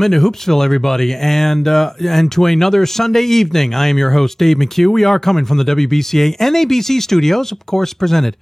into Hoopsville, everybody, and uh, and to another Sunday evening. I am your host, Dave McHugh. We are coming from the WBCA NABC studios, of course, presented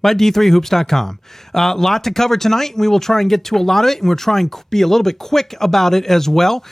by D3Hoops.com. A uh, lot to cover tonight. We will try and get to a lot of it, and we're trying to be a little bit quick about it as well.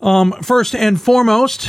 Um, first and foremost,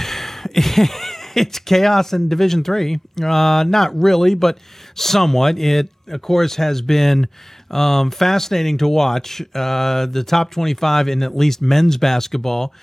it's chaos in Division Three. Uh, not really, but somewhat. It, of course, has been um, fascinating to watch uh, the top 25 in at least men's basketball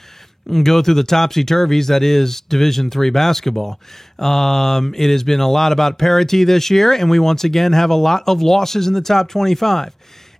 go through the topsy turvies that is Division three basketball. Um, it has been a lot about parity this year, and we once again have a lot of losses in the top 25.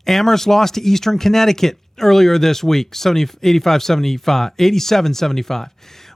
Amherst lost to Eastern Connecticut earlier this week, 70, 85 75, 87 75.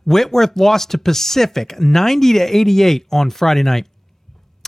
Whitworth lost to Pacific 90 to 88 on Friday night.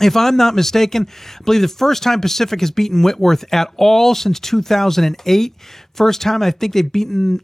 If I'm not mistaken, I believe the first time Pacific has beaten Whitworth at all since 2008. First time I think they've beaten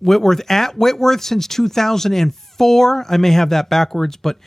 Whitworth at Whitworth since 2004. I may have that backwards, but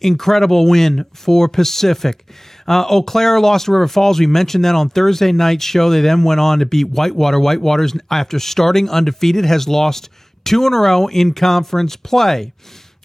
incredible win for Pacific. Uh, Eau Claire lost to River Falls. We mentioned that on Thursday night's show. They then went on to beat Whitewater. Whitewater's, after starting undefeated, has lost two in a row in conference play.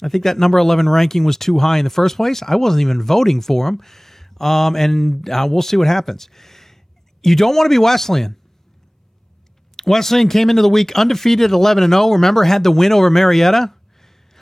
I think that number 11 ranking was too high in the first place. I wasn't even voting for him. Um, and uh, we'll see what happens. You don't want to be Wesleyan. Wesleyan came into the week undefeated 11 0. Remember, had the win over Marietta.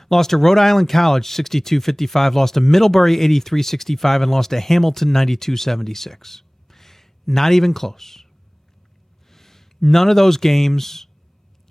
Lost to Rhode Island College 62 55. Lost to Middlebury 83 65. And lost to Hamilton 92 76. Not even close. None of those games,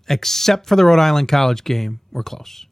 except for the Rhode Island College game, were close.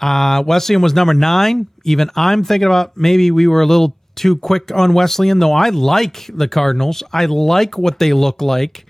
Uh, Wesleyan was number nine. Even I'm thinking about maybe we were a little too quick on Wesleyan, though I like the Cardinals. I like what they look like.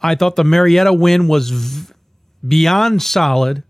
I thought the Marietta win was v- beyond solid.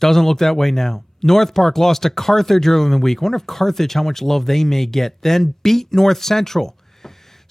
Doesn't look that way now. North Park lost to Carthage earlier in the week. I wonder if Carthage, how much love they may get. Then beat North Central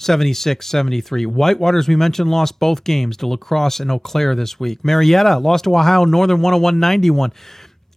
76 73. Whitewaters, we mentioned, lost both games to La Crosse and Eau Claire this week. Marietta lost to Ohio Northern 101 91.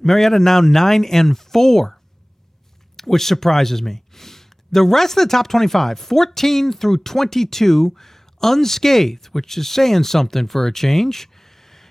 Marietta now nine and four, which surprises me. The rest of the top 25, 14 through 22, unscathed, which is saying something for a change.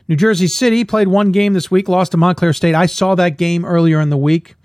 New Jersey City played one game this week, lost to Montclair State. I saw that game earlier in the week.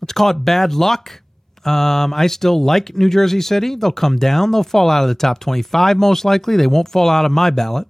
Let's call it bad luck. Um, I still like New Jersey City. They'll come down. They'll fall out of the top 25 most likely. They won't fall out of my ballot.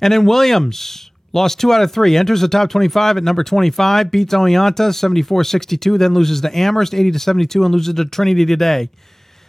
And then Williams Lost two out of three. Enters the top 25 at number 25. Beats Oneonta 74 62. Then loses to Amherst 80 to 72 and loses to Trinity today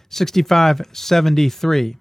65 73.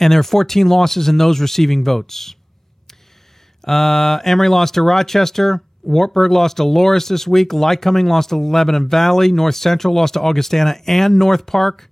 And there are 14 losses in those receiving votes. Uh, Emory lost to Rochester. Wartburg lost to Loras this week. Lycoming lost to Lebanon Valley. North Central lost to Augustana and North Park.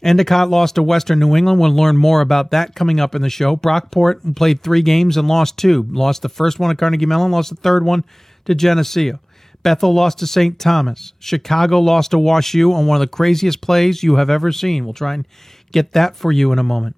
Endicott lost to Western New England. We'll learn more about that coming up in the show. Brockport played three games and lost two. Lost the first one at Carnegie Mellon, lost the third one to Geneseo. Bethel lost to St. Thomas. Chicago lost to Wash U on one of the craziest plays you have ever seen. We'll try and get that for you in a moment.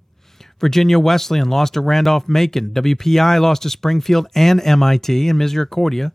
Virginia Wesleyan lost to Randolph Macon. WPI lost to Springfield and MIT. And Misericordia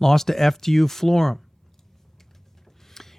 lost to FDU Florham.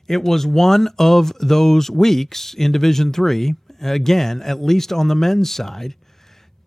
It was one of those weeks in Division Three, again, at least on the men's side,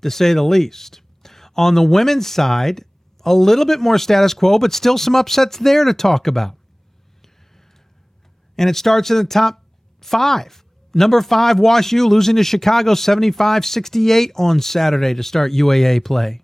to say the least. On the women's side, a little bit more status quo, but still some upsets there to talk about. And it starts in the top five. Number five, Wash U losing to Chicago 75 68 on Saturday to start UAA play.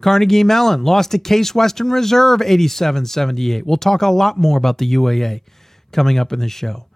Carnegie Mellon lost to Case Western Reserve 87 78. We'll talk a lot more about the UAA coming up in the show.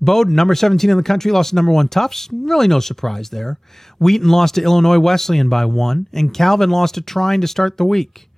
Bowdoin, number 17 in the country, lost to number one Tufts. Really no surprise there. Wheaton lost to Illinois Wesleyan by one, and Calvin lost to Trine to start the week.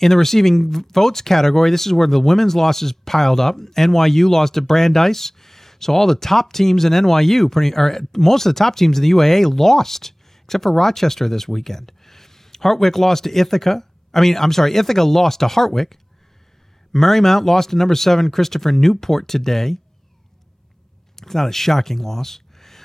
In the receiving votes category, this is where the women's losses piled up. NYU lost to Brandeis. So all the top teams in NYU, pretty, or most of the top teams in the UAA lost, except for Rochester this weekend. Hartwick lost to Ithaca. I mean, I'm sorry, Ithaca lost to Hartwick. Marymount lost to number seven Christopher Newport today. It's not a shocking loss.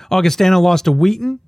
Augustana lost to Wheaton.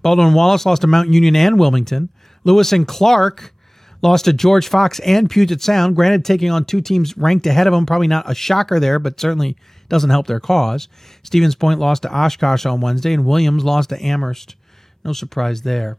Baldwin Wallace lost to Mount Union and Wilmington. Lewis and Clark lost to George Fox and Puget Sound. Granted, taking on two teams ranked ahead of them, probably not a shocker there, but certainly doesn't help their cause. Stevens Point lost to Oshkosh on Wednesday, and Williams lost to Amherst No surprise there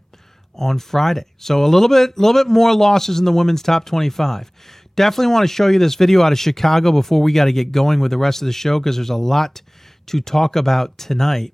on Friday. So a little bit, a little bit more losses in the women's top 25. Definitely want to show you this video out of Chicago before we got to get going with the rest of the show because there's a lot to talk about tonight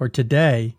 or today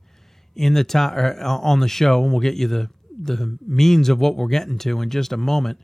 in the time uh, on the show, and we'll get you the the means of what we're getting to in just a moment.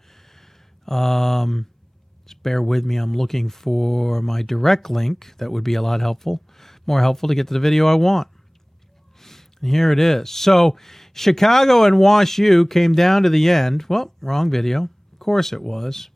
Um, just bear with me. I'm looking for my direct link. That would be a lot helpful, more helpful to get to the video I want. And here it is. So Chicago and Wash U came down to the end. Well, wrong video. Of course it was.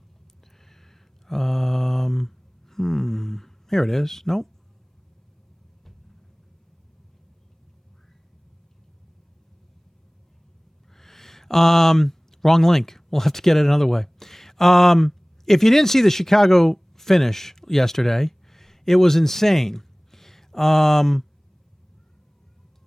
Um, hmm. Here it is. Nope. Um, wrong link. We'll have to get it another way. Um, if you didn't see the Chicago finish yesterday, it was insane. Um,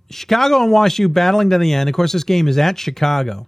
Chicago and WashU battling to the end. Of course, this game is at Chicago.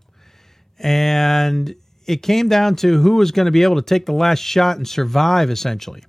And it came down to who was going to be able to take the last shot and survive, essentially.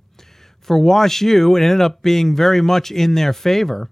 For WashU, it ended up being very much in their favor,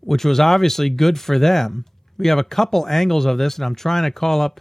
which was obviously good for them. We have a couple angles of this, and I'm trying to call up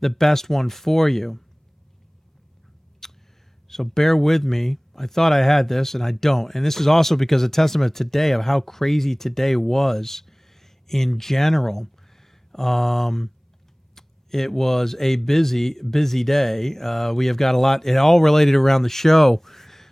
the best one for you. So bear with me. I thought I had this, and I don't. And this is also because a testament today of how crazy today was in general. Um, it was a busy, busy day. Uh, we have got a lot, it all related around the show.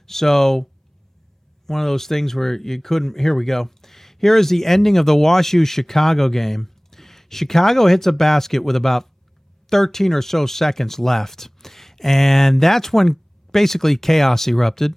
So, one of those things where you couldn't. Here we go. Here is the ending of the WashU Chicago game. Chicago hits a basket with about 13 or so seconds left. And that's when basically chaos erupted.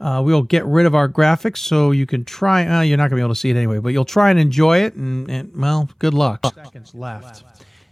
Uh, we'll get rid of our graphics so you can try. Uh, you're not going to be able to see it anyway, but you'll try and enjoy it. And, and well, good luck. Seconds left.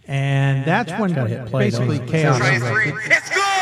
And, that's, that's when play, basically chaos erupted.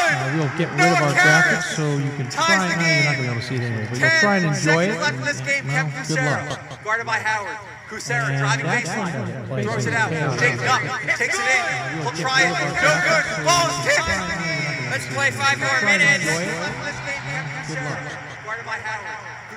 Uh, we'll get rid of our graphics so you can try. Uh, you're not going to be able to see it anyway, but you'll try and enjoy it. And, well, good luck. Guarded by Howard. Kusera driving baseline, throws it out, Jake up, takes it in, he'll try it, no good, ball's tipped. Let's play five more minutes.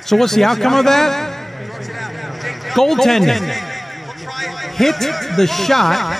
So what's the outcome of that? Goaltending. Hit the shot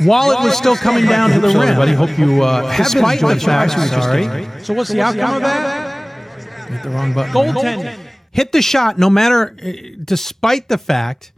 while it was still coming down to the rim. Everybody, hope you uh, despite the fact. Sorry. So what's the outcome of that? Hit the wrong button. Goaltending hit the shot no matter, uh, despite the fact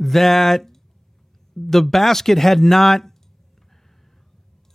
that the basket had not,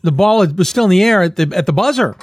the ball was still in the air at the, at the buzzer.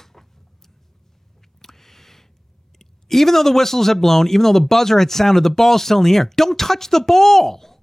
Even though the whistles had blown, even though the buzzer had sounded, the ball's still in the air. Don't touch the ball.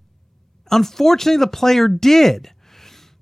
Unfortunately, the player did.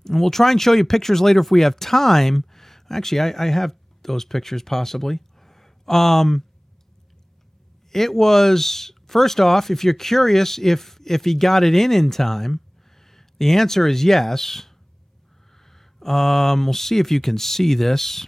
And we'll try and show you pictures later if we have time. Actually, I, I have those pictures possibly. Um, it was first off, if you're curious if if he got it in in time, the answer is yes. Um, we'll see if you can see this.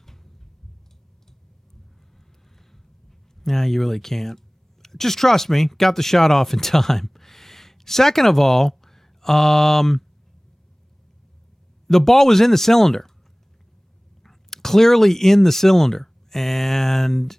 Nah, you really can't. Just trust me. Got the shot off in time. Second of all, um, the ball was in the cylinder. Clearly in the cylinder. And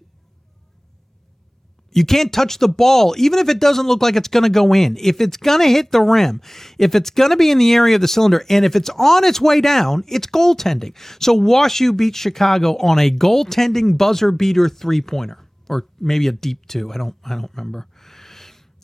you can't touch the ball, even if it doesn't look like it's going to go in. If it's going to hit the rim, if it's going to be in the area of the cylinder, and if it's on its way down, it's goaltending. So WashU beat Chicago on a goaltending buzzer beater three pointer, or maybe a deep two. I don't, I don't remember.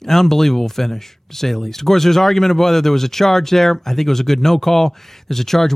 Unbelievable finish, to say the least. Of course, there's argument of whether there was a charge there. I think it was a good no call. There's a charge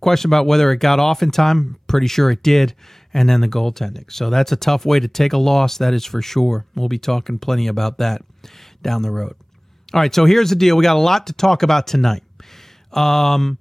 question about whether it got off in time. Pretty sure it did and then the goaltending. So that's a tough way to take a loss, that is for sure. We'll be talking plenty about that down the road. All right, so here's the deal. We got a lot to talk about tonight. Um,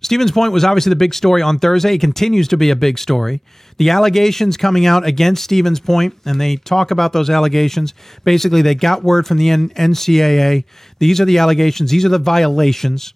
Stevens Point was obviously the big story on Thursday. It continues to be a big story. The allegations coming out against Stevens Point, and they talk about those allegations. Basically, they got word from the NCAA. These are the allegations, these are the violations.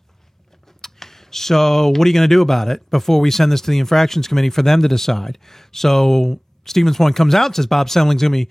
So, what are you going to do about it before we send this to the infractions committee for them to decide? So, Stevens Point comes out says Bob Semling's going to be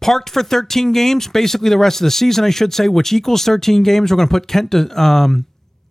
parked for 13 games, basically the rest of the season, I should say, which equals 13 games. We're going to put Kent, um,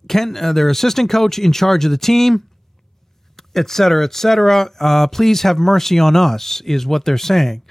Kent, uh, their assistant coach, in charge of the team, et cetera, et cetera. Uh, please have mercy on us, is what they're saying.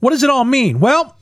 What does it all mean? Well,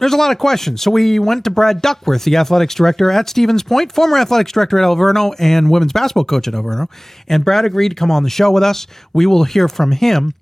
there's a lot of questions. So we went to Brad Duckworth, the athletics director at Stevens Point, former athletics director at Alverno, and women's basketball coach at Alverno. And Brad agreed to come on the show with us. We will hear from him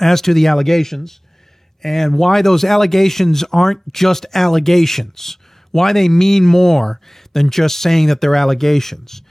as to the allegations and why those allegations aren't just allegations, why they mean more than just saying that they're allegations.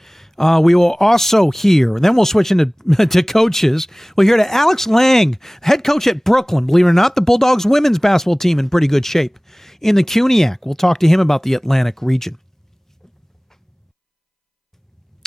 Uh, we will also hear, then we'll switch into to coaches. We'll hear to Alex Lang, head coach at Brooklyn. Believe it or not, the Bulldogs women's basketball team in pretty good shape. In the CUNYAC, we'll talk to him about the Atlantic region.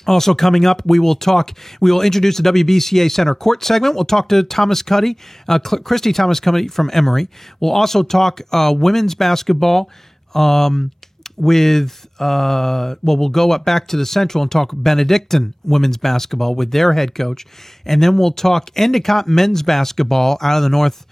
Also coming up, we will talk. We will introduce the WBCA Center Court segment. We'll talk to Thomas Cuddy, uh, Christy Thomas Cuddy from Emory. We'll also talk uh, women's basketball. Um, with uh, well, we'll go up back to the Central and talk Benedictine women's basketball with their head coach, and then we'll talk Endicott men's basketball out of the North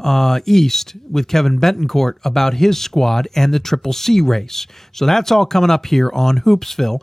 uh, East with Kevin Bettencourt about his squad and the Triple C race. So that's all coming up here on Hoopsville.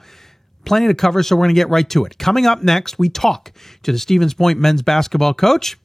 Plenty to cover, so we're going to get right to it. Coming up next, we talk to the Stevens Point men's basketball coach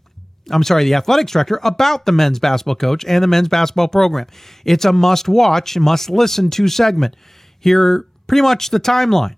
I'm sorry, the athletics director about the men's basketball coach and the men's basketball program. It's a must watch, must listen to segment. Here, pretty much the timeline.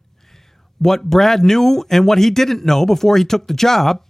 What Brad knew and what he didn't know before he took the job.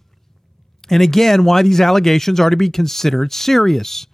And again, why these allegations are to be considered serious.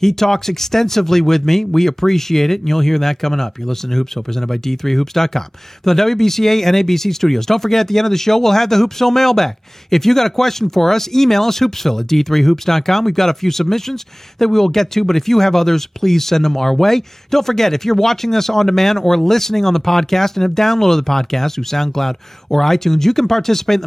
He talks extensively with me. We appreciate it, and you'll hear that coming up. You're listening to Hoopsville, presented by D3Hoops.com. From the WBCA NABC studios. Don't forget, at the end of the show, we'll have the Hoopsville mailbag. If you got a question for us, email us, hoopsville at D3Hoops.com. We've got a few submissions that we will get to, but if you have others, please send them our way. Don't forget, if you're watching this on demand or listening on the podcast and have downloaded the podcast through SoundCloud or iTunes, you can participate in the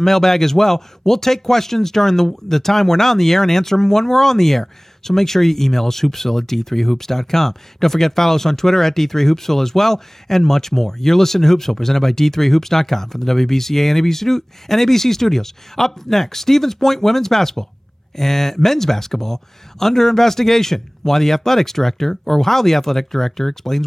mailbag as well. We'll take questions during the, the time we're not on the air and answer them when we're on the air. So make sure you email us hoopsville at d3hoops.com. Don't forget, follow us on Twitter at d3hoopsville as well, and much more. You're listening to Hoopsville, presented by d3hoops.com from the WBCA NABC, and ABC studios. Up next, Stevens Point women's basketball and men's basketball under investigation. Why the athletics director, or how the athletic director explains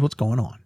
what's going on.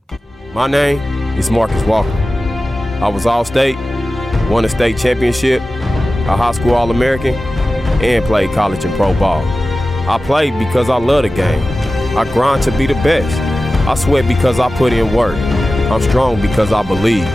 My name is Marcus Walker. I was All State, won a state championship, a high school All American, and played college and pro ball. I play because I love the game. I grind to be the best. I sweat because I put in work. I'm strong because I believe.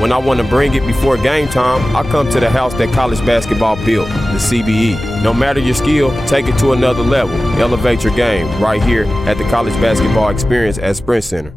When I want to bring it before game time, I come to the house that college basketball built, the CBE. No matter your skill, take it to another level. Elevate your game right here at the College Basketball Experience at Sprint Center.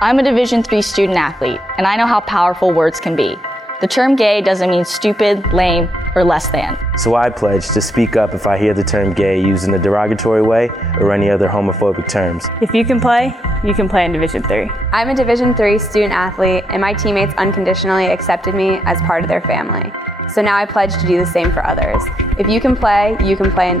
I'm a Division III student athlete, and I know how powerful words can be. The term gay doesn't mean stupid, lame, or less than. So I pledge to speak up if I hear the term gay used in a derogatory way or any other homophobic terms. If you can play, you can play in Division 3. I'm a Division 3 student athlete and my teammates unconditionally accepted me as part of their family. So now I pledge to do the same for others. If you can play, you can play in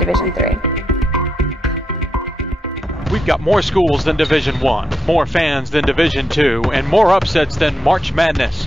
Division 3. We've got more schools than Division 1, more fans than Division 2, and more upsets than March Madness.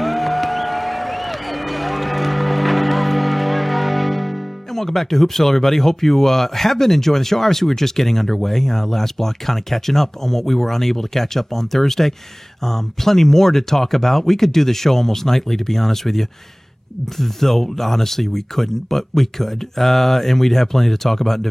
Welcome back to Hoopsville, everybody. Hope you uh, have been enjoying the show. Obviously, we are just getting underway. Uh, last block, kind of catching up on what we were unable to catch up on Thursday. Um, plenty more to talk about. We could do the show almost nightly, to be honest with you. Though honestly, we couldn't, but we could, uh, and we'd have plenty to talk about.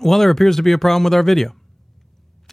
well, there appears to be a problem with our video.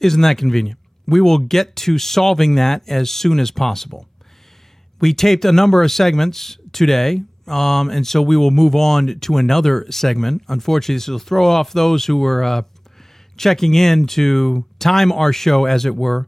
Isn't that convenient? We will get to solving that as soon as possible. We taped a number of segments today, um, and so we will move on to another segment. Unfortunately, this will throw off those who were uh, checking in to time our show, as it were.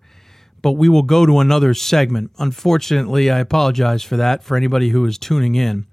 but we will go to another segment. Unfortunately, I apologize for that for anybody who is tuning in.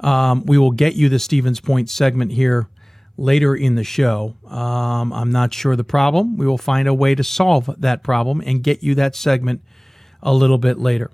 Um, we will get you the Stevens Point segment here later in the show. Um, I'm not sure the problem. We will find a way to solve that problem and get you that segment a little bit later.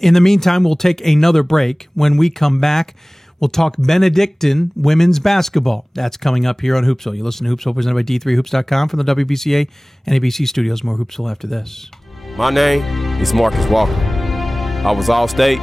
In the meantime, we'll take another break. When we come back, we'll talk Benedictine women's basketball. That's coming up here on Hoopsville. You listen to Hoopsville presented by D3Hoops.com from the WBCA NABC studios. More Hoopsville after this. My name is Marcus Walker. I was All State,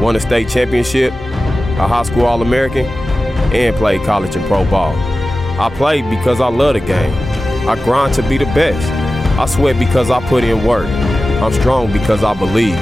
won a state championship, a high school All American, and played college and pro ball. I played because I love the game. I grind to be the best. I sweat because I put in work. I'm strong because I believe.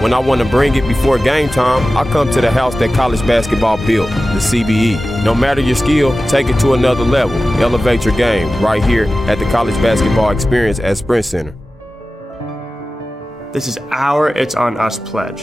When I want to bring it before game time, I come to the house that college basketball built, the CBE. No matter your skill, take it to another level. Elevate your game right here at the College Basketball Experience at Sprint Center. This is our It's On Us pledge.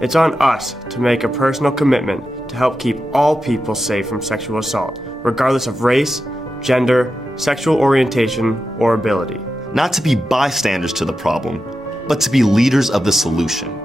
It's on us to make a personal commitment to help keep all people safe from sexual assault, regardless of race, gender, sexual orientation, or ability. Not to be bystanders to the problem, but to be leaders of the solution.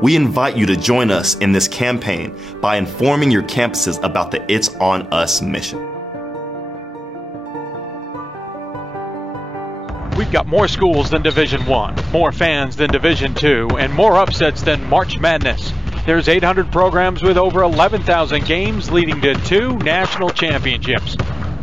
We invite you to join us in this campaign by informing your campuses about the It's On Us mission. We've got more schools than Division 1, more fans than Division 2, and more upsets than March Madness. There's 800 programs with over 11,000 games leading to two national championships.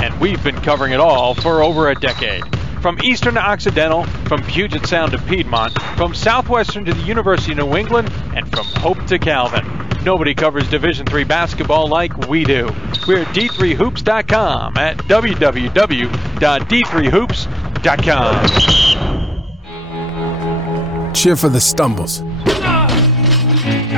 And we've been covering it all for over a decade. From Eastern to Occidental, from Puget Sound to Piedmont, from Southwestern to the University of New England, and from Hope to Calvin. Nobody covers Division III basketball like we do. We're at d3hoops.com at www.d3hoops.com. Cheer for the stumbles.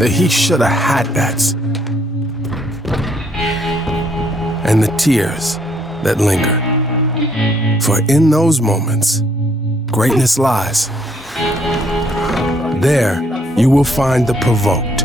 The he shoulda had that's. And the tears that linger. For in those moments, greatness lies. There, you will find the provoked,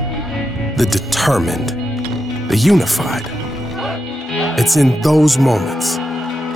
the determined, the unified. It's in those moments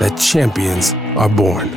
that champions are born.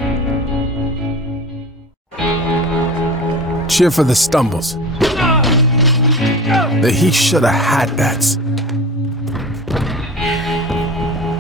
Cheer for the stumbles, the he shoulda had that's,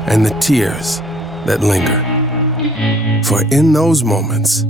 and the tears that linger. For in those moments,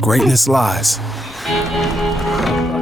greatness lies.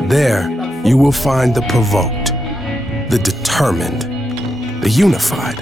There, you will find the provoked, the determined, the unified.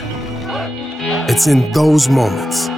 It's in those moments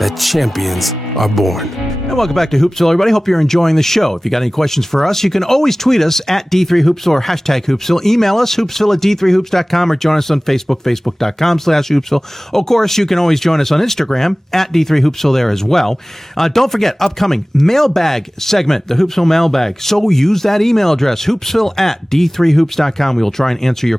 that champions are born. And welcome back to Hoopsville, everybody. Hope you're enjoying the show. If you got any questions for us, you can always tweet us at D3Hoopsville or hashtag Hoopsville. Email us, hoopsville at D3Hoops.com or join us on Facebook, Facebook.com slash Hoopsville. Of course, you can always join us on Instagram at D3Hoopsville there as well. Uh, don't forget, upcoming mailbag segment, the Hoopsville mailbag. So use that email address, hoopsville at D3Hoops.com. We will try and answer your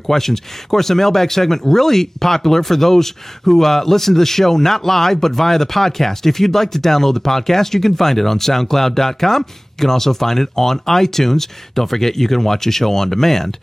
questions. Of course, the mailbag segment really popular for those who uh, listen to the show not live, but via the podcast. If you'd like to download the podcast, you can find it on SoundCloud.com. You can also find it on iTunes. Don't forget, you can watch the show on demand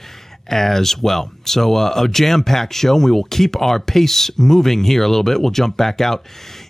as well. So, uh, a jam packed show, and we will keep our pace moving here a little bit. We'll jump back out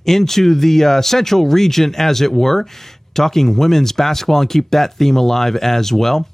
into the uh, central region, as it were, talking women's basketball and keep that theme alive as well.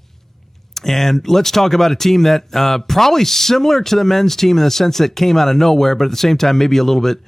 And let's talk about a team that uh, probably similar to the men's team in the sense that came out of nowhere, but at the same time, maybe a little bit a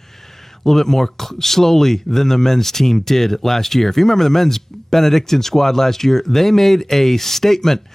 little bit more cl- slowly than the men's team did last year. If you remember the men's Benedictine squad last year, they made a statement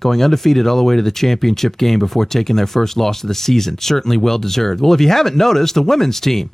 going undefeated all the way to the championship game before taking their first loss of the season. Certainly well deserved. Well, if you haven't noticed, the women's team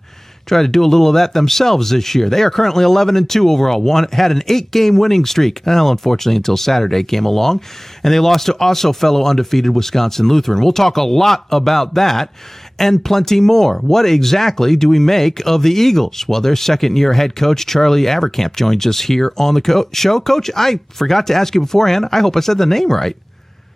tried to do a little of that themselves this year. They are currently 11 and 2 overall. One had an 8-game winning streak. Well, unfortunately until Saturday came along, and they lost to also fellow undefeated Wisconsin Lutheran. We'll talk a lot about that and plenty more. What exactly do we make of the Eagles? Well, their second year head coach, Charlie Avercamp, joins us here on the co- show. Coach, I forgot to ask you beforehand. I hope I said the name right.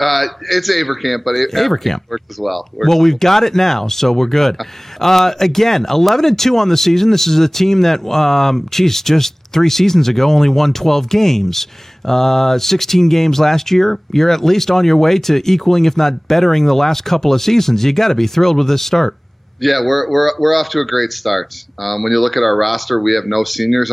Uh, it's Avercamp, but it, Avercamp works as well. Works well, we've got it now, so we're good. Uh, again, eleven and two on the season. This is a team that, um, geez, just three seasons ago only won twelve games, uh, sixteen games last year. You're at least on your way to equaling, if not bettering, the last couple of seasons. You got to be thrilled with this start. Yeah, we're we're we're off to a great start. Um, when you look at our roster, we have no seniors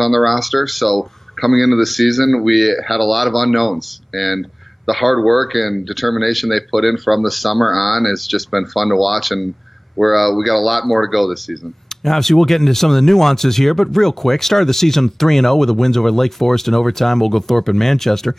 on the roster, so coming into the season, we had a lot of unknowns, and the hard work and determination they put in from the summer on has just been fun to watch, and we're uh, we got a lot more to go this season. Obviously, we'll get into some of the nuances here, but real quick, started the season three and zero with the wins over Lake Forest in overtime, Oglethorpe and Manchester.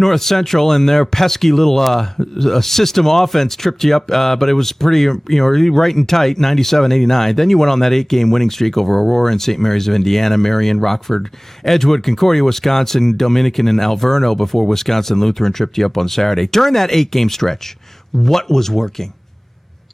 North Central and their pesky little uh, uh, system offense tripped you up, uh, but it was pretty, you know, right and tight, 97 89. Then you went on that eight game winning streak over Aurora and St. Mary's of Indiana, Marian, Rockford, Edgewood, Concordia, Wisconsin, Dominican, and Alverno before Wisconsin Lutheran tripped you up on Saturday. During that eight game stretch, what was working?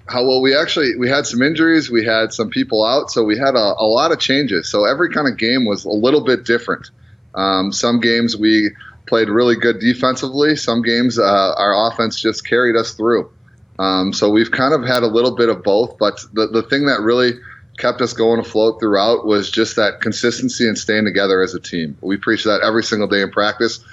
How well we actually we had some injuries, we had some people out, so we had a, a lot of changes. So every kind of game was a little bit different. Um, some games we played really good defensively. Some games, uh, our offense just carried us through. Um, so we've kind of had a little bit of both. But the, the thing that really kept us going afloat throughout was just that consistency and staying together as a team. We preach that every single day in practice,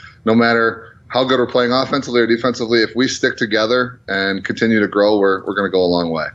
no matter how good we're playing offensively or defensively. If we stick together and continue to grow, we're, we're going to go a long way.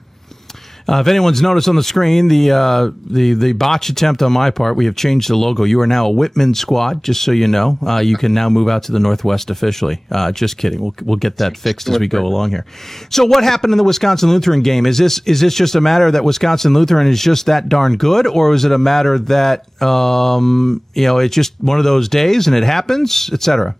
Uh, if anyone's noticed on the screen, the uh, the the botch attempt on my part, we have changed the logo. You are now a Whitman squad, just so you know. Uh, you can now move out to the Northwest officially. Uh, just kidding. We'll we'll get that fixed as we go along here. So, what happened in the Wisconsin Lutheran game? Is this is this just a matter that Wisconsin Lutheran is just that darn good, or is it a matter that um, you know it's just one of those days and it happens, etc.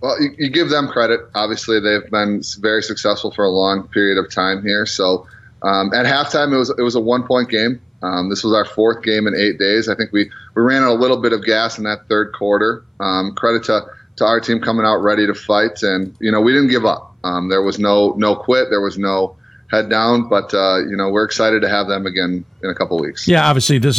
Well, you, you give them credit. Obviously, they've been very successful for a long period of time here, so. Um, at halftime, it was it was a one point game. Um, this was our fourth game in eight days. I think we, we ran a little bit of gas in that third quarter. Um, credit to, to our team coming out ready to fight, and you know we didn't give up. Um, there was no no quit. There was no head down. But uh, you know we're excited to have them again in a couple weeks. Yeah, obviously this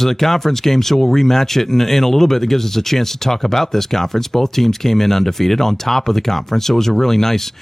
is a conference game, so we'll rematch it in, in a little bit. It gives us a chance to talk about this conference. Both teams came in undefeated on top of the conference, so it was a really nice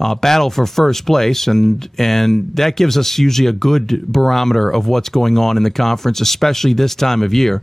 uh, battle for first place, and and that gives us usually a good barometer of what's going on in the conference, especially this time of year.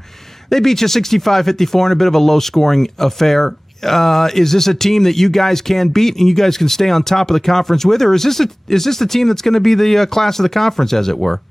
They beat you 65-54 in a bit of a low scoring affair. Uh, is this a team that you guys can beat and you guys can stay on top of the conference with, or is this a, is this the team that's going to be the uh, class of the conference, as it were?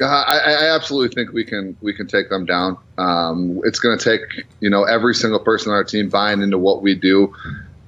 Uh, I, I, absolutely think we can we can take them down. Um, it's going to take you know every single person on our team buying into what we do,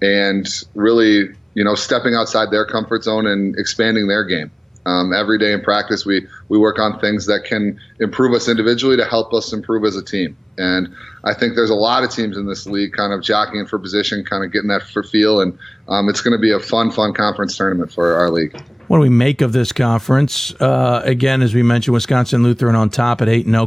and really you know, stepping outside their comfort zone and expanding their game. Um, every day in practice, we we work on things that can improve us individually to help us improve as a team. And I think there's a lot of teams in this league kind of jockeying for position, kind of getting that for feel, and um, it's going to be a fun, fun conference tournament for our league. What do we make of this conference? Uh, again, as we mentioned, Wisconsin Lutheran on top at eight and zero.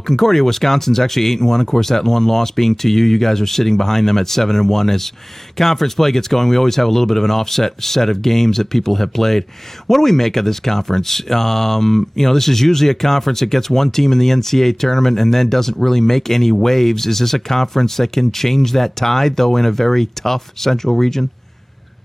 Concordia, Wisconsin's actually eight and one. Of course, that one loss being to you. You guys are sitting behind them at seven and one. As conference play gets going, we always have a little bit of an offset set of games that people have played. What do we make of this conference? Um, you know, this is usually a conference that gets one team in the NCAA tournament and then doesn't really make any waves. Is this a conference that can change that tide, though, in a very tough Central region?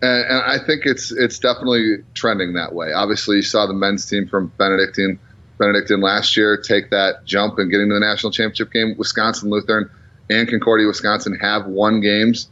and, and, I think it's it's definitely trending that way. Obviously, you saw the men's team from Benedictine Benedictine last year take that jump and getting to the national championship game. Wisconsin Lutheran and Concordia Wisconsin have won games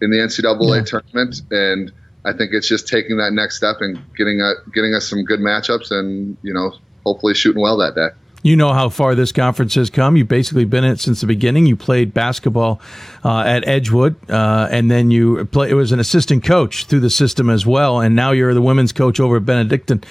in the NCAA yeah. tournament, and I think it's just taking that next step and getting a, getting us some good matchups, and you know, hopefully shooting well that day. You know how far this conference has come. You've basically been in it since the beginning. You played basketball uh, at Edgewood, uh, and then you play. It was an assistant coach through the system as well, and now you're the women's coach over at Benedictine.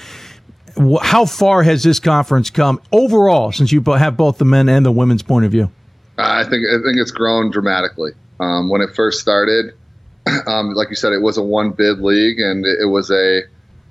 How far has this conference come overall since you have both the men and the women's point of view? I think I think it's grown dramatically. Um, when it first started, um, like you said, it was a one bid league, and it was a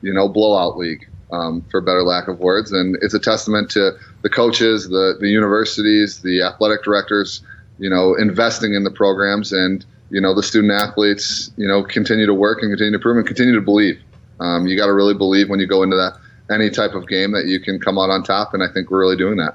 you know blowout league um, for better lack of words. And it's a testament to the coaches, the, the universities, the athletic directors, you know, investing in the programs and, you know, the student athletes, you know, continue to work and continue to improve and continue to believe. Um, you got to really believe when you go into that any type of game that you can come out on top. And I think we're really doing that.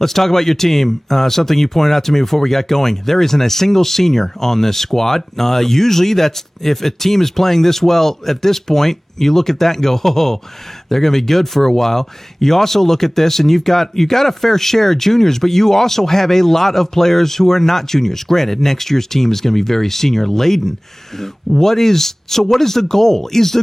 Let's talk about your team. Uh, something you pointed out to me before we got going. There isn't a single senior on this squad. Uh, usually, that's if a team is playing this well at this point, you look at that and go, "Oh, they're going to be good for a while." You also look at this and you've got you've got a fair share of juniors, but you also have a lot of players who are not juniors. Granted, next year's team is going to be very senior laden. Mm-hmm. What is so? What is the goal? Is the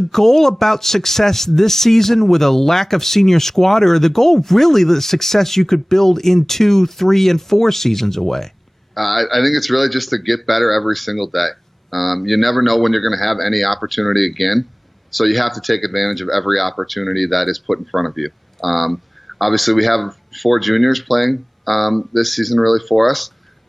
goal about success this season with a lack of senior squad, or the goal really the success you could build in two, three, and four seasons away? Uh, I think it's really just to get better every single day. Um, you never know when you're going to have any opportunity again, so you have to take advantage of every opportunity that is put in front of you. Um, obviously, we have four juniors playing um, this season really for us,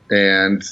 and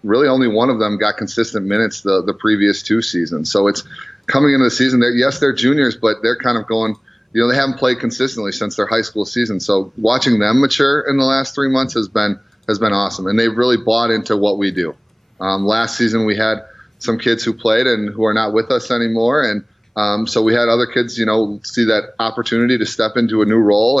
really only one of them got consistent minutes the the previous two seasons. So it's coming into the season. They're, yes, they're juniors, but they're kind of going. You know, they haven't played consistently since their high school season. So watching them mature in the last three months has been has been awesome, and they've really bought into what we do. Um, last season, we had some kids who played and who are not with us anymore, and um, so we had other kids, you know, see that opportunity to step into a new role,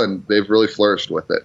and they've really flourished with it.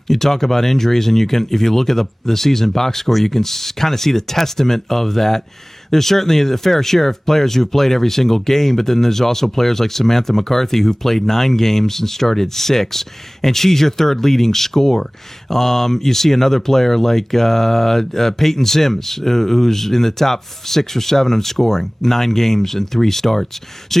You talk about injuries, and you can, if you look at the the season box score, you can kind of see the testament of that. There's certainly a fair share of players who've played every single game, but then there's also players like Samantha McCarthy who played nine games and started six, and she's your third leading scorer. Um, you see another player like uh, uh, Peyton Sims, uh, who's in the top six or seven of scoring, nine games and three starts. So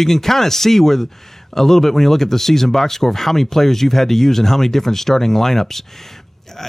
you can kind of see where a little bit when you look at the season box score of how many players you've had to use and how many different starting lineups.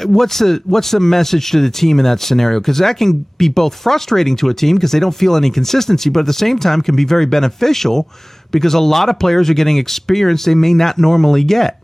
What's the what's the message to the team in that scenario? Because that can be both frustrating to a team because they don't feel any consistency, but at the same time can be very beneficial because a lot of players are getting experience they may not normally get.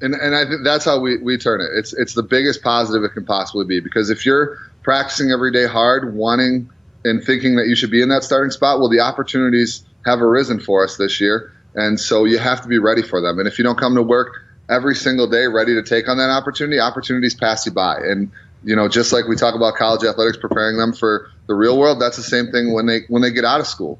And and I think that's how we, we turn it. It's it's the biggest positive it can possibly be because if you're practicing every day hard, wanting and thinking that you should be in that starting spot, well, the opportunities have arisen for us this year and so you have to be ready for them. And if you don't come to work every single day ready to take on that opportunity, opportunities pass you by. And you know, just like we talk about college athletics preparing them for the real world, that's the same thing when they when they get out of school.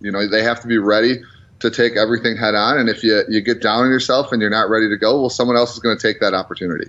You know, they have to be ready to take everything head on. And if you you get down on yourself and you're not ready to go, well, someone else is going to take that opportunity.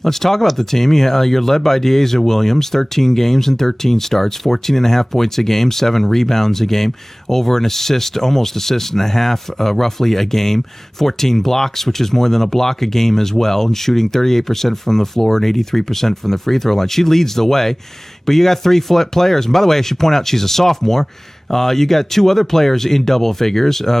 Let's talk about the team. You, uh, you're led by Deaza Williams, 13 games and 13 starts, 14 and a half points a game, seven rebounds a game, over an assist, almost assist and a half, uh, roughly a game, 14 blocks, which is more than a block a game as well, and shooting 38% from the floor and 83% from the free throw line. She leads the way, but you got three players. And by the way, I should point out she's a sophomore. Uh, you got two other players in double figures, uh,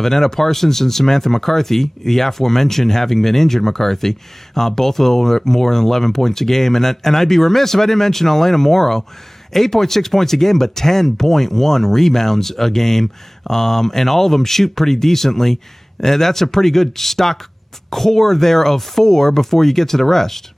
Vanetta Parsons and Samantha McCarthy, the aforementioned having been injured McCarthy, uh, both of them more than 11 points a game. And, and I'd be remiss if I didn't mention Elena Morrow. 8.6 points a game, but 10.1 rebounds a game. Um, and all of them shoot pretty decently. Uh, that's a pretty good stock core there of four before you get to the rest.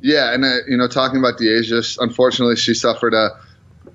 Yeah, and uh, you know, talking about Deasia, unfortunately, she suffered a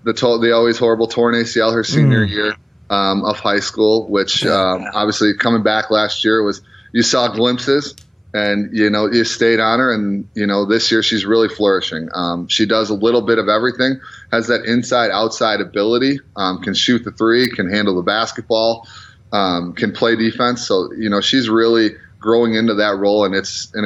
the to- the always horrible torn ACL her senior mm. year um, of high school, which um, obviously coming back last year was you saw glimpses and you know you stayed on her and you know this year she's really flourishing. Um, she does a little bit of everything has that inside outside ability um, can shoot the three can handle the basketball um, can play defense. So you know she's really growing into that role and it's an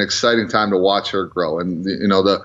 exciting time to watch her grow. And you know the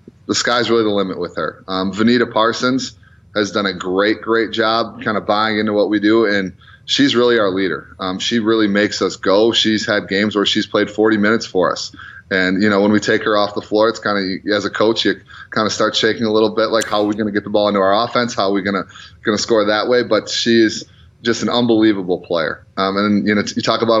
the sky's really the limit with her. Um, vanita parsons has done a great, great job kind of buying into what we do. And she's really our leader. Um, she really makes us go. She's had games where she's played 40 minutes for us. And, you know, when we take her off the floor, it's kind of, as a coach, you kind of start shaking a little bit like, how are we going to get the ball into our offense? How are we going to, going to score that way? But she's just an unbelievable player. Um, and, you know, you talk about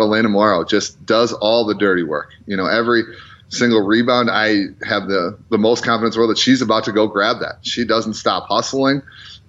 Elena Morrow, just does all the dirty work. You know, every, single rebound, I have the the most confidence in the world that she's about to go grab that. She doesn't stop hustling.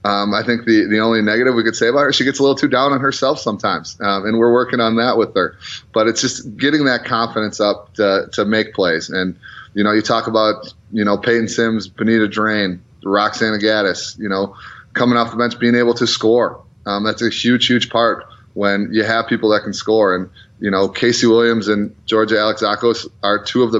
Um, I think the the only negative we could say about her, she gets a little too down on herself sometimes, um, and we're working on that with her. But it's just getting that confidence up to to make plays. And you know, you talk about you know Peyton Sims, Benita Drain, Roxana Gaddis, you know, coming off the bench, being able to score. Um, that's a huge, huge part when you have people that can score. And you know, Casey Williams and Georgia Alex Alexakos are two of the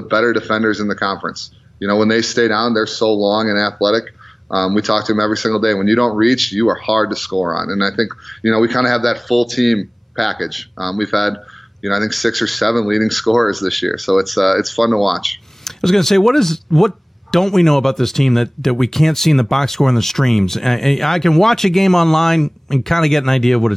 better defenders in the conference. You know, when they stay down, they're so long and athletic. Um, we talk to them every single day. When you don't reach, you are hard to score on. And I think, you know, we kind of have that full team package. Um, we've had, you know, I think six or seven leading scorers this year. So it's uh, it's fun to watch. I was going to say, what is what don't we know about this team that, that we can't see in the box score and the streams? I, I can watch a game online and kind of get an idea of what a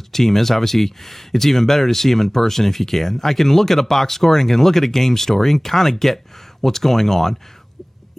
team is. Obviously, it's even better to see them in person if you can. I can look at a box score and can look at a game story and kind of get what's going on.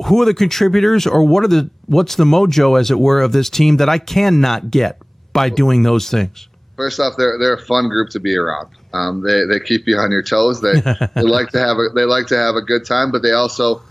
Who are the contributors, or what are the what's the mojo, as it were, of this team that I cannot get by doing those things? First off, they're they're a fun group to be around. Um, they they keep you on your toes. They they like to have a they like to have a good time, but they also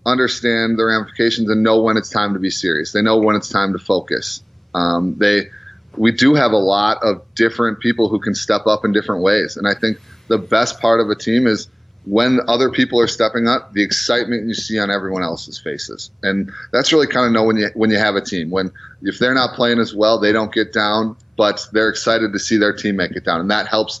understand the ramifications and know when it's time to be serious. They know when it's time to focus. Um, they, we do have a lot of different people who can step up in different ways, and I think the best part of a team is when other people are stepping up, the excitement you see on everyone else's faces, and that's really kind of know when you when you have a team. When if they're not playing as well, they don't get down, but they're excited to see their team make it down, and that helps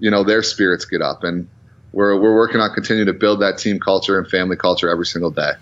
you know their spirits get up. And we're we're working on continuing to build that team culture and family culture every single day.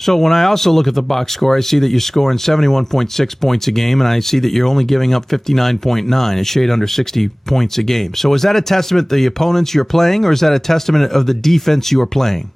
So when I also look at the box score, I see that you're scoring 71.6 points a game, and I see that you're only giving up 59.9, a shade under 60 points a game. So is that a testament to the opponents you're playing, or is that a testament of the defense you are playing?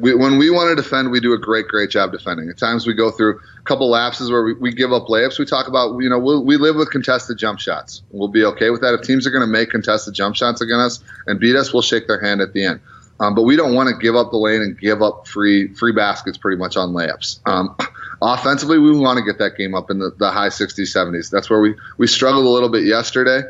We, when we want to defend, we do a great, great job defending. At times, we go through a couple lapses where we, we give up layups. We talk about, you know, we'll, we live with contested jump shots. We'll be okay with that. If teams are going to make contested jump shots against us and beat us, we'll shake their hand at the end. Um, but we don't want to give up the lane and give up free free baskets pretty much on layups. Um, offensively, we want to get that game up in the, the high 60s, 70s. That's where we, we struggled a little bit yesterday.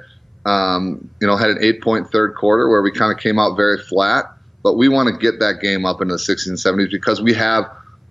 Um, you know, had an eight point third quarter where we kind of came out very flat. But we want to get that game up into the 60s and 70s because we have,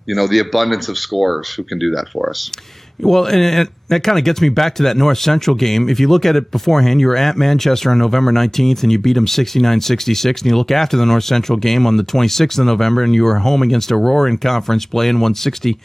you know, the abundance of scorers who can do that for us. Well, and, and that kind of gets me back to that North Central game. If you look at it beforehand, you were at Manchester on November 19th and you beat them 69 66. And you look after the North Central game on the 26th of November and you were home against Aurora in conference play and won 60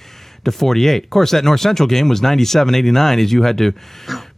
to 48. Of course, that North Central game was 97 89 as you had to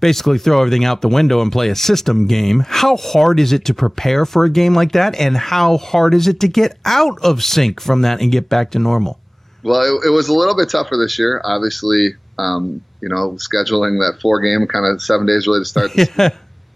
basically throw everything out the window and play a system game. How hard is it to prepare for a game like that? And how hard is it to get out of sync from that and get back to normal? Well, it, it was a little bit tougher this year. Obviously, um, you know, scheduling that four game kind of seven days really to start. This, yeah.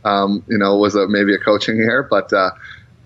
um, you know, was a, maybe a coaching error, but uh,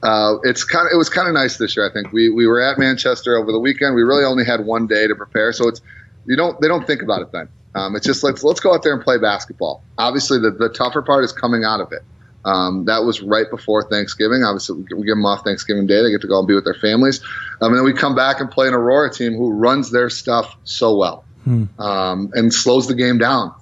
uh, it's kind of it was kind of nice this year. I think we we were at Manchester over the weekend. We really only had one day to prepare, so it's you don't they don't think about it then. Um, it's just let's let's go out there and play basketball. Obviously, the, the tougher part is coming out of it. Um, that was right before Thanksgiving. Obviously, we give them off Thanksgiving Day. They get to go and be with their families. Um, and then we come back and play an Aurora team who runs their stuff so well hmm. um, and slows the game down.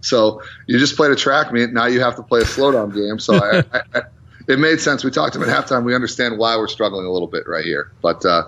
So you just played a track meet. Now you have to play a slowdown game. So I, I, I, it made sense. We talked about halftime. We understand why we're struggling a little bit right here. But, uh,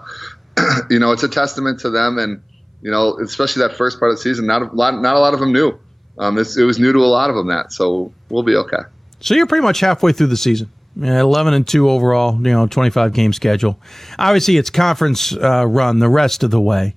you know, it's a testament to them. And, you know, especially that first part of the season, not a lot, not a lot of them knew. Um, it was new to a lot of them that. So we'll be okay. So you're pretty much halfway through the season. Yeah, 11 and 2 overall, you know, 25 game schedule. Obviously, it's conference uh, run the rest of the way.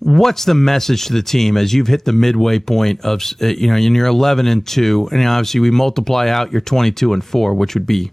What's the message to the team as you've hit the midway point of, uh, you know, and you're 11 and 2, and obviously we multiply out your 22 and 4, which would be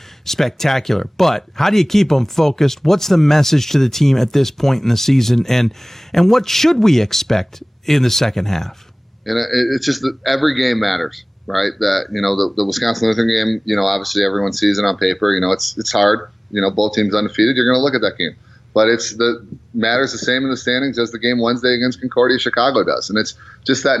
spectacular. But how do you keep them focused? What's the message to the team at this point in the season, and and what should we expect in the second half? And uh, it's just that every game matters right? That you know the, the Wisconsin Lutheran game. You know, obviously everyone sees it on paper. You know, it's it's hard. You know, both teams undefeated. You're going to look at that game, but it's the matters the same in the standings as the game Wednesday against Concordia Chicago does, and it's just that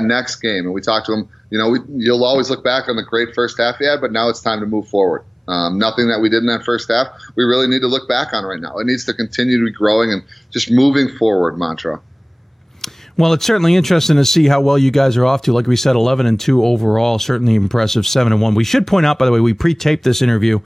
next game. And we talked to them. You know, we, you'll always look back on the great first half you had, but now it's time to move forward. Um, nothing that we did in that first half, we really need to look back on right now. It needs to continue to be growing and just moving forward mantra. Well, it's certainly interesting to see how well you guys are off to. Like we said, eleven and two overall, certainly impressive. Seven and one. We should point out, by the way, we pre-taped this interview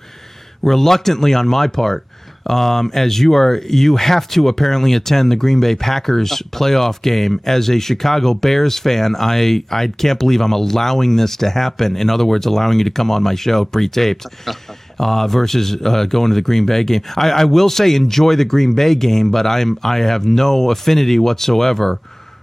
reluctantly on my part, um, as you are you have to apparently attend the Green Bay Packers playoff game. As a Chicago Bears fan, I I can't believe I'm allowing this to happen. In other words, allowing you to come on my show pre-taped. Uh, versus uh, going to the Green Bay game, I, I will say enjoy the Green Bay game, but I'm I have no affinity whatsoever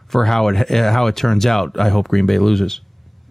for how it how it turns out. I hope Green Bay loses.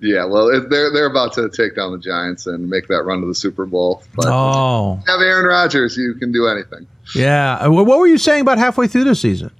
Yeah, well, they're they're about to take down the Giants and make that run to the Super Bowl. But oh, have Aaron Rodgers, you can do anything. Yeah. Uh, what were you saying about halfway through the season?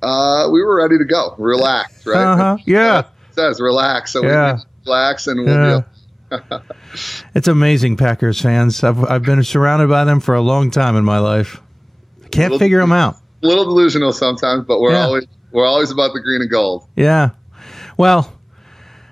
Uh, we were ready to go, relax, right? Uh-huh. Yeah. It says relax, so yeah. we relax and we'll yeah. it's amazing, Packers fans. I've I've been surrounded by them for a long time in my life. I can't little, figure them out. A little delusional sometimes, but we're yeah. always we're always about the green and gold. Yeah. Well,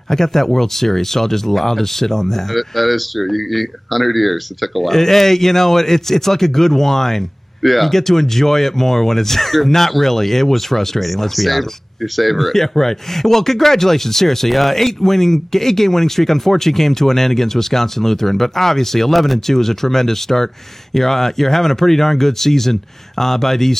I got that World Series, so I'll just I'll just sit on that. that is true. You, you, Hundred years. It took a while. Hey, you know what It's it's like a good wine. Yeah. You get to enjoy it more when it's not really. It was frustrating. Let's be Savor- honest. You savor it. Yeah, right. Well, congratulations. Seriously, uh, eight winning, eight game winning streak. Unfortunately, came to an end against Wisconsin Lutheran, but obviously, eleven and two is a tremendous start. You're uh, you're having a pretty darn good season uh, by these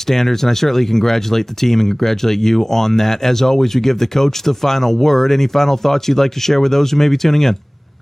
standards, and I certainly congratulate the team and congratulate you on that. As always, we give the coach the final word. Any final thoughts you'd like to share with those who may be tuning in?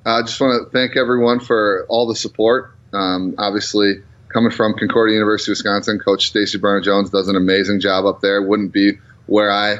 I just want to thank everyone for all the support. Um, obviously, coming from Concordia University, Wisconsin, Coach Stacy Burner Jones does an amazing job up there. Wouldn't be where I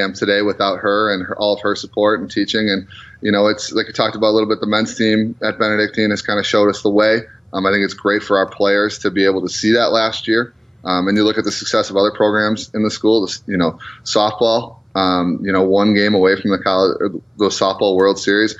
am today without her and her, all of her support and teaching. And you know, it's like we talked about a little bit. The men's team at Benedictine has kind of showed us the way. Um, I think it's great for our players to be able to see that last year. Um, and you look at the success of other programs in the school. You know, softball. Um, you know, one game away from the college, the softball World Series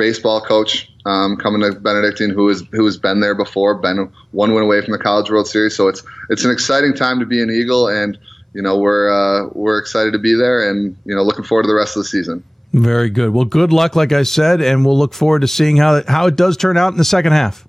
baseball coach um, coming to Benedictine, who is who has been there before, been one win away from the College World Series. So it's it's an exciting time to be an Eagle, and you know we're uh, we're excited to be there, and you know looking forward to the rest of the season. Very good. Well, good luck, like I said, and we'll look forward to seeing how how it does turn out in the second half.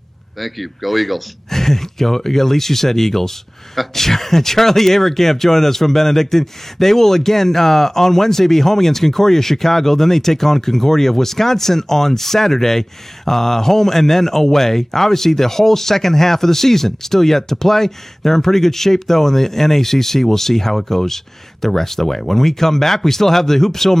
Thank you. Go Eagles. Go. At least you said Eagles. Charlie Avercamp joining us from Benedictine. They will again uh, on Wednesday be home against Concordia Chicago. Then they take on Concordia of Wisconsin on Saturday, uh, home and then away. Obviously, the whole second half of the season still yet to play. They're in pretty good shape though in the NACC. We'll see how it goes the rest of the way. When we come back, we still have the Hoopsville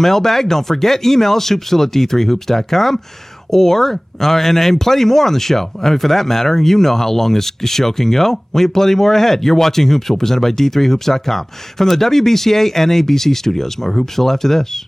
mailbag. Don't forget, email us hoopsville at d3hoops.com or uh, and, and plenty more on the show. I mean, for that matter, you know how long this show can go. We have plenty more ahead. You're watching Hoopsville, presented by D3Hoops.com from the WBCA and studios. More Hoopsville after this.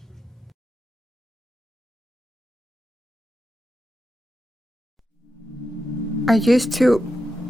I used to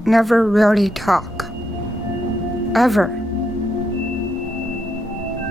never really talk. Ever.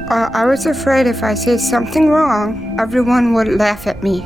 Uh, I was afraid if I said something wrong, everyone would laugh at me.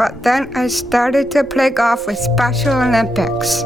But then I started to play golf with Special Olympics.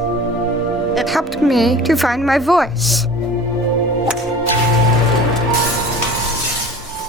It helped me to find my voice.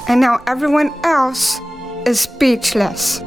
And now everyone else is speechless.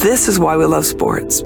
This is why we love sports.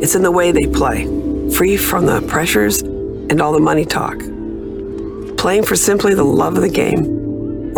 It's in the way they play, free from the pressures and all the money talk. Playing for simply the love of the game,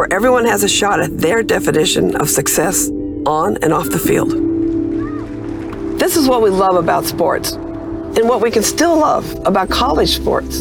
where everyone has a shot at their definition of success on and off the field. This is what we love about sports, and what we can still love about college sports.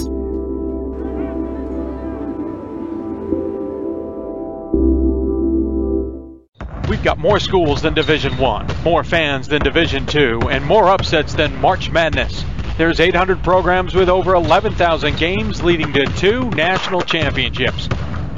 We've got more schools than Division 1, more fans than Division 2, and more upsets than March Madness. There's 800 programs with over 11,000 games leading to two national championships.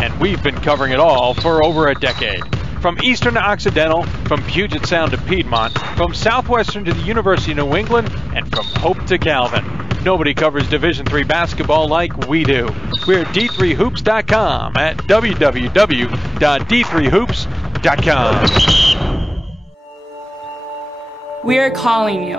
And we've been covering it all for over a decade. From Eastern to Occidental, from Puget Sound to Piedmont, from Southwestern to the University of New England, and from Hope to Calvin. Nobody covers Division III basketball like we do. We're at d3hoops.com at www.d3hoops.com. We are calling you,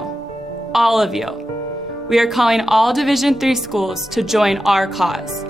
all of you. We are calling all Division III schools to join our cause.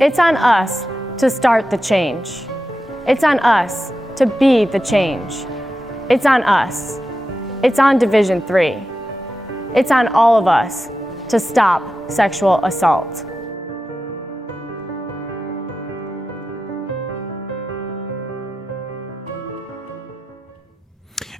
It's on us to start the change. It's on us to be the change. It's on us. It's on Division 3. It's on all of us to stop sexual assault.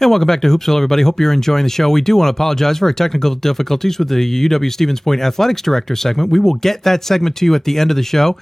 And welcome back to Hoopsville, everybody. Hope you're enjoying the show. We do want to apologize for our technical difficulties with the UW Stevens Point Athletics Director segment. We will get that segment to you at the end of the show.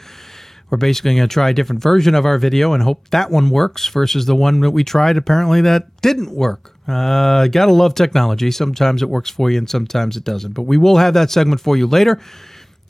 We're basically going to try a different version of our video and hope that one works versus the one that we tried apparently that didn't work. Uh, gotta love technology. Sometimes it works for you and sometimes it doesn't. But we will have that segment for you later.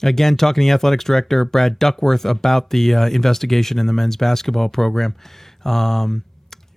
Again, talking to the athletics director, Brad Duckworth, about the uh, investigation in the men's basketball program. Um,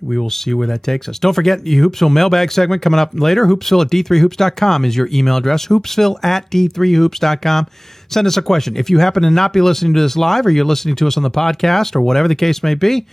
we will see where that takes us. Don't forget the Hoopsville mailbag segment coming up later. Hoopsville at d3hoops.com is your email address. Hoopsville at d3hoops.com. Send us a question. If you happen to not be listening to this live or you're listening to us on the podcast or whatever the case may be,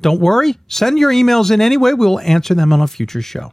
don't worry. Send your emails in anyway. We'll answer them on a future show.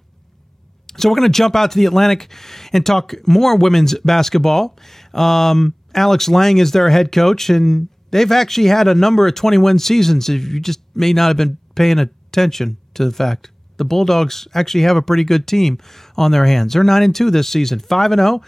So we're going to jump out to the Atlantic and talk more women's basketball. Um, Alex Lang is their head coach, and they've actually had a number of 21 seasons. If you just may not have been paying attention to the fact The Bulldogs actually have a pretty good team on their hands. They're 9 and 2 this season, 5 and 0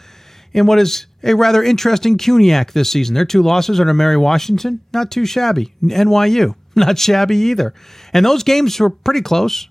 in what is a rather interesting CUNYAC this season. Their two losses are to Mary Washington, not too shabby. NYU, not shabby either. And those games were pretty close.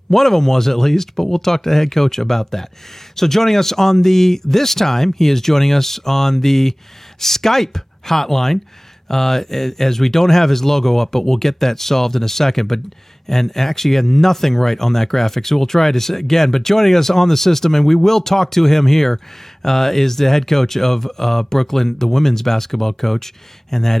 One of them was at least, but we'll talk to the head coach about that. So joining us on the this time, he is joining us on the Skype hotline. Uh, as we don't have his logo up, but we'll get that solved in a second. But and actually had nothing right on that graphic, so we'll try it again. But joining us on the system, and we will talk to him here, uh, is the head coach of uh, Brooklyn, the women's basketball coach, and that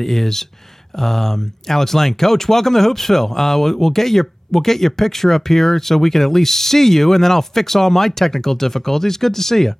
is um, Alex Lang. Coach, welcome to Hoopsville. Uh, we'll, we'll get your we'll get your picture up here so we can at least see you, and then I'll fix all my technical difficulties. Good to see you.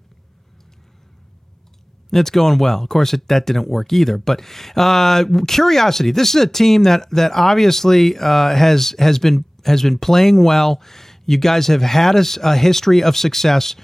It's going well. Of course, it, that didn't work either. But uh, curiosity. This is a team that that obviously uh, has has been has been playing well. You guys have had a, a history of success.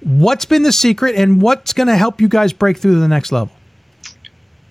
What's been the secret, and what's going to help you guys break through to the next level?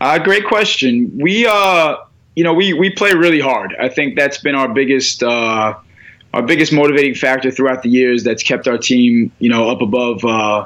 Uh, great question. We, uh, you know, we we play really hard. I think that's been our biggest uh, our biggest motivating factor throughout the years. That's kept our team, you know, up above uh,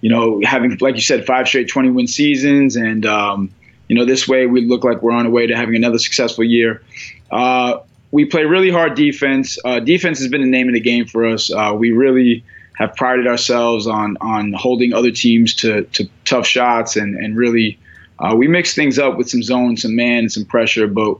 you know, having like you said, five straight 20 win seasons, and um, you know, this way we look like we're on our way to having another successful year. Uh, we play really hard defense. Uh, defense has been the name of the game for us. Uh, we really have prided ourselves on on holding other teams to, to tough shots, and and really uh, we mix things up with some zone, some man, and some pressure. But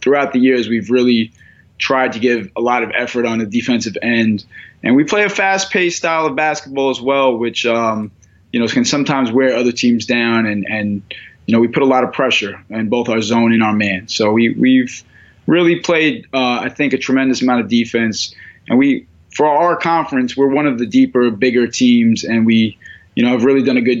throughout the years, we've really tried to give a lot of effort on the defensive end and we play a fast-paced style of basketball as well, which um, you know can sometimes wear other teams down, and and you know we put a lot of pressure in both our zone and our man. So we we've really played, uh, I think, a tremendous amount of defense, and we for our conference we're one of the deeper, bigger teams, and we you know have really done a good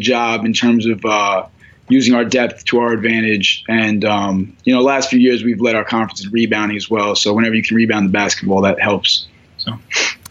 job in terms of. Uh, using our depth to our advantage. And, um, you know, last few years we've led our conference in rebounding as well. So whenever you can rebound the basketball, that helps. So.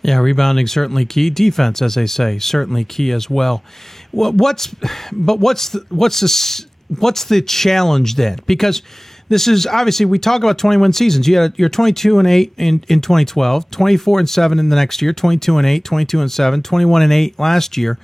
Yeah, rebounding certainly key. Defense, as they say, certainly key as well. What's but what's the, what's the what's the challenge then? Because this is obviously we talk about 21 seasons. You had you're 22 and 8 in, in 2012, 24 and 7 in the next year, 22 and 8, 22 and 7, 21 and 8 last year.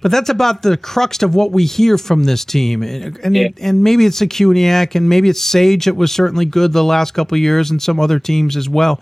But that's about the crux of what we hear from this team, and and, yeah. and maybe it's a CUNYAC, and maybe it's Sage that was certainly good the last couple years, and some other teams as well.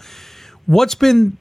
What's been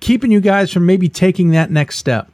keeping you guys from maybe taking that next step?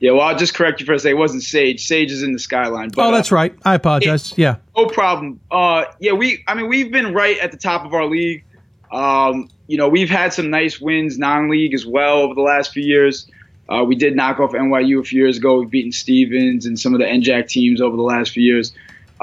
Yeah, well, I'll just correct you for a second. It wasn't Sage. Sage is in the skyline. But, oh, that's uh, right. I apologize. It, yeah. No problem. Uh, yeah, we. I mean, we've been right at the top of our league. Um, you know, we've had some nice wins non-league as well over the last few years. Uh, we did knock off NYU a few years ago. We've beaten Stevens and some of the NJAC teams over the last few years.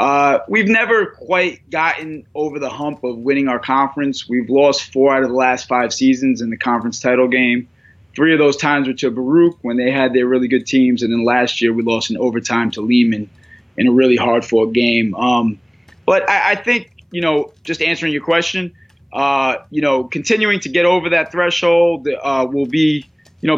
Uh, we've never quite gotten over the hump of winning our conference. We've lost four out of the last five seasons in the conference title game. Three of those times were to Baruch when they had their really good teams, and then last year we lost in overtime to Lehman in a really hard fought game. Um, but I, I, think you know, just answering your question, uh, you know, continuing to get over that threshold uh, will be, you know,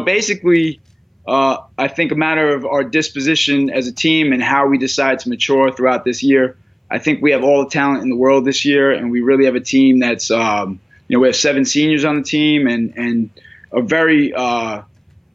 basically uh, I think a matter of our disposition as a team and how we decide to mature throughout this year. I think we have all the talent in the world this year, and we really have a team that's, um, you know, we have seven seniors on the team and and a very uh,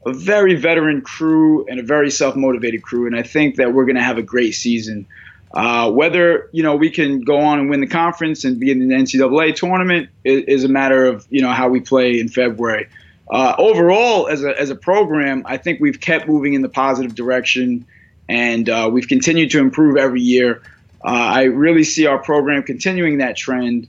a very veteran crew and a very self motivated crew, and I think that we're going to have a great season. Uh, whether you know we can go on and win the conference and be in the NCAA tournament is, is a matter of you know how we play in February uh, overall, as a, as a program, I think we've kept moving in the positive direction and uh, we've continued to improve every year. Uh, I really see our program continuing that trend.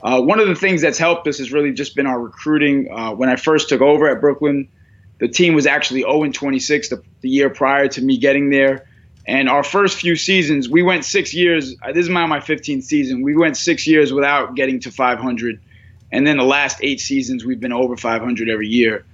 Uh, one of the things that's helped us has really just been our recruiting. Uh, when I first took over at Brooklyn, the team was actually 0 26 the, the year prior to me getting there. And our first few seasons, we went six years. This is my, my 15th season. We went six years without getting to 500. And then the last eight seasons, we've been over 500 every year.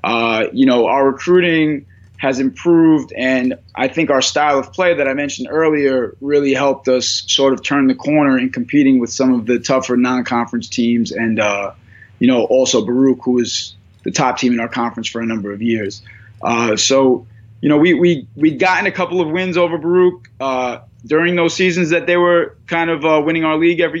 Uh, you know, our recruiting has improved, and I think our style of play that I mentioned earlier really helped us sort of turn the corner in competing with some of the tougher non-conference teams, and uh, you know, also Baruch, who was the top team in our conference for a number of years. Uh, so, you know, we we we'd gotten a couple of wins over Baruch uh, during those seasons that they were kind of uh, winning our league every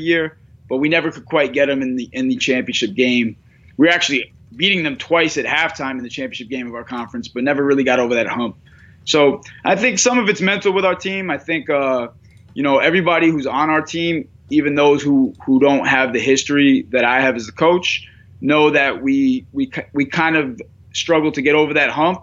year but we never could quite get them in the in the championship game. We were actually beating them twice at halftime in the championship game of our conference, but never really got over that hump. So I think some of it's mental with our team. I think uh, you know everybody who's on our team, even those who who don't have the history that I have as a coach, know that we we we kind of struggle to get over that hump,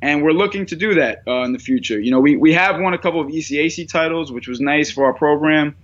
and we're looking to do that uh, in the future. You know, we we have won a couple of ECAC titles, which was nice for our program.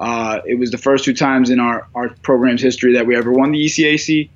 Uh, it was the first two times in our, our program's history that we ever won the ECAC.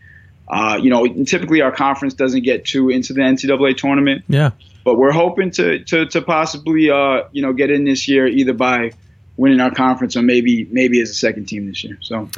Uh, you know, typically our conference doesn't get too into the NCAA tournament. Yeah. But we're hoping to to, to possibly uh, you know get in this year either by winning our conference or maybe maybe as a second team this year. So,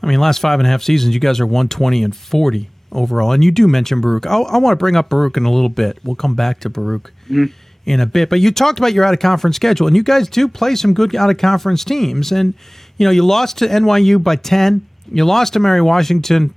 I mean, last five and a half seasons, you guys are one twenty and forty overall, and you do mention Baruch. I, I want to bring up Baruch in a little bit. We'll come back to Baruch. Mm-hmm in a bit. But you talked about your out of conference schedule, and you guys do play some good out of conference teams. And you know, you lost to NYU by ten. You lost to Mary Washington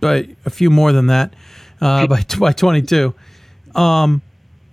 by a few more than that, uh, by by twenty two. Um,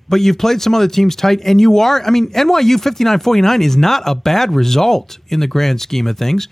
but you've played some other teams tight, and you are. I mean, NYU 59-49 is not a bad result in the grand scheme of things.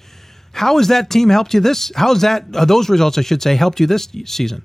How has that team helped you this? How has that uh, those results, I should say, helped you this season?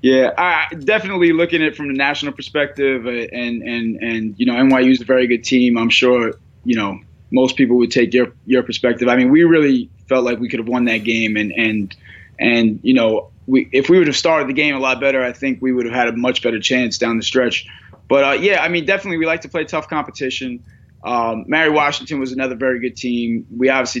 Yeah, I definitely looking at it from the national perspective, uh, and and and you know NYU is a very good team. I'm sure you know most people would take your your perspective. I mean, we really felt like we could have won that game, and and and you know we if we would have started the game a lot better, I think we would have had a much better chance down the stretch. But uh, yeah, I mean, definitely we like to play tough competition. Um, Mary Washington was another very good team. We obviously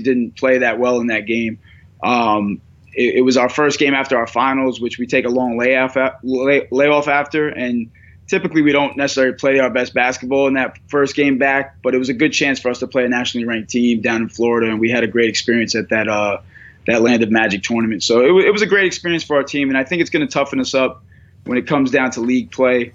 didn't play that well in that game. Um, it, it, was our first game after our finals, which we take a long layoff lay, layoff after, and typically we don't necessarily play our best basketball in that first game back. But it was a good chance for us to play a nationally ranked team down in Florida, and we had a great experience at that uh, that Land of Magic tournament. So it, it was a great experience for our team, and I think it's going to toughen us up when it comes down to league play.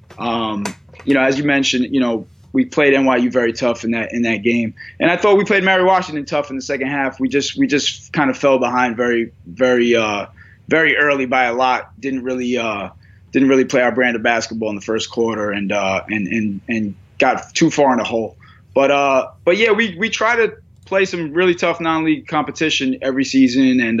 Um, you know, as you mentioned, you know, we played NYU very tough in that in that game, and I thought we played Mary Washington tough in the second half. We just we just kind of fell behind very very uh, very early by a lot. Didn't really uh, didn't really play our brand of basketball in the first quarter, and uh, and and and got too far in the hole. But uh, but yeah, we we try to play some really tough non-league competition every season, and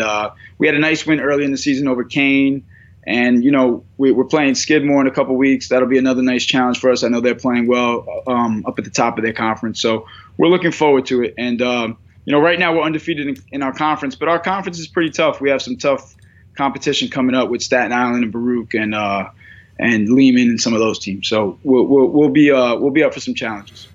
uh, we had a nice win early in the season over Kean. And you know we, are playing Skidmore in a couple weeks. That'll be another nice challenge for us. I know they're playing well um, up at the top of their conference, so we're looking forward to it. And um, you know, right now we're undefeated in, in, our conference, but our conference is pretty tough. We have some tough competition coming up with Staten Island and Baruch and uh, and Lehman and some of those teams. So we'll, we'll, we'll be uh, we'll be up for some challenges.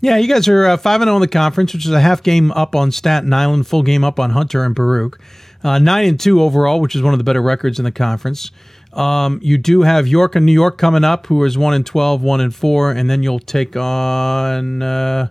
Yeah, you guys are uh, five and zero oh in the conference, which is a half game up on Staten Island, full game up on Hunter and Baruch. Uh, nine and two overall, which is one of the better records in the conference. Um, you do have York and New York coming up, who is one and 12, one and four, and then you'll take on uh,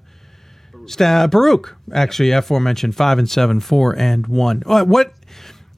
Sta- Baruch, actually aforementioned five and seven, four and one. What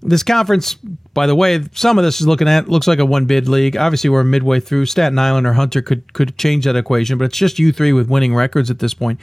this conference, by the way, some of this is looking at looks like a one bid league. Obviously, we're midway through. Staten Island or Hunter could could change that equation, but it's just you three with winning records at this point.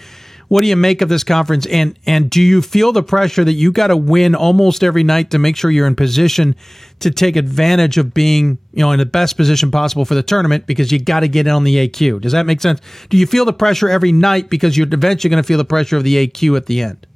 What do you make of this conference? And and do you feel the pressure that you got to win almost every night to make sure you're in position to take advantage of being you know in the best position possible for the tournament because you got to get in on the AQ? Does that make sense? Do you feel the pressure every night because you're eventually going to feel the pressure of the AQ at the end?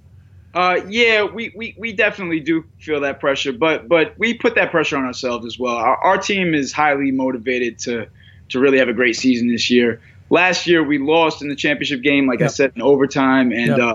Uh, yeah, we, we, we definitely do feel that pressure, but but we put that pressure on ourselves as well. Our, our team is highly motivated to to really have a great season this year last year we lost in the championship game, like yep. I said, in overtime, and yep. uh,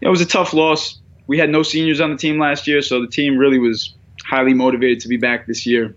it was a tough loss. We had no seniors on the team last year, so the team really was highly motivated to be back this year,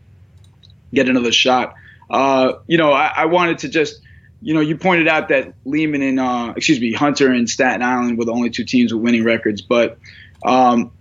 get another shot. Uh, you know, I, I, wanted to just, you know, you pointed out that Lehman and, uh, excuse me, Hunter and Staten Island were the only two teams with winning records, but um,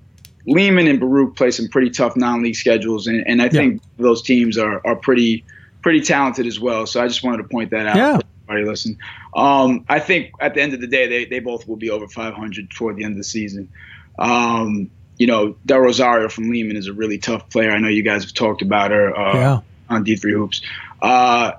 Lehman and Baruch play some pretty tough non-league schedules, and, and I think those teams are are pretty pretty talented as well. So I just wanted to point that out. Yeah everybody listen. Um, I think at the end of the day, they, they both will be over 500 toward the end of the season. Um, you know, Del Rosario from Lehman is a really tough player. I know you guys have talked about her uh, yeah. on D3 Hoops. Uh,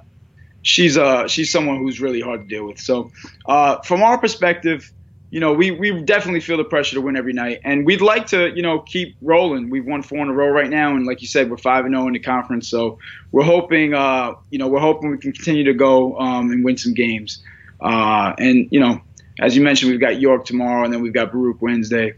she's uh, she's someone who's really hard to deal with. So, uh, from our perspective, you know, we, we definitely feel the pressure to win every night, and we'd like to, you know, keep rolling. We've won four in a row right now, and like you said, we're five and zero oh in the conference. So we're hoping, uh, you know, we're hoping we can continue to go um, and win some games. Uh, and you know, as you mentioned, we've got York tomorrow, and then we've got Baruch Wednesday.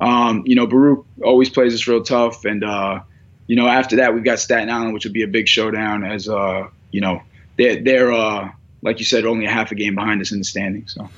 Um, you know, Baruch always plays us real tough, and uh, you know, after that we've got Staten Island, which would be a big showdown. As uh, you know, they're they're uh, like you said, only a half a game behind us in the standings. So.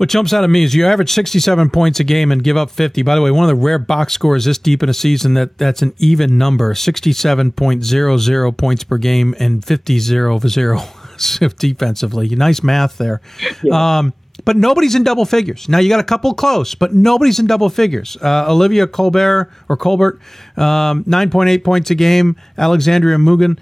What jumps out at me is you average 67 points a game and give up 50. By the way, one of the rare box scores this deep in a season that that's an even number 67.00 points per game and 50 0 0 defensively. Nice math there. Yeah. Um, but nobody's in double figures. Now you got a couple close, but nobody's in double figures. Uh, Olivia Colbert or Colbert, um, 9.8 points a game. Alexandria Mugen,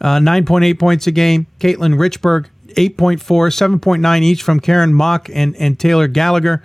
uh, 9.8 points a game. Caitlin Richburg, 8.4, 7.9 each from Karen Mock and, and Taylor Gallagher.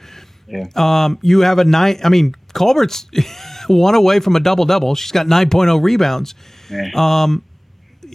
Yeah. Um, you have a nine. I mean, Colbert's one away from a double double. She's got 9.0 rebounds. Yeah. Um,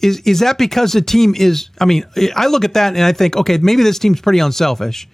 is is that because the team is? I mean, I look at that and I think, okay, maybe this team's pretty unselfish.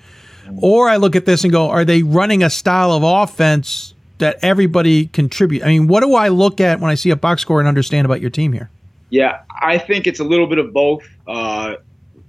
Or I look at this and go, are they running a style of offense that everybody contribute? I mean, what do I look at when I see a box score and understand about your team here? Yeah, I think it's a little bit of both. Uh,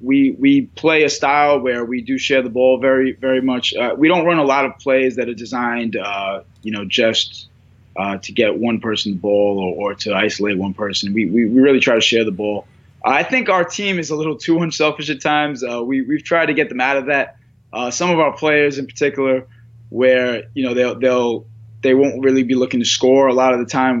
we we play a style where we do share the ball very very much. Uh, we don't run a lot of plays that are designed, uh, you know, just uh, to get one person the ball or, or to isolate one person. We, we, we really try to share the ball. I think our team is a little too unselfish at times. Uh, we we've tried to get them out of that. Uh, some of our players, in particular, where you know they'll they'll they won't really be looking to score a lot of the time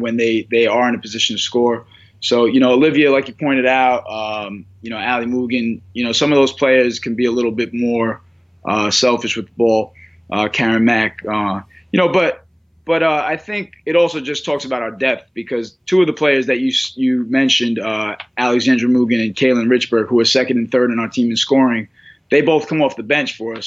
when they they are in a position to score. So, you know, Olivia, like you pointed out, um, you know, Ali Mugen, you know, some of those players can be a little bit more uh, selfish with the ball. Uh, Karen Mack, uh, you know, but but uh, I think it also just talks about our depth because two of the players that you you mentioned, uh, Alexandra Mugen and Kaylin Richburg, who are second and third in our team in scoring, they both come off the bench for us.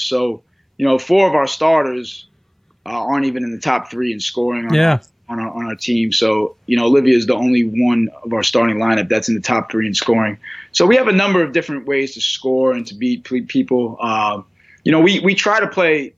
So, you know, four of our starters uh, aren't even in the top three in scoring. yeah on our on our team. So you know, Olivia is the only one of our starting lineup that's in the top three in scoring. So we have a number of different ways to score and to beat people. Uh, you know, we we try to play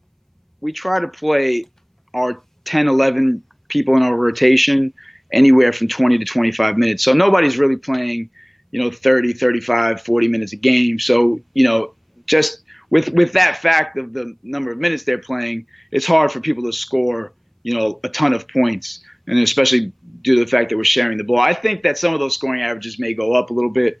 we try to play our 10, 11 people in our rotation anywhere from 20 to 25 minutes. So nobody's really playing, you know, 30, 35, 40 minutes a game. So, you know, just with with that fact of the number of minutes they're playing, it's hard for people to score you know, a ton of points, and especially due to the fact that we're sharing the ball. I think that some of those scoring averages may go up a little bit.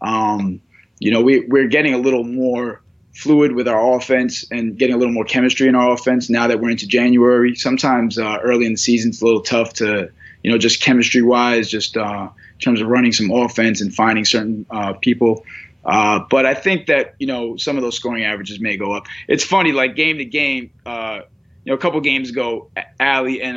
Um, you know, we, we're getting a little more fluid with our offense and getting a little more chemistry in our offense now that we're into January. Sometimes uh, early in the season it's a little tough to, you know, just chemistry wise, just uh, in terms of running some offense and finding certain uh, people. Uh, but I think that you know some of those scoring averages may go up. It's funny, like game to game, uh, you know, a couple games ago, Ali and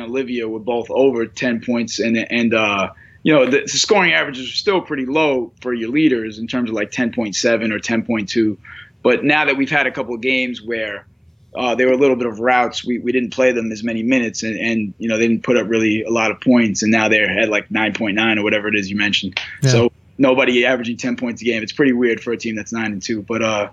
Olivia were both over 10 points, and and uh, you know the, the, scoring averages are still pretty low for your leaders in terms of like 10.7 or 10.2. But now that we've had a couple of games where uh, they were a little bit of routs, we, we didn't play them as many minutes, and, and you know they didn't put up really a lot of points, and now they're at like 9.9 or whatever it is you mentioned. Yeah. So nobody averaging 10 points a game. It's pretty weird for a team that's nine and two, but uh,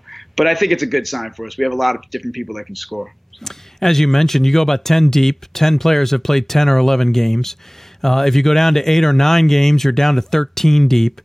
but I think it's a good sign for us. We have a lot of different people that can score. As you mentioned, you go about 10 deep. 10 players have played 10 or 11 games. Uh, if you go down to eight or nine games, you're down to 13 deep.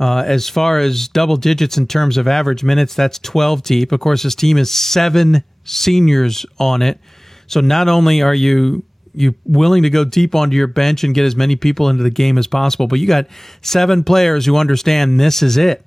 Uh, as far as double digits in terms of average minutes, that's 12 deep. Of course, this team is seven seniors on it. So not only are you you willing to go deep onto your bench and get as many people into the game as possible, but you got seven players who understand this is it.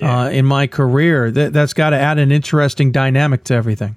Yeah. Uh, in my career, that that's got to add an interesting dynamic to everything.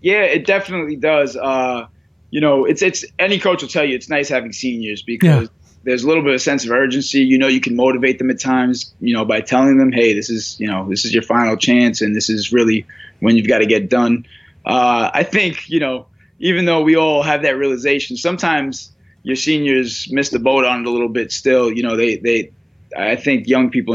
Yeah, it definitely does. Uh, you know, it's it's any coach will tell you it's nice having seniors because yeah. there's a little bit of sense of urgency. You know, you can motivate them at times. You know, by telling them, hey, this is you know this is your final chance, and this is really when you've got to get done. Uh, I think you know, even though we all have that realization, sometimes your seniors miss the boat on it a little bit. Still, you know, they they I think young people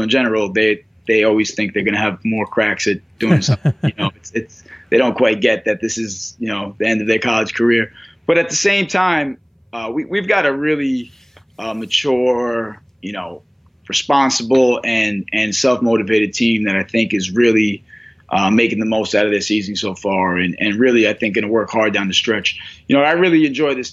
in general they they always think they're going to have more cracks at doing something. you know, it's it's they don't quite get that this is you know the end of their college career. But at the same time, uh, we we've got a really uh, mature, you know, responsible and and self motivated team that I think is really uh, making the most out of their season so far, and, and really, I think, going to work hard down the stretch. You know, I really enjoy this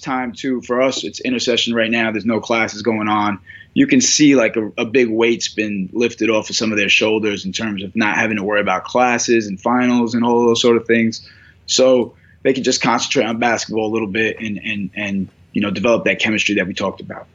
time too. For us, it's intersession right now. There's no classes going on. You can see like a, a big weight's been lifted off of some of their shoulders in terms of not having to worry about classes and finals and all those sort of things. So they can just concentrate on basketball a little bit and and and you know develop that chemistry that we talked about.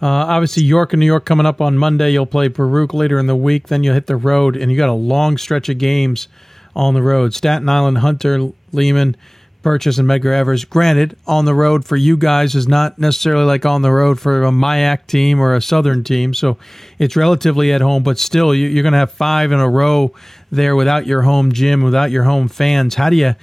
Uh, obviously, York and New York coming up on Monday. You'll play Baruch later in the week. Then you'll hit the road, and you got a long stretch of games on the road. Staten Island, Hunter, Lehman, Purchase, and Medgar Evers. Granted, on the road for you guys is not necessarily like on the road for a MIAC team or a Southern team, so it's relatively at home. But still, you're going to have five in a row there without your home gym, without your home fans. How do you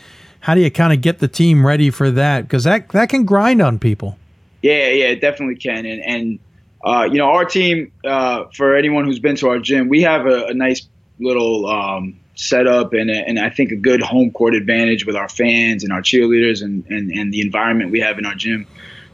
how do you kind of get the team ready for that? Because that that can grind on people. Yeah, yeah, it definitely can. And and uh, you know, our team, uh, for anyone who's been to our gym, we have a, a nice little um, setup and, and I think a good home court advantage with our fans and our cheerleaders and, and, and the environment we have in our gym.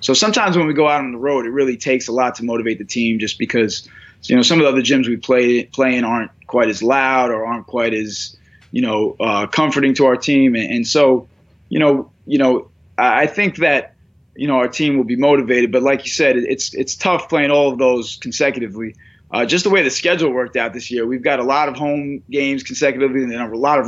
So sometimes when we go out on the road, it really takes a lot to motivate the team just because, you know, some of the other gyms we play, play in aren't quite as loud or aren't quite as, you know, uh, comforting to our team. And, and so, you know, you know, I think that you know our team will be motivated. But like you said, it's it's tough playing all of those consecutively. Uh, just the way the schedule worked out this year, we've got a lot of home games consecutively, and then a lot of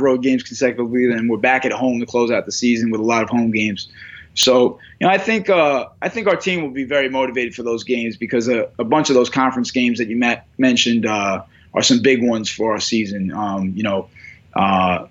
road games consecutively. Then we're back at home to close out the season with a lot of home games. So, you know, I think uh, I think our team will be very motivated for those games because a, a bunch of those conference games that you met, mentioned uh, are some big ones for our season. Um, you know, uh,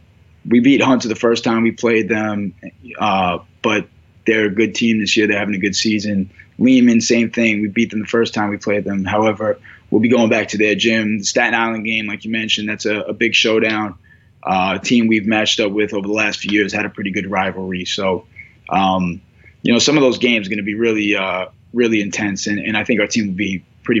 we beat Hunter the first time we played them, uh, but they're a good team this year. They're having a good season. Lehman, same thing. We beat them the first time we played them. However, we'll be going back to their gym. The Staten Island game, like you mentioned, that's a, a big showdown. Uh, team we've matched up with over the last few years had a pretty good rivalry. So, um, you know, some of those games are going to be really, uh, really intense, and, and I think our team will be pretty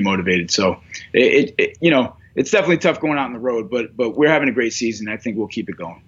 motivated. So, it, it, you know, it's definitely tough going out on the road, but but we're having a great season. I think we'll keep it going.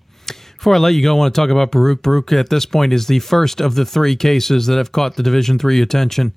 Before I let you go, I want to talk about Baruch. Baruch at this point is the first of the three cases that have caught the Division Three attention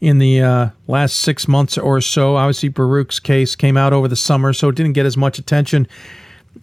in the uh, last six months or so. Obviously, Baruch's case came out over the summer, so it didn't get as much attention.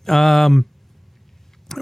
Um,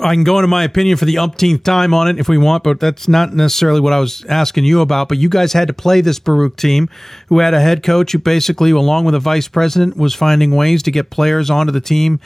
I can go into my opinion for the umpteenth time on it if we want, but that's not necessarily what I was asking you about. But you guys had to play this Baruch team who had a head coach who basically, along with a vice president, was finding ways to get players onto the team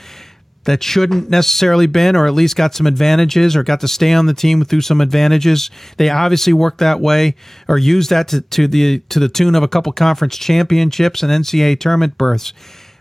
that shouldn't necessarily been, or at least got some advantages, or got to stay on the team through some advantages. They obviously worked that way, or used that to, to the to the tune of a couple conference championships and NCAA tournament berths.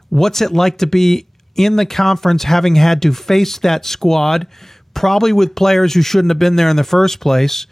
What's it like to be in the conference, having had to face that squad, probably with players who shouldn't have been there in the first place?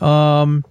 Um,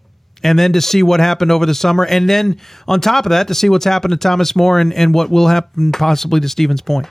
and then to see what happened over the summer, and then on top of that, to see what's happened to Thomas More and, and what will happen possibly to Stevens Point.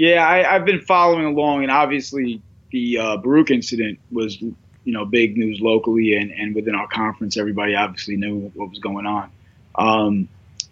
Yeah, I, have been following along, and obviously the uh, Baruch incident was, you know, big news locally and, and within our conference. Everybody obviously knew what was going on. Um,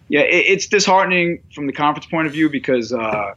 yeah, it, it's disheartening from the conference point of view because, uh,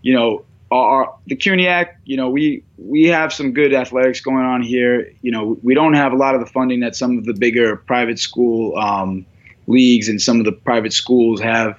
you know, our, the CUNYAC, you know, we we have some good athletics going on here. You know, we don't have a lot of the funding that some of the bigger private school um, leagues and some of the private schools have.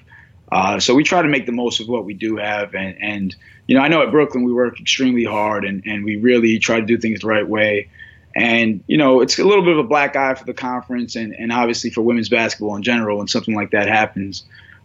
Uh, so we try to make the most of what we do have. And, and, you know, I know at Brooklyn we work extremely hard and, and we really try to do things the right way. And, you know, it's a little bit of a black eye for the conference and, and obviously for women's basketball in general when something like that happens.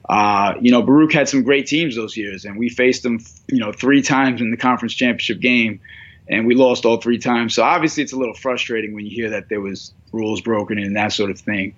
Uh, you know, Baruch had some great teams those years, and we faced them, you know, three times in the conference championship game, and we lost all three times. So obviously, it's a little frustrating when you hear that there was rules broken and that sort of thing.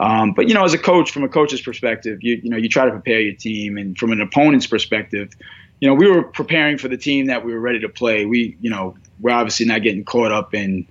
Um, but you know, as a coach, from a coach's perspective, you you know you try to prepare your team, and from an opponent's perspective, you know we were preparing for the team that we were ready to play. We you know we're obviously not getting caught up in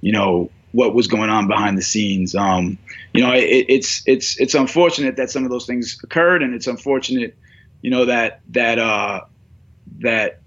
you know what was going on behind the scenes. Um, you know, it, it's it's it's unfortunate that some of those things occurred, and it's unfortunate, you know, that that uh, that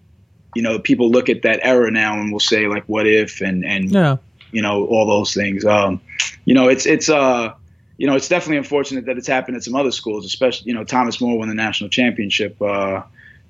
you know people look at that error now and will say like, what if, and and yeah. you know all those things. Um, you know, it's it's uh you know, it's definitely unfortunate that it's happened at some other schools, especially, you know, Thomas More won the national championship. Uh,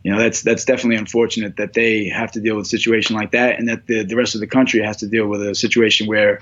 you know, that's that's definitely unfortunate that they have to deal with a situation like that, and that the the rest of the country has to deal with a situation where,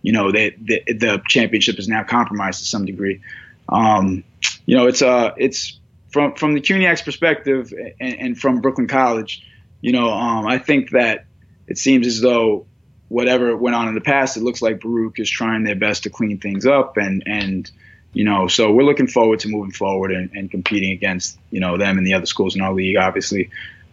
you know, they, the the championship is now compromised to some degree. Um, you know, it's uh, it's from from the CUNYAC's perspective and, and from Brooklyn College. You know, um, I think that it seems as though whatever went on in the past, it looks like Baruch is trying their best to clean things up and and you know, so we're looking forward to moving forward and, and competing against you know them and the other schools in our league. Obviously,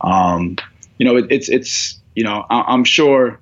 um, you know, it, it's it's you know, I, am sure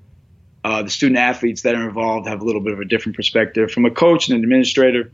uh, the student athletes that are involved have a little bit of a different perspective from a coach and an administrator.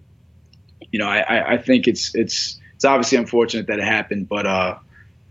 you know, I, I think it's it's it's obviously unfortunate that it happened, but uh,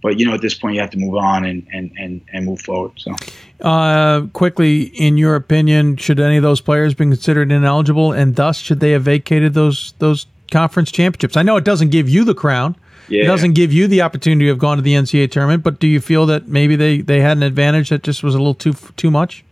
but you know, at this point, you have to move on and and and, and move forward. So, uh, quickly, in your opinion, should any of those players be considered ineligible, and thus should they have vacated those those conference championships? I know it doesn't give you the crown. Yeah. It doesn't give you the opportunity to have gone to the NCAA tournament, but do you feel that maybe they, they had an advantage that just was a little too too much?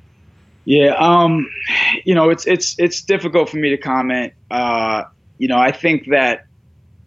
Yeah, um, you know, it's it's it's difficult for me to comment. Uh, you know, I think that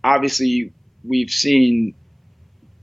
obviously we've seen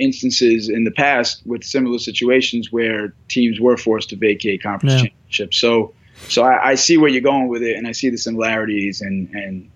instances in the past with similar situations where teams were forced to vacate conference Yeah. championships. So, so I, I see where you're going with it, and I see the similarities, and and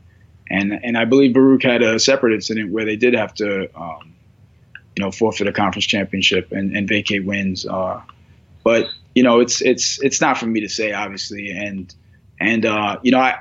and and I believe Baruch had a separate incident where they did have to, um, you know, forfeit a conference championship and, and vacate wins. Uh, but you know, it's it's it's not for me to say, obviously, and and uh, you know, I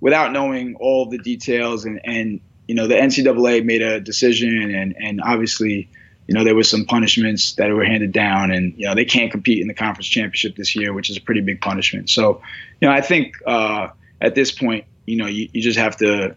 without knowing all the details and and you know, the NCAA made a decision, and and obviously. You know, there was some punishments that were handed down, and you know they can't compete in the conference championship this year, which is a pretty big punishment. So, you know, I think uh, at this point, you know, you, you just have to,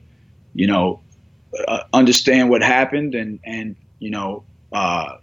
you know, uh, understand what happened, and and you know, uh,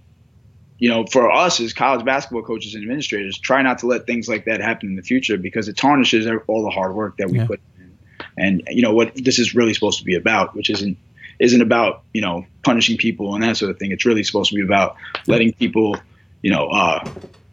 you know, for us as college basketball coaches and administrators, try not to let things like that happen in the future because it tarnishes all the hard work that we Yeah. put in. And you know what this is really supposed to be about, which isn't isn't about you know punishing people and that sort of thing. It's really supposed to be about letting people, you know, uh,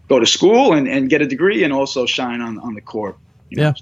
go to school and, and get a degree and also shine on on the court. Yeah.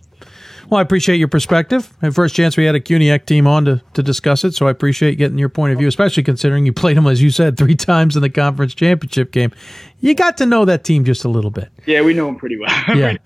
Well, I appreciate your perspective. And first chance we had a CUNYAC team on to, to discuss it, so I appreciate getting your point of view, especially considering you played them, as you said, three times in the conference championship game. You got to know that team just a little bit. Yeah, we know them pretty well. Yeah.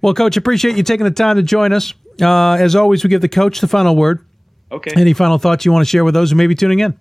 Well, Coach, appreciate you taking the time to join us. Uh, as always, we give the coach the final word. Okay. Any final thoughts you want to share with those who may be tuning in?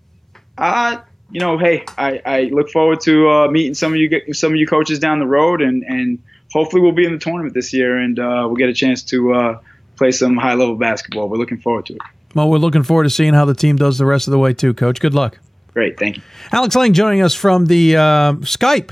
Uh, you know, hey, I, I look forward to uh, meeting some of you some of you coaches down the road, and and hopefully we'll be in the tournament this year, and uh, we'll get a chance to uh, play some high level basketball. We're looking forward to it. Well, we're looking forward to seeing how the team does the rest of the way, too, Coach. Good luck. Great, thank you. Alex Lang joining us from the uh, Skype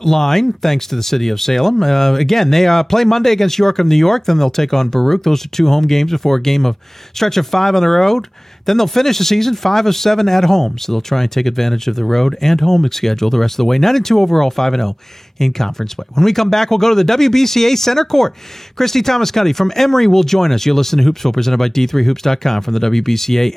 line, thanks to the city of Salem. Uh, again, they uh, play Monday against York of New York. Then they'll take on Baruch. Those are two home games before a game of stretch of five on the road. Then they'll finish the season five of seven at home. So they'll try and take advantage of the road and home schedule the rest of the way. Nine and two overall, five and zero in conference play. When we come back, we'll go to the WBCA Center Court. Christy Thomaskutty from Emory will join us. You'll listen to Hoopsville presented by D3Hoops.com from the WBCA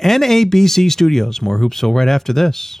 NABC studios. More Hoopsville right after this.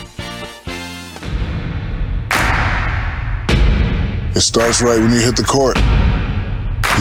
It starts right when you hit the court.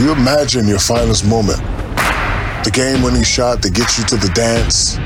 You imagine your finest moment. The game winning shot that gets you to the dance,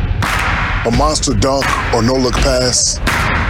a monster dunk or no look pass,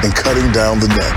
and cutting down the net.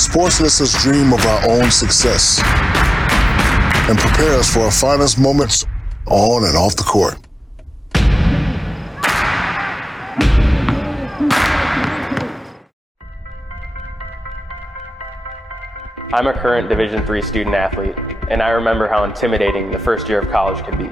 Sports lets us dream of our own success and prepare us for our finest moments on and off the court. I'm a current Division III student athlete, and I remember how intimidating the first year of college can be.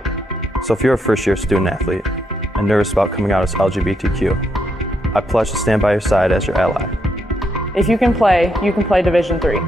So if you're a first year student athlete and nervous about coming out as LGBTQ, I pledge to stand by your side as your ally. If you can play, you can play Division three.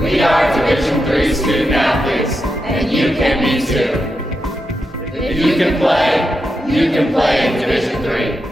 We are Division III student athletes, and you can be too. If you can play, you can play in Division III.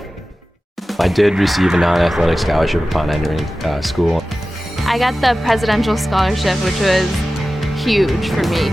I did receive a non-athletic scholarship upon entering uh, school. I got the presidential scholarship, which was huge for me.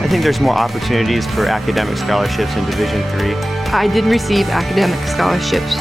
I think there's more opportunities for academic scholarships in Division three. I did receive academic scholarships.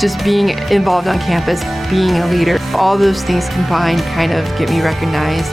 Just being involved on campus, being a leader, all those things combined kind of get me recognized.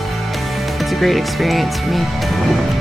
It's a great experience for me.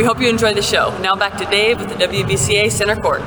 We hope you enjoy the show. Now back to Dave with the WBCA Center Court.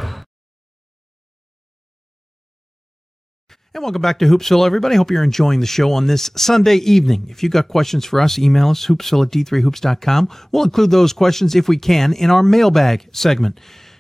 And welcome back to Hoopsville, everybody. Hope you're enjoying the show on this Sunday evening. If you've got questions for us, email us, hoopsville at d3hoops.com. We'll include those questions, if we can, in our mailbag segment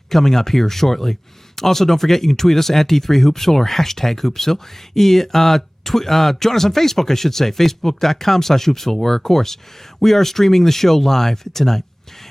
coming up here shortly. Also, don't forget you can tweet us at D3Hoopsville or hashtag Hoopsville. Uh, tw- uh, join us on Facebook, I should say, facebook.com slash Hoopsville, where, of course, we are streaming the show live tonight.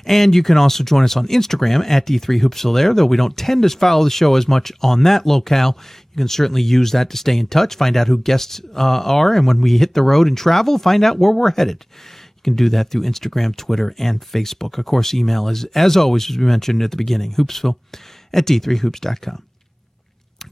And you can also join us on Instagram at D3Hoopsville there, though we don't tend to follow the show as much on that locale. You can certainly use that to stay in touch, find out who guests uh, are, and when we hit the road and travel, find out where we're headed. You can do that through Instagram, Twitter, and Facebook. Of course, email is, as always, as we mentioned at the beginning, hoopsville at d3hoops.com.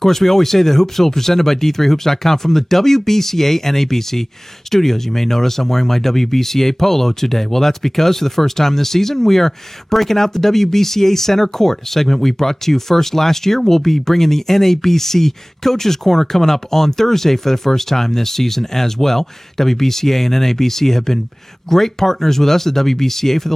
Course, we always say that Hoopsville presented by D3Hoops.com from the WBCA NABC studios. You may notice I'm wearing my WBCA polo today. Well, that's because for the first time this season, we are breaking out the WBCA Center Court, segment we brought to you first last year. We'll be bringing the NABC Coaches Corner coming up on Thursday for the first time this season as well. WBCA and NABC have been great partners with us, the WBCA, for the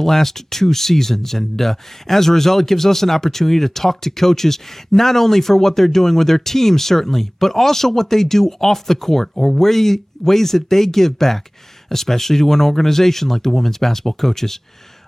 last two seasons. And uh, as a result, it gives us an opportunity to talk to coaches, not only for what they're doing with their team, certainly, but also what they do off the court or way, ways that they give back, especially to an organization like the Women's Basketball Coaches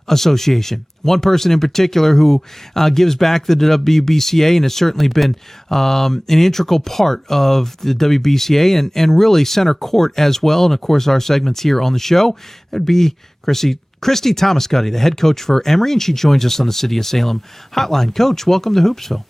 Association. One person in particular who uh, gives back to the WBCA and has certainly been um, an integral part of the WBCA and, and really center court as well. And of course, our segments here on the show, that'd be Chrissy. Christy Thomaskutty, the head coach for Emory, and she joins us on the City of Salem hotline. Coach, welcome to Hoopsville.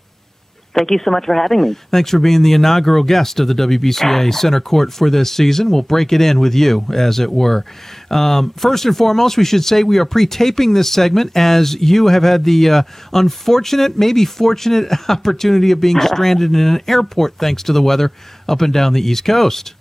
Thank you so much for having me. Thanks for being the inaugural guest of the WBCA Center Court for this season. We'll break it in with you, as it were. Um, first and foremost, we should say we are pre taping this segment as you have had the uh, unfortunate, maybe fortunate opportunity of being stranded in an airport thanks to the weather up and down the East Coast.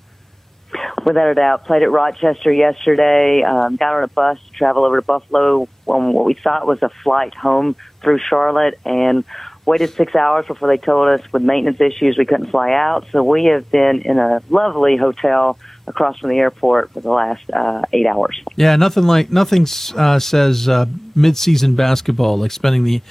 Without a doubt, played at Rochester yesterday. Um, got on a bus to travel over to Buffalo on what we thought was a flight home through Charlotte, and waited six hours before they told us with maintenance issues we couldn't fly out. So we have been in a lovely hotel across from the airport for the last uh, eight hours. Yeah, nothing like nothing uh, says uh, mid-season basketball like spending the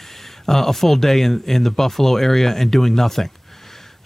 uh, a full day in in the Buffalo area and doing nothing.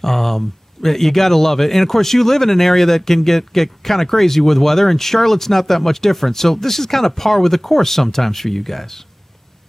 Um, you got to love it, and of course, you live in an area that can get get kind of crazy with weather, and Charlotte's not that much different. So this is kind of par with the course sometimes for you guys.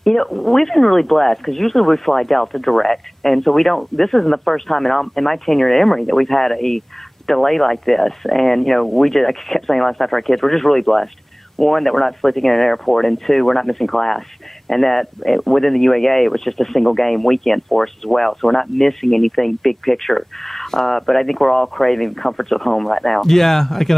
You know, we've been really blessed because usually we fly Delta direct, and so we don't. This isn't the first time in, in my tenure at Emory that we've had a delay like this. And you know, we just I kept saying last night to our kids, we're just really blessed. One, that we're not sleeping in an airport, and two, we're not missing class, and that it, within the UAA it was just a single game weekend for us as well. So we're not missing anything big picture. Uh, but I think we're all craving the comforts of home right now. Yeah, I can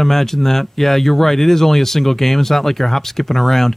imagine that. Yeah, you're right. It is only a single game. It's not like you're hop skipping around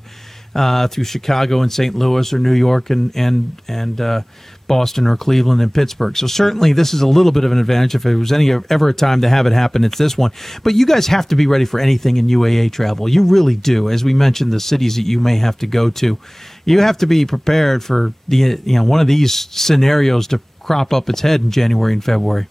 uh, through Chicago and St. Louis or New York and and and uh, Boston or Cleveland and Pittsburgh. So certainly this is a little bit of an advantage. If there was any ever a time to have it happen, it's this one. But you guys have to be ready for anything in UAA travel. You really do. As we mentioned, the cities that you may have to go to, you have to be prepared for the you know one of these scenarios to crop up its head in January and February.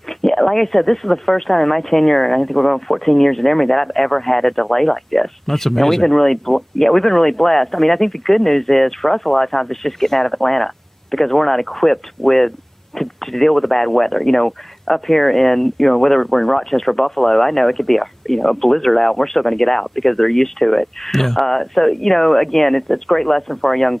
Yeah, like I said, this is the first time in my tenure, and I think we're going 14 years at Emory that I've ever had a delay like this. That's amazing. And we've been really, bl- yeah, we've been really blessed. I mean, I think the good news is for us, a lot of times it's just getting out of Atlanta because we're not equipped with to, to deal with the bad weather. You know, up here in you know whether we're in Rochester or Buffalo, I know it could be a you know a blizzard out. We're still going to get out because they're used to it. Uh, so you know, again, it's it's a great lesson for our young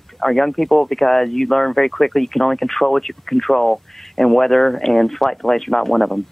our young people because you learn very quickly you can only control what you can control, and weather and flight delays are not one of them.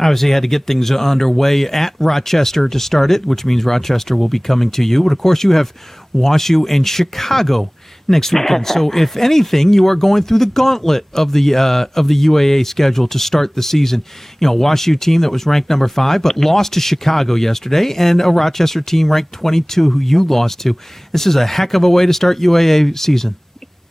Obviously, had to get things underway at Rochester to start it, which means Rochester will be coming to you. But of course, you have WashU and Chicago next weekend. so, if anything, you are going through the gauntlet of the uh, of the UAA schedule to start the season. You know, WashU team that was ranked number five, but lost to Chicago yesterday, and a Rochester team ranked 22 who you lost to. This is a heck of a way to start UAA season.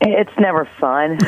It's never fun.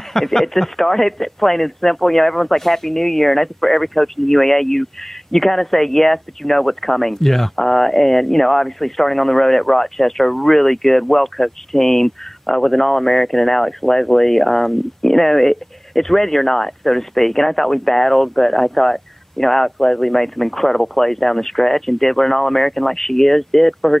it, it just started plain and simple. You know, everyone's like Happy New Year, and I think for every coach in the UAA, you you kind of say yes, but you know what's coming. Yeah. Uh, and you know, obviously, starting on the road at Rochester, a really good, well coached team uh, with an All American and Alex Leslie. Um, you know, it, it's ready or not, so to speak. And I thought we battled, but I thought. You know, Alex Leslie made some incredible plays down the stretch and did what an All American like she is did for her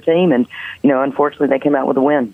team. And, you know, unfortunately, they came out with a win.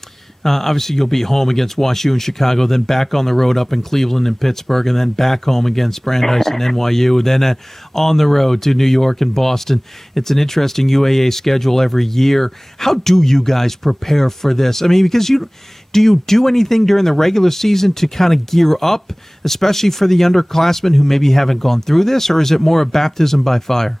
Uh, obviously, you'll be home against WashU and Chicago, then back on the road up in Cleveland and Pittsburgh, and then back home against Brandeis and NYU, then uh, on the road to New York and Boston. It's an interesting UAA schedule every year. How do you guys prepare for this? I mean, because you do you do anything during the regular season to kind of gear up, especially for the underclassmen who maybe haven't gone through this, or is it more a baptism by fire?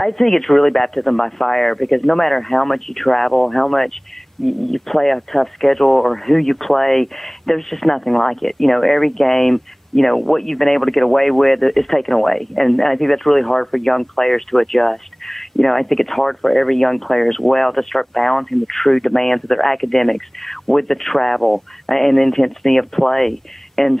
I think it's really baptism by fire because no matter how much you travel, how much you play a tough schedule or who you play, there's just nothing like it. You know, every game, you know, what you've been able to get away with is taken away. And I think that's really hard for young players to adjust. You know, I think it's hard for every young player as well to start balancing the true demands of their academics with the travel and intensity of play. And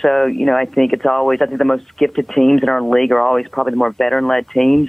so, you know, I think it's always, I think the most gifted teams in our league are always probably the more veteran led teams,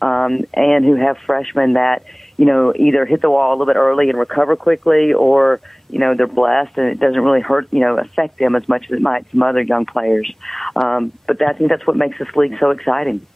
um, and who have freshmen that, you know, either hit the wall a little bit early and recover quickly or, you know, they're blessed and it doesn't really hurt, you know, affect them as much as it might some other young players. Um, but I think that's what makes this league so exciting.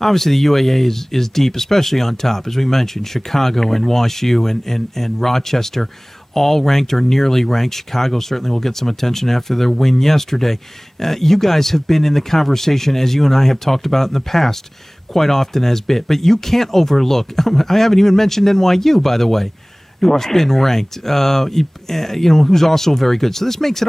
Obviously, the UAA is, is deep, especially on top, as we mentioned, Chicago and WashU and, and, and Rochester all ranked or nearly ranked. Chicago certainly will get some attention after their win yesterday. Uh, you guys have been in the conversation, as you and I have talked about in the past, quite often as bit, but you can't overlook. I haven't even mentioned NYU, by the way, who's been ranked. Uh, you, uh, you know, who's also very good. So this makes it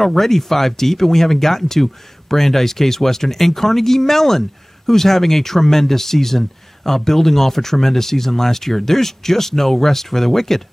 already five deep, and we haven't gotten to Brandeis, Case Western, and Carnegie Mellon, who's having a tremendous season, uh, building off a tremendous season last year. There's just no rest for the wicked.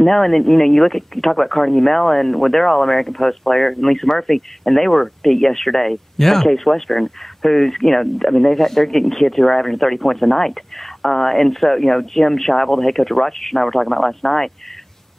No, and then you know you look at you talk about Carnegie Mellon with their All American post player and Lisa Murphy, and they were beat yesterday yeah. by Case Western, who's you know I mean they've had, they're getting kids who are averaging thirty points a night, uh, and so you know Jim Scheibel, the head coach of Rochester, and I were talking about last night.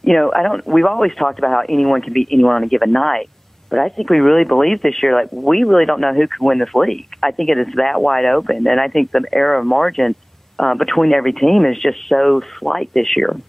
You know I don't we've always talked about how anyone can beat anyone on a given night, but I think we really believe this year like we really don't know who can win this league. I think it is that wide open, and I think the error of margin uh, between every team is just so slight this year.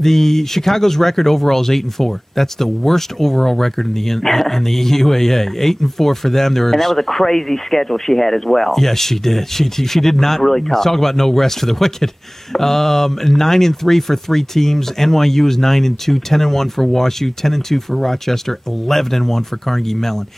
The Chicago's record overall is eight and four. That's the worst overall record in the in, in the UAA. Eight and four for them. There and that was a crazy schedule she had as well. Yes, she did. She she did not really tough. talk about no rest for the wicked. Um, nine and three for three teams. NYU is nine and two. Ten and one for WashU. Ten and two for Rochester. Eleven and one for Carnegie Mellon.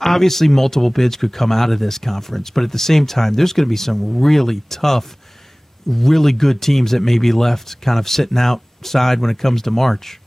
Obviously, multiple bids could come out of this conference, but at the same time, there's going to be some really tough, really good teams that may be left kind of sitting out side when it comes to March.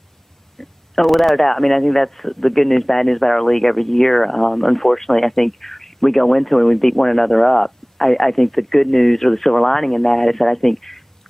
Oh, without a doubt. I mean, I think that's the good news, bad news about our league every year. Um, unfortunately, I think we go into it and we beat one another up. I, I think the good news or the silver lining in that is that I think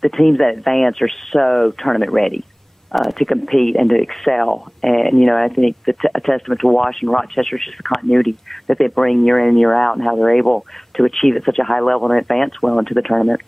the teams that advance are so tournament ready uh, to compete and to excel. And, you know, I think the t- a testament to Wash and Rochester is just the continuity that they bring year in and year out and how they're able to achieve at such a high level and advance well into the tournament.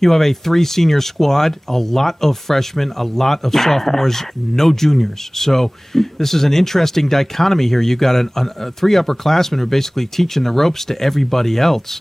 You have a three senior squad, a lot of freshmen, a lot of sophomores, no juniors. So this is an interesting dichotomy here. You've got an, an, a three upperclassmen who are basically teaching the ropes to everybody else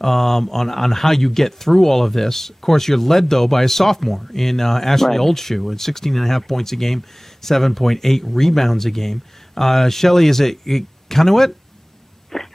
um, on, on how you get through all of this. Of course, you're led, though, by a sophomore in uh, Ashley Right. Oldshue at 16 and a half points a game, 7.8 rebounds a game. Uh, Shelly is a, a Canuet?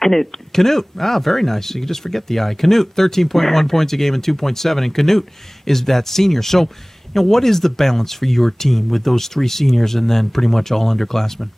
Canute. Canute. Ah, very nice. You just forget the I. Canute, 13.1 points a game and 2.7. And Canute is that senior. So, you know, what is the balance for your team with those three seniors and then pretty much all underclassmen?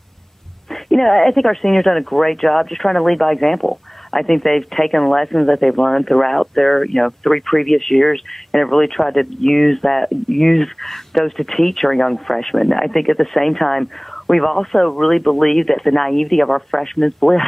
You know, I think our seniors done a great job just trying to lead by example. I think they've taken lessons that they've learned throughout their, you know, three previous years and have really tried to use that, use those to teach our young freshmen. I think at the same time, we've also really believed that the naivety of our freshmen is bliss,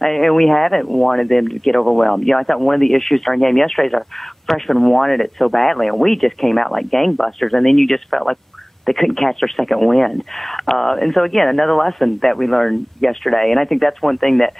and we haven't wanted them to get overwhelmed. You know, I thought one of the issues during game yesterday is our freshmen wanted it so badly, and we just came out like gangbusters, and then you just felt like they couldn't catch their second wind. Uh, and so again, another lesson that we learned yesterday, and I think that's one thing that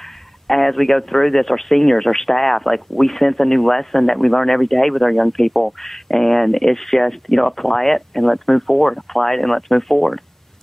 as we go through this, our seniors, our staff, like we sense a new lesson that we learn every day with our young people, and it's just you know apply it and let's move forward. Apply it and let's move forward.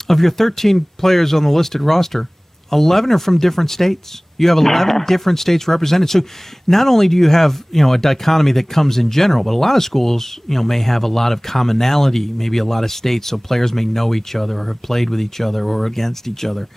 Of your 13 players on the listed roster, 11 are from different states. You have 11 different states represented. So not only do you have, you know, a dichotomy that comes in general, but a lot of schools, you know, may have a lot of commonality, maybe a lot of states, so players may know each other or have played with each other or against each other.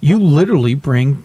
You literally bring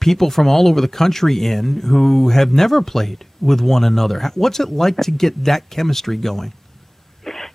people from all over the country in who have never played with one another. What's it like to get that chemistry going?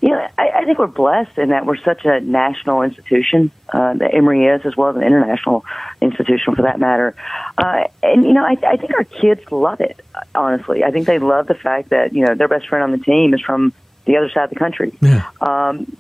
You know, I, I think we're blessed in that we're such a national institution. Uh, that Emory is, as well as an international institution, for that matter. Uh, and you know, I, I think our kids love it. Honestly, I think they love the fact that you know their best friend on the team is from the other side of the country. Yeah. Um,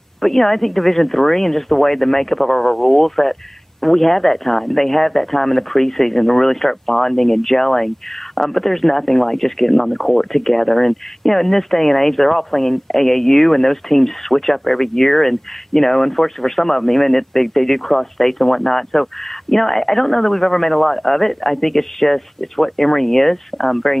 but you know, I think Division Three and just the way the makeup of our rules that we have that time. They have that time in the preseason to really start bonding and gelling. Um, but there's nothing like just getting on the court together. And you know, in this day and age, they're all playing AAU, and those teams switch up every year. And you know, unfortunately for some of them, even it, they they do cross states and whatnot. So, you know, I, I don't know that we've ever made a lot of it. I think it's just it's what Emory is, um, very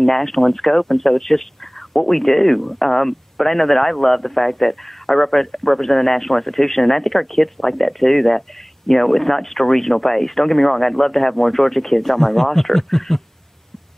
national in scope, and so it's just what we do. Um, but I know that I love the fact that I rep- represent a national institution, and I think our kids like that too. That you know, it's not just a regional base. Don't get me wrong; I'd love to have more Georgia kids on my roster.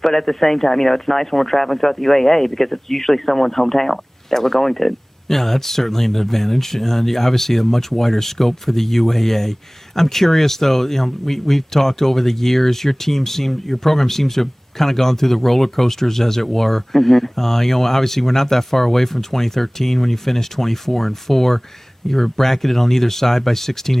But at the same time, you know, it's nice when we're traveling throughout the UAA because it's usually someone's hometown that we're going to. Yeah, that's certainly an advantage, and obviously a much wider scope for the UAA. I'm curious, though. You know, we we've talked over the years. Your team seems, your program seems to have kind of gone through the roller coasters, as it were. Mm-hmm. Uh, you know, obviously we're not that far away from 2013 when you finished 24 and four. You were bracketed on either side by 16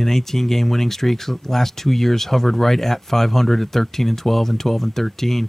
and 18 game winning streaks. The last two years hovered right at 500 at 13 and 12 and 12 and 13.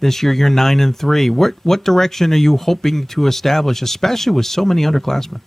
This year you're nine and three. What what direction are you hoping to establish, especially with so many underclassmen?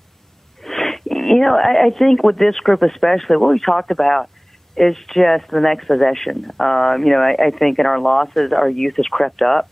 You know, I, I think with this group especially, what we talked about is just the next possession. Um, you know, I, I think in our losses, our youth has crept up,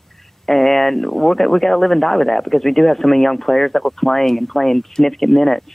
and we're we got to live and die with that because we do have so many young players that were playing and playing significant minutes.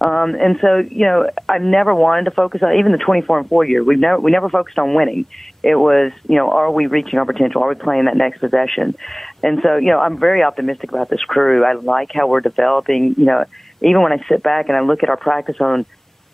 Um, and so, you know, I've never wanted to focus on even the 24 and four year. We've never we never focused on winning. It was, you know, are we reaching our potential? Are we playing that next possession? And so, you know, I'm very optimistic about this crew. I like how we're developing. You know, even when I sit back and I look at our practice on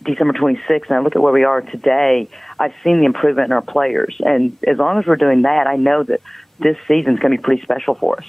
December 26th and I look at where we are today, I've seen the improvement in our players. And as long as we're doing that, I know that this season's going to be pretty special for us.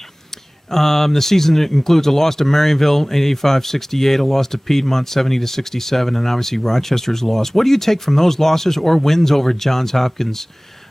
Um, the season includes a loss to Marionville, 85-68, a loss to Piedmont, 70 to 67, and obviously Rochester's loss. What do you take from those losses or wins over Johns Hopkins,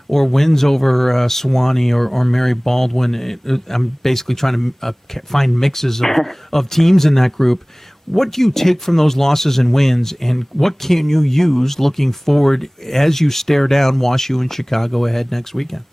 or wins over uh, Sewanee or, or Mary Baldwin? I'm basically trying to uh, find mixes of, of teams in that group. What do you take from those losses and wins, and what can you use looking forward as you stare down WashU and Chicago ahead next weekend?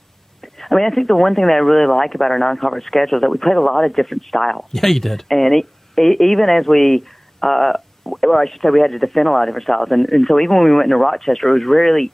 I mean, I think the one thing that I really like about our non-conference schedule is that we played a lot of different styles. Yeah, you did. And it, it, even as we, uh, well, I should say we had to defend a lot of different styles. And, and so even when we went into Rochester, it was really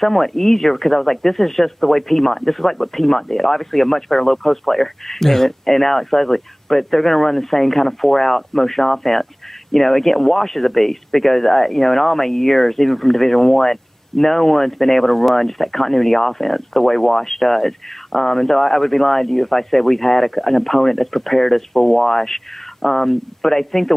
somewhat easier because I was like, this is just the way Piedmont, this is like what Piedmont did. Obviously, a much better low post player Yeah. and, Alex Leslie, but they're going to run the same kind of four out motion offense. You know, again, Wash is a beast because, I, you know, in all my years, even from Division One, no one's been able to run just that continuity offense the way Wash does. Um, and so I, I would be lying to you if I said we've had a, an opponent that's prepared us for Wash. Um, but I think the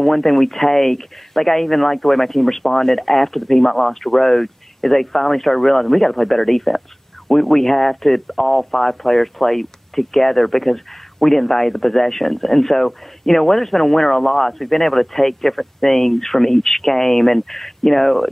one thing we take, like I even like the way my team responded after the Piedmont lost to Rhodes, is they finally started realizing we got to play better defense. We we have to all five players play together because we didn't value the possessions. And so, you know, whether it's been a win or a loss, we've been able to take different things from each game. And, you know,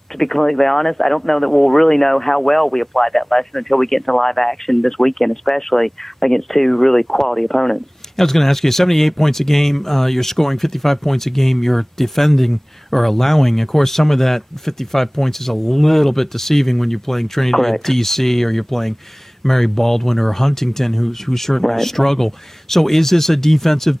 to be completely honest, I don't know that we'll really know how well we applied that lesson until we get into live action this weekend, especially against two really quality opponents. I was going to ask you 78 points a game. Uh, you're scoring 55 points a game. You're defending or allowing. Of course, some of that 55 points is a little bit deceiving when you're playing Trinity at DC or you're playing Mary Baldwin or Huntingdon, who who certainly Right. struggle. So, is this a defensive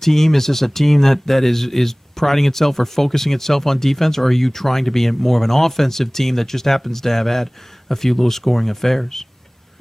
team? Is this a team that, that is is priding itself or focusing itself on defense, or are you trying to be more of an offensive team that just happens to have had a few low scoring affairs?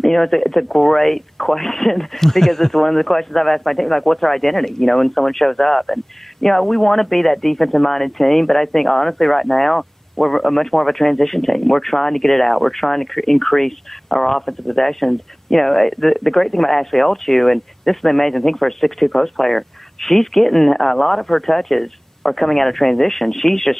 You know, it's a, it's a great question because it's one of the questions I've asked my team, like, what's our identity, you know, when someone shows up? And, you know, we want to be that defensive-minded team, but I think, honestly, right now, we're a much more of a transition team. We're trying to get it out. We're trying to cr- increase our offensive possessions. You know, uh, the, the great thing about Ashley Oldshue, and this is an amazing thing for a six-two post player, she's getting a lot of her touches are coming out of transition. She's just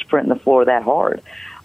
sprinting the floor that hard.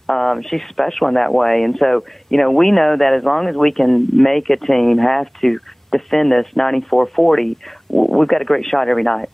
Um, she's special in that way. And so, you know, we know that as long as we can make a team have to defend us 94-40, we've got a great shot every night.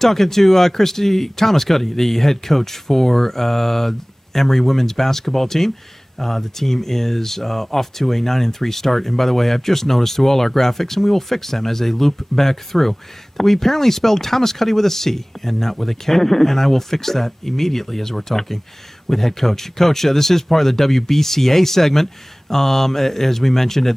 Talking to uh, Christy Thomaskutty, the head coach for uh, Emory women's basketball team. Uh, the team is uh, off to a nine and three start. And by the way, I've just noticed through all our graphics, and we will fix them as they loop back through, that we apparently spelled Thomaskutty with a C and not with a K. and I will fix that immediately as we're talking with head coach. Coach, uh, this is part of the WBCA segment, um, as we mentioned at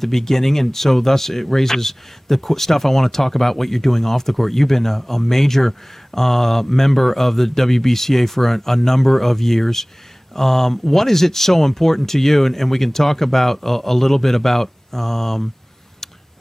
the beginning, and so thus it raises the qu- stuff I want to talk about. What you're doing off the court. You've been a, a major uh, member of the WBCA for a, a number of years. Um, what is it so important to you? And, and we can talk about a, a little bit about um,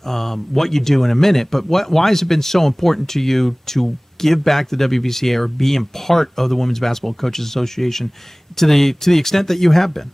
um, what you do in a minute. But what, why has it been so important to you to give back to WBCA or be in part of the Women's Basketball Coaches Association to the to the extent that you have been?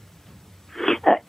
I,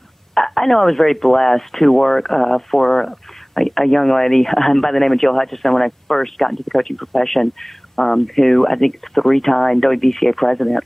I know I was very blessed to work uh, for a, a young lady by the name of Jill Hutchison when I first got into the coaching profession, um, who I think is three-time WBCA president.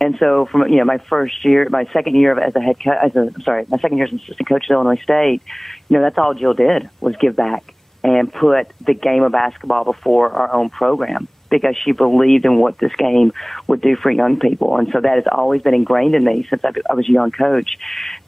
And so, from you know my first year, my second year as a head coach, as a sorry, my second year as an assistant coach at Illinois State, you know that's all Jill did was give back and put the game of basketball before our own program because she believed in what this game would do for young people. And so that has always been ingrained in me since I, I was a young coach.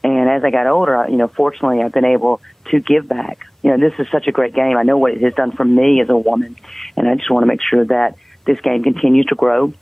And as I got older, I, you know, fortunately, I've been able to give back. You know, this is such a great game. I know what it has done for me as a woman, and I just want to make sure that this game continues to grow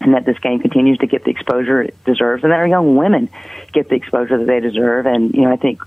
and that this game continues to get the exposure it deserves, and that our young women get the exposure that they deserve. And you know, I think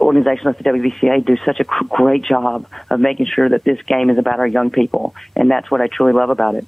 organizations like the WBCA do such a great job of making sure that this game is about our young people, and that's what I truly love about it.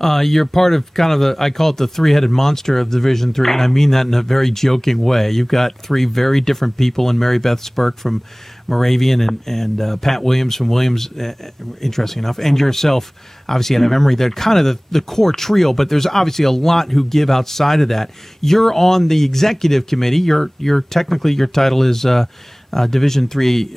Uh, you're part of kind of the I call it the three-headed monster of Division Three, and I mean that in a very joking way. You've got three very different people in Mary Beth Spirk from Moravian and and uh, Pat Williams from Williams, uh, interesting enough, and yourself, obviously out of memory. They're kind of the, the core trio, but there's obviously a lot who give outside of that. You're on the executive committee. You're you're technically your title is uh, uh, Division Three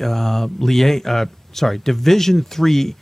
uh, lia- uh, sorry Division Three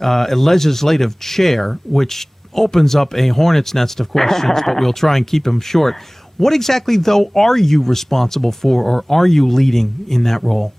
uh, legislative chair, which opens up a hornet's nest of questions, but we'll try and keep them short. What exactly, though, are you responsible for, or are you leading in that role?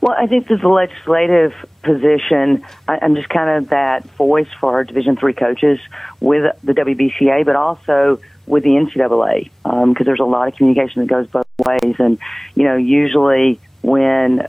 Well, I think there's a legislative position, I, I'm just kind of that voice for our Division three coaches with the WBCA, but also with the NCAA, because um, there's a lot of communication that goes both ways. And you know, usually when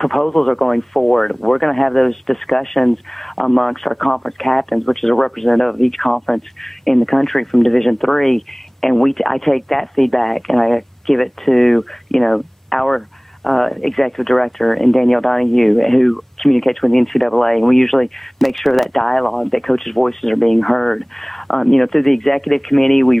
proposals are going forward, we're going to have those discussions amongst our conference captains, which is a representative of each conference in the country from Division three, and we t- I take that feedback and I give it to you know our uh, executive director and Danielle Donehew, who communicates with the NCAA, and we usually make sure that dialogue, that coaches' voices are being heard. Um, you know, through the executive committee, we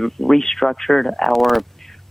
restructured our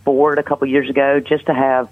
board a couple years ago just to have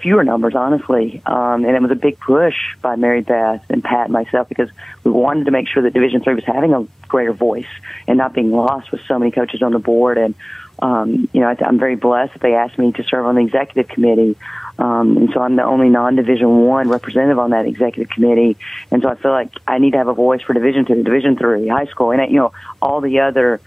fewer numbers, honestly. Um, and it was a big push by Mary Beth and Pat and myself because we wanted to make sure that Division Three was having a greater voice and not being lost with so many coaches on the board. And um, you know, I, I'm very blessed that they asked me to serve on the executive committee. Um, and so I'm the only non-Division One representative on that executive committee, and so I feel like I need to have a voice for Division Two, Division Three, high school, and you know all the other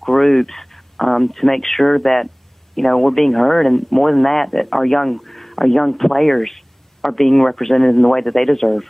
groups um, to make sure that you know we're being heard, and more than that, that our young our young players are being represented in the way that they deserve.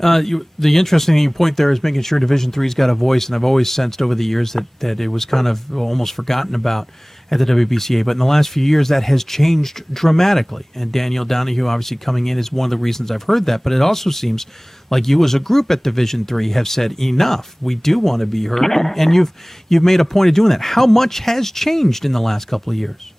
Uh, you, the interesting point there is making sure Division Three's got a voice, and I've always sensed over the years that, that it was kind of almost forgotten about at the WBCA. But in the last few years, that has changed dramatically. And Danielle Donehew, obviously coming in, is one of the reasons I've heard that. But it also seems like you, as a group at Division Three, have said enough. We do want to be heard, and, and you've you've made a point of doing that. How much has changed in the last couple of years?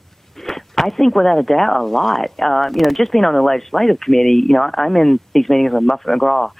I think without a doubt, a lot. Uh, you know, just being on the legislative committee, you know, I'm in these meetings with Muffet McGraw,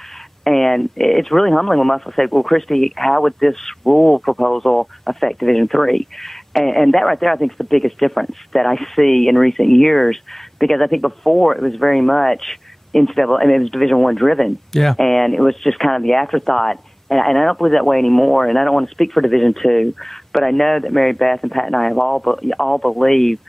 and it's really humbling when Muffet say, "Well, Christy, how would this rule proposal affect Division Three? And, and that right there, I think, is the biggest difference that I see in recent years. Because I think before it was very much NCAA, I mean, it was Division One driven, yeah, and it was just kind of the afterthought. And, and I don't believe that way anymore. And I don't want to speak for Division Two, but I know that Mary Beth and Pat and I have all all believe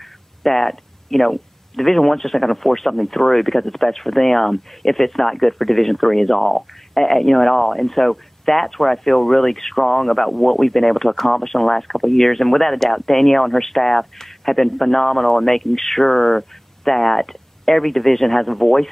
that you know Division One's just not going to force something through because it's best for them if it's not good for Division Three is all, you know, at all. And so that's where I feel really strong about what we've been able to accomplish in the last couple of years. And without a doubt, Danielle and her staff have been phenomenal in making sure that every division has a voice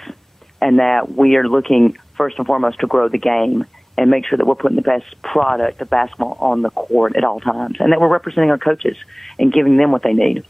and that we are looking first and foremost to grow the game and make sure that we're putting the best product of basketball on the court at all times and that we're representing our coaches and giving them what they need.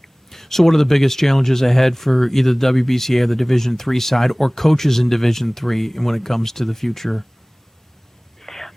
So, what are the biggest challenges ahead for either the WBCA or the Division Three side, or coaches in Division Three, when it comes to the future?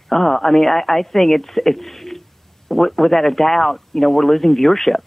Uh, I mean, I, I think it's it's w- without a doubt. You know, we're losing viewership.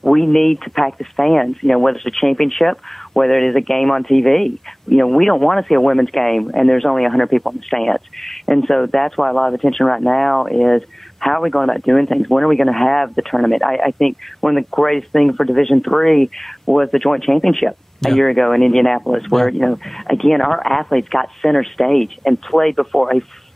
We need to pack the stands. You know, whether it's a championship, whether it is a game on TV. You know, we don't want to see a women's game and there's only 100 people in the stands. And so that's why a lot of attention right now is how are we going about doing things? When are we going to have the tournament? I, I think one of the greatest things for Division Three was the joint championship a year ago in Indianapolis, where you know again our athletes got center stage and played before a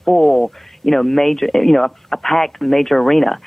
full, you know, major, you know, a, a packed major arena,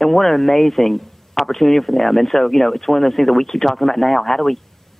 and what an amazing opportunity for them. And so you know, it's one of those things that we keep talking about now. How do we,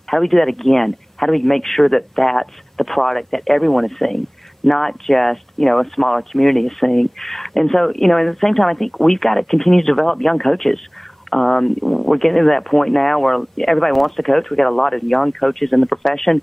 how do we do that again? How do we make sure that that's the product that everyone is seeing? Not just you know a smaller community is seeing. And so you know at the same time, I think we've got to continue to develop young coaches. Um, we're getting to that point now where everybody wants to coach. We've got a lot of young coaches in the profession,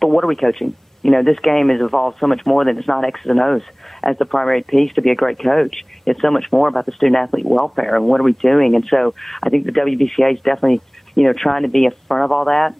but what are we coaching? You know, this game has evolved so much more than it's not X's and O's as the primary piece to be a great coach. It's so much more about the student athlete welfare and what are we doing. And so I think the WBCA is definitely, you know, trying to be in front of all that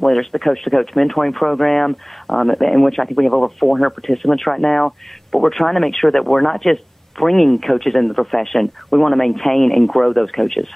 whether it's the coach to coach mentoring program, um, in which I think we have over 400 participants right now. But we're trying to make sure that we're not just bringing coaches into the profession, we want to maintain and grow those coaches.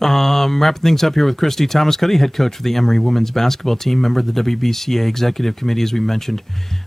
Um, wrapping things up here with Christy Thomaskutty, head coach for the Emory women's basketball team, member of the WBCA executive committee, as we mentioned,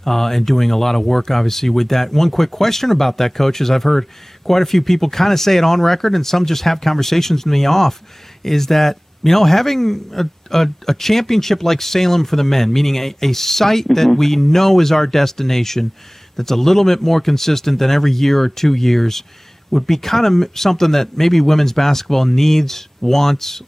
uh, and doing a lot of work, obviously, with that. One quick question about that, coach, is I've heard quite a few people kind of say it on record, and some just have conversations with me off, is that you know, having a, a, a, championship like Salem for the men, meaning a, a site mm-hmm. that we know is our destination, that's a little bit more consistent than every year or two years, would be kind of something that maybe women's basketball needs, wants,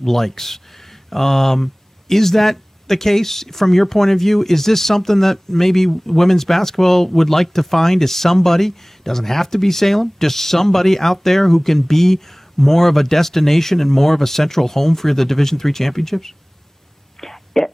likes. Um, is that the case from your point of view? Is this something that maybe women's basketball would like to find? Is somebody, doesn't have to be Salem, just somebody out there who can be more of a destination and more of a central home for the Division Three championships? Yeah,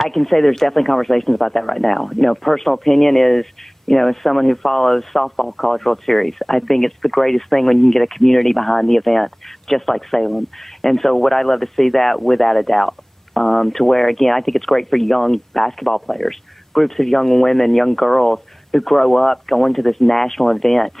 I can say there's definitely conversations about that right now. You know, personal opinion is, you know, as someone who follows softball College World Series, I think it's the greatest thing when you can get a community behind the event, just like Salem. And so, would I love to see that without a doubt? Um, to where again, I think it's great for young basketball players, groups of young women, young girls who grow up going to this national event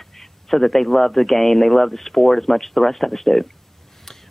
so that they love the game, they love the sport as much as the rest of us do.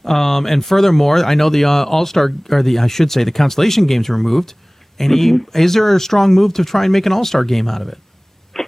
Um, and furthermore, I know the uh, All Star or the I should say the Constellation Games were moved. Any mm-hmm. is there a strong move to try and make an All Star game out of it?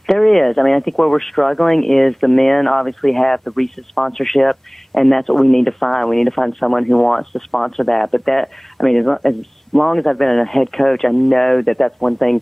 There is. I mean, I think where we're struggling is the men obviously have the recent sponsorship, and that's what we need to find. We need to find someone who wants to sponsor that. But that, I mean, as, as long as I've been a head coach, I know that that's one thing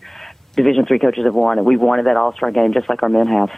Division three coaches have wanted. We've wanted that All Star game just like our men have.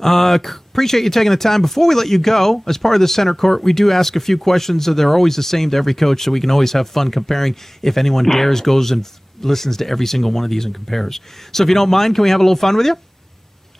Uh, appreciate you taking the time. Before we let you go, as part of the center court, we do ask a few questions. That they're always the same to every coach, so we can always have fun comparing. If anyone dares, goes and listens to every single one of these and compares. So, if you don't mind, can we have a little fun with you?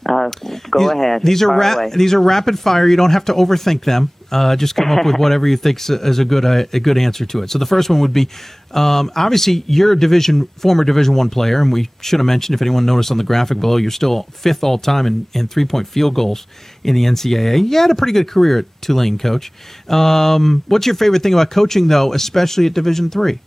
Uh, go these, ahead. These are ra- these are rapid fire. You don't have to overthink them. Uh, just come up with whatever you think is a good a, a, good answer to it. So the first one would be, um, obviously you're a division former Division One player, and we should have mentioned if anyone noticed on the graphic below, you're still fifth all time in, in three point field goals in the NCAA. You had a pretty good career at Tulane, coach. Um, what's your favorite thing about coaching, though, especially at Division Three?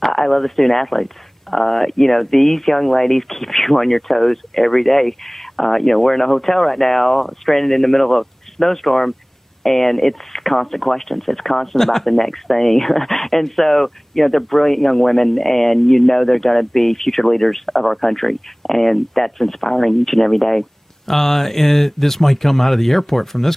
I love the student athletes. Uh, you know, these young ladies keep you on your toes every day. Uh, you know, we're in a hotel right now, stranded in the middle of a snowstorm, and it's constant questions. It's constant about the next thing. and so, you know, they're brilliant young women, and you know they're going to be future leaders of our country, and that's inspiring each and every day. Uh, and this might come out of the airport from this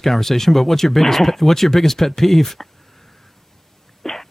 conversation, but what's your biggest pet, what's your biggest pet peeve?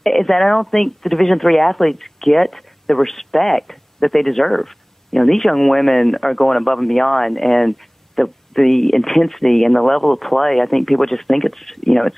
Is that I don't think the Division three athletes get the respect that they deserve. You know, these young women are going above and beyond, and the the intensity and the level of play. I think people just think it's you know it's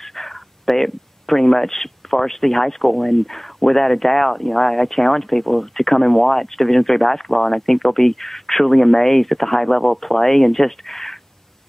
they pretty much varsity high school, and without a doubt, you know, I, I challenge people to come and watch Division three basketball, and I think they'll be truly amazed at the high level of play and just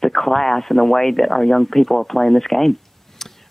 the class and the way that our young people are playing this game.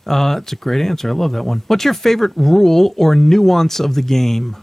Uh, that's a great answer. I love that one. What's your favorite rule or nuance of the game?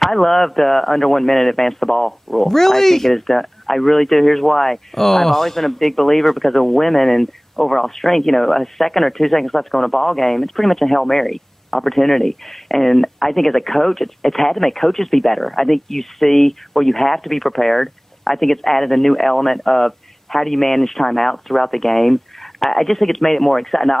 I love the under one minute advance the ball rule. Really? I think it is. The, I really do. Here's why. Oh. I've always been a big believer because of women and overall strength. You know, a second or two seconds left to go in a ball game, it's pretty much a hail mary. opportunity. And I think as a coach, it's, it's had to make coaches be better. I think you see where you have to be prepared. I think it's added a new element of how do you manage timeouts throughout the game. I, I just think it's made it more exciting. Now,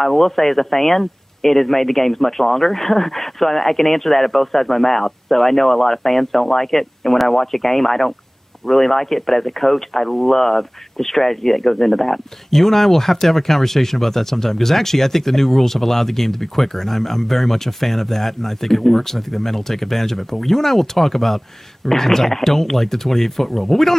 I will say as a fan, it has made the games much longer. so I, I can answer that at both sides of my mouth. So I know a lot of fans don't like it. And when I watch a game, I don't really like it. But as a coach, I love the strategy that goes into that. You and I will have to have a conversation about that sometime because actually, I think the new rules have allowed the game to be quicker, and I'm, I'm very much a fan of that, and I think it Mm-hmm. works, and I think the men will take advantage of it. But you and I will talk about the reasons I don't like the 28 foot rule, but we don't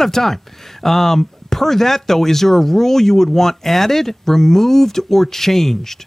have time. Um, per that, though, is there a rule you would want added, removed, or changed?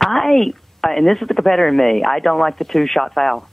I, uh, and this is the competitor in me, I don't like the two shot foul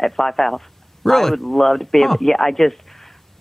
at five fouls. Really? I would love to be able, yeah, I just,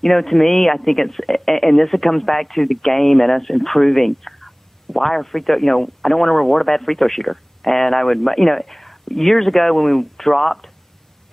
you know, to me, I think it's, and this comes back to the game and us improving. Why are free throw, you know, I don't want to reward a bad free throw shooter. And I would, you know, years ago when we dropped,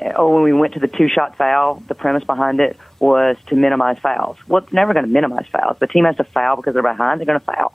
eh, or when we went to the two shot foul, the premise behind it was to minimize fouls. Well, it's never going to minimize fouls. The team has to foul because they're behind, they're going to foul.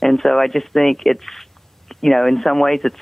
And so I just think it's, you know, in some ways it's,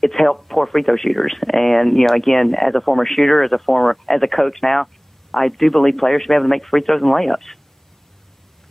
it's helped poor free throw shooters. And, you know, again, as a former shooter, as a former, as a coach now, I do believe players should be able to make free throws and layups.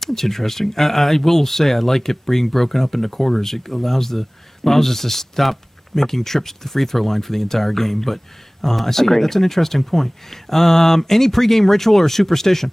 That's interesting. I, I will say I like it being broken up into quarters. It allows the allows Mm-hmm. us to stop making trips to the free throw line for the entire game. But uh, I see Agreed. that's an interesting point. Um, any pregame ritual or superstition?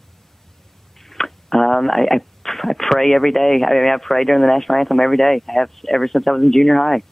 Um, I, I, I pray every day. I mean, I pray during the national anthem every day. I have ever since I was in junior high.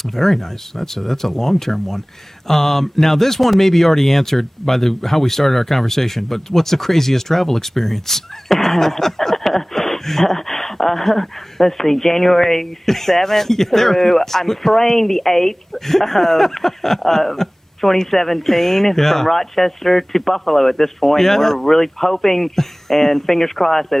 Very nice. That's a that's a long term one. Um, now this one may be already answered by the how we started our conversation. But what's the craziest travel experience? uh, let's see, January 7th through, I'm praying the 8th of, of 2017 Yeah. from Rochester to Buffalo at this point. Yeah, We're that- really hoping and fingers crossed that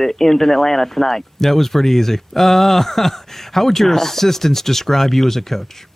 it ends in Atlanta tonight. That was pretty easy. Uh, how would your assistants describe you as a coach?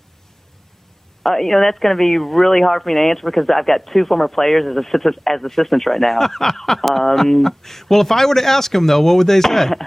Uh, you know, that's going to be really hard for me to answer because I've got two former players as assistants, as assistants right now. um, Well, if I were to ask them though, what would they say?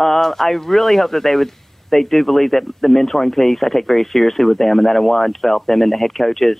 Uh, I really hope that they would. They do believe that the mentoring piece I take very seriously with them, and that I want to develop them into head coaches.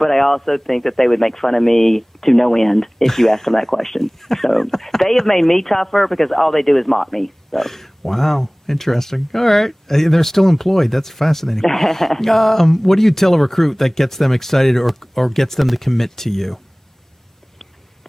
But I also think that they would make fun of me to no end if you asked them that question. So they have made me tougher because all they do is mock me. So Wow, interesting. All right, Uh, they're still employed. That's fascinating. um, what do you tell a recruit that gets them excited or or gets them to commit to you?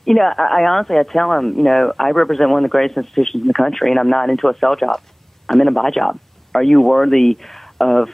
you know, I, I honestly I tell them, you know, I represent one of the greatest institutions in the country, and I'm not into a sell job. I'm in a buy job. Are you worthy of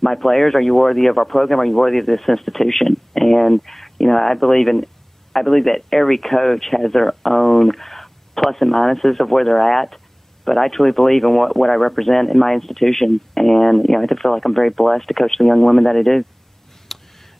my players? Are you worthy of our program? Are you worthy of this institution? And you know, I believe in, I believe that every coach has their own plus and minuses of where they're at. But I truly believe in what, what I represent in my institution, and you know, I feel like I'm very blessed to coach the young women that I do.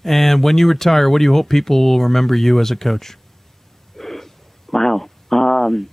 And when you retire, what do you hope people will remember you as a coach? Wow. Um,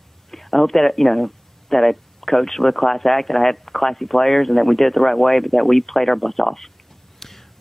I hope that you know that I coached with a class act, that I had classy players, and that we did it the right way, but that we played our butts off.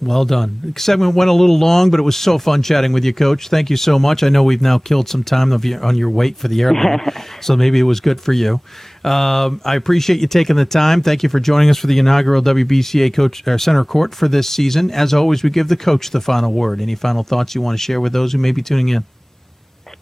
Well done. The segment went a little long, but it was so fun chatting with you, Coach. Thank you so much. I know we've now killed some time of your, on your wait for the airline, so maybe it was good for you. Um, I appreciate you taking the time. Thank you for joining us for the inaugural WBCA Coach uh, Center Court for this season. As always, we give the coach the final word. Any final thoughts you want to share with those who may be tuning in?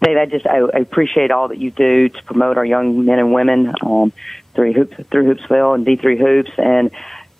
Dave, I just I, I appreciate all that you do to promote our young men and women um, through hoops through Hoopsville and D three hoops, and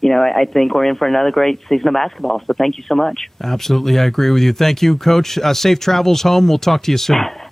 you know I, I think we're in for another great season of basketball. So thank you so much. Absolutely, I agree with you. Thank you, Coach. Uh, safe travels home. We'll talk to you soon.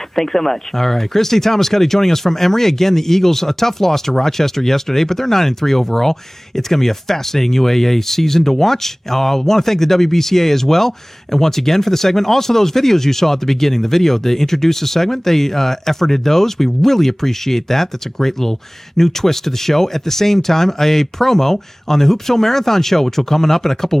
Thanks so much. All right, Christy Thomaskutty joining us from Emory again. The Eagles a tough loss to Rochester yesterday, but they're nine and three overall. It's going to be a fascinating UAA season to watch. Uh, I want to thank the WBCA as well, and once again for the segment. Also, those videos you saw at the beginning, the video they introduced the segment, they uh, efforted those. We really appreciate that. That's a great little new twist to the show. At the same time, a promo on the Hoopsville Marathon show, which will coming up in a couple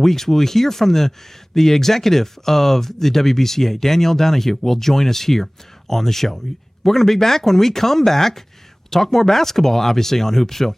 weeks. We'll hear from the the executive of the WBCA, Danielle Donehew, will join us here on the show. We're going to be back when we come back. We'll talk more basketball, obviously, on Hoopsville.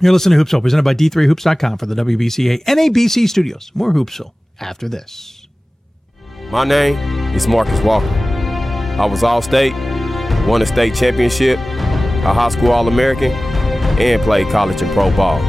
You're listening to Hoopsville, presented by D3Hoops.com for the WBCA NABC studios. More Hoopsville after this. My name is Marcus Walker. I was All State, won a state championship, a high school All American, and played college and pro ball.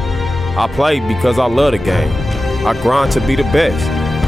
I played because I love the game. I grind to be the best.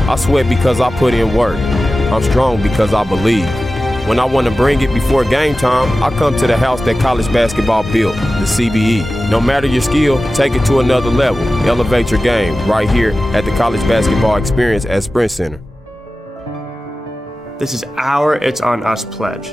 I sweat because I put in work. I'm strong because I believe. When I want to bring it before game time, I come to the house that college basketball built, the CBE. No matter your skill, take it to another level. Elevate your game right here at the College Basketball Experience at Sprint Center. This is our It's On Us pledge.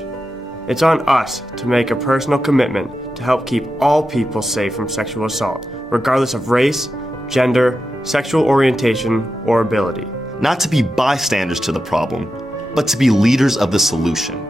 It's on us to make a personal commitment to help keep all people safe from sexual assault, regardless of race, gender, sexual orientation, or ability. Not to be bystanders to the problem, but to be leaders of the solution.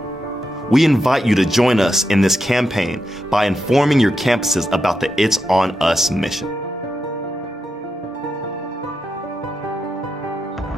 We invite you to join us in this campaign by informing your campuses about the It's On Us mission.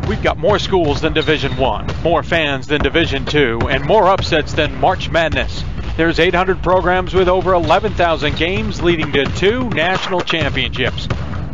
We've got more schools than Division 1, more fans than Division 2, and more upsets than March Madness. There's 800 programs with over 11,000 games leading to two national championships.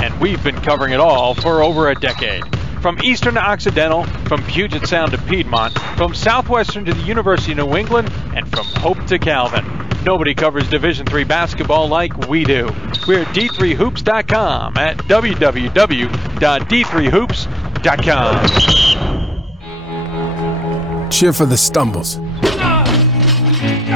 And we've been covering it all for over a decade. From eastern to occidental, from Puget Sound to Piedmont, from southwestern to the University of New England, and from Hope to Calvin. Nobody covers Division III basketball like we do. We're at d3hoops.com at www.d3hoops.com. Cheer for the stumbles.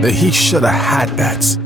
The he shoulda had that's.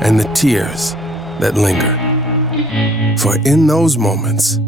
And the tears that linger. For in those moments,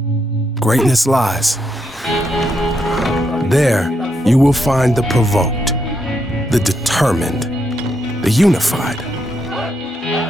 greatness lies. There, you will find the provoked, the determined, the unified.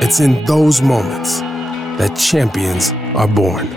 It's in those moments that champions are born.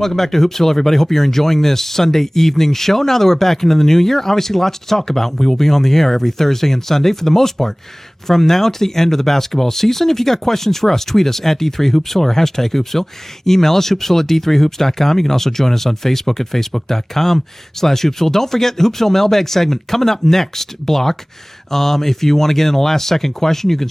Welcome back to Hoopsville, everybody. Hope you're enjoying this Sunday evening show. Now that we're back into the new year, obviously lots to talk about. We will be on the air every Thursday and Sunday for the most part from now to the end of the basketball season. If you got questions for us, tweet us at D3Hoopsville or hashtag Hoopsville. Email us, hoopsville at D3Hoops.com. You can also join us on Facebook at Facebook.com slash Hoopsville. Don't forget Hoopsville mailbag segment coming up next block. Um, if you want to get in a last second question, you can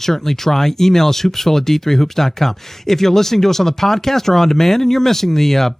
certainly try. Email us, hoopsville at D3Hoops.com. If you're listening to us on the podcast or on demand and you're missing the, uh,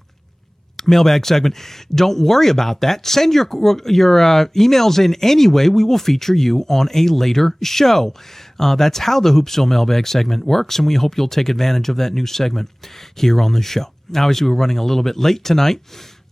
mailbag segment. Don't worry about that. Send your your uh, emails in anyway. We will feature you on a later show. Uh, that's how the Hoopsville mailbag segment works, and we hope you'll take advantage of that new segment here on the show. Obviously, we're running a little bit late tonight.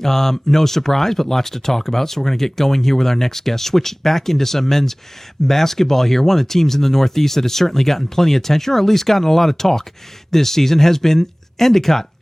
Um, no surprise, but lots to talk about. So we're going to get going here with our next guest. Switch back into some men's basketball here. One of the teams in the Northeast that has certainly gotten plenty of attention, or at least gotten a lot of talk this season, has been Endicott.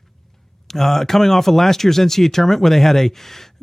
Uh, coming off of last year's NCAA tournament where they had a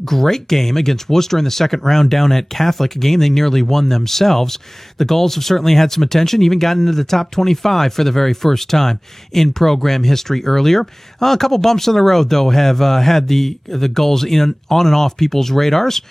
great game against Worcester in the second round down at Catholic, a game they nearly won themselves. The Gulls have certainly had some attention, even gotten into the top 25 for the very first time in program history earlier. Uh, a couple bumps in the road, though, have uh, had the the Gulls in on and off people's radars.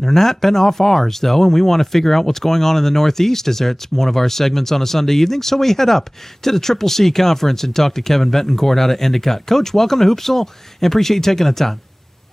They're not been off ours though, and we want to figure out what's going on in the Northeast as it's one of our segments on a Sunday evening. So we head up to the Triple C conference and talk to Kevin Bettencourt out of Endicott. Coach, welcome to Hoopsville, and appreciate you taking the time.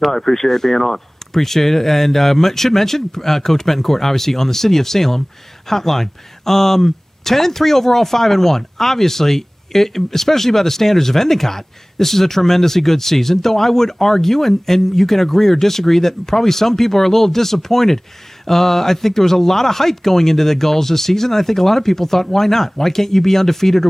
No, I appreciate being on. Appreciate it, and uh, should mention uh, Coach Bettencourt obviously on the City of Salem hotline. Um, Ten and three overall, five and one. Obviously, it, especially by the standards of Endicott, this is a tremendously good season. Though I would argue, and, and you can agree or disagree, that probably some people are a little disappointed. Uh, I think there was a lot of hype going into the Gulls this season. I think a lot of people thought, why not? Why can't you be undefeated or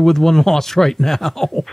with one loss right now?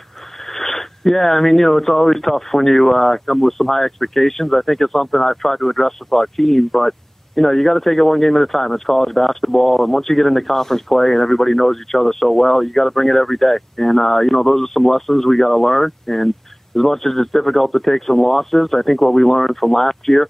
Yeah, I mean, you know, it's always tough when you uh, come with some high expectations. I think it's something I've tried to address with our team, but you know, you got to take it one game at a time. It's college basketball, and once you get into conference play and everybody knows each other so well, you got to bring it every day. And uh, you know, those are some lessons we got to learn. And as much as it's difficult to take some losses, I think what we learned from last year,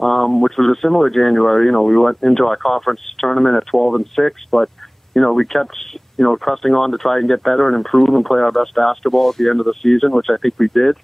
um, which was a similar January, you know, we went into our conference tournament at 12 and six, but you know, we kept you know pressing on to try and get better and improve and play our best basketball at the end of the season, which I think we did.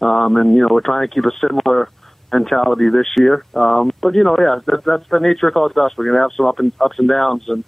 Um, and you know, we're trying to keep a similar mentality this year. Um, but you know, yeah, that, that's the nature of college basketball. We're going to have some up and ups and downs, and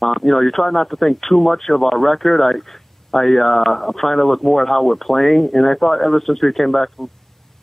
um, you know, you try not to think too much of our record. I, I, uh, I'm trying to look more at how we're playing, and I thought ever since we came back from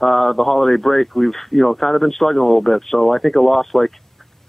uh, the holiday break, we've you know kind of been struggling a little bit. So I think a loss like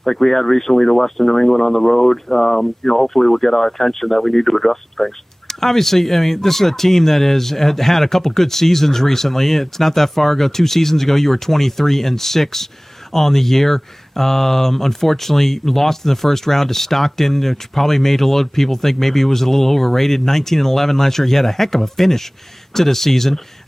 like we had recently to Western New England on the road, um, you know, hopefully will get our attention that we need to address some things obviously, I mean, this is a team that has had, had a couple good seasons recently. It's not that far ago. Two seasons ago, you were 23 and 6 on the year. Um, unfortunately, lost in the first round to Stockton, which probably made a lot of people think maybe it was a little overrated. 19 and 11 last year. He had a heck of a finish to the season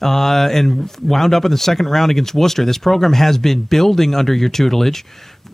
uh, and wound up in the second round against Worcester. This program has been building under your tutelage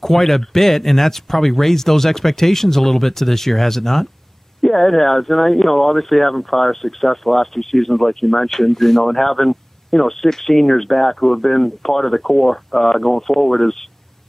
quite a bit, and that's probably raised those expectations a little bit to this year, has it not? Yeah, it has, and I, you know, obviously having prior success the last two seasons, like you mentioned, you know, and having, you know, six seniors back who have been part of the core uh, going forward is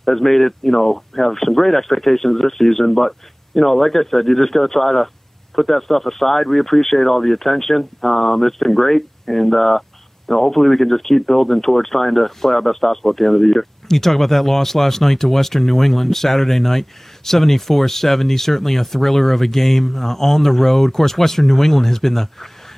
has made it, you know, have some great expectations this season. But, you know, like I said, you just got to try to put that stuff aside. We appreciate all the attention. Um, it's been great, and uh, you know, hopefully we can just keep building towards trying to play our best basketball at the end of the year. You talk about that loss last night to Western New England, Saturday night, 74-70, certainly a thriller of a game uh, on the road. Of course, Western New England has been the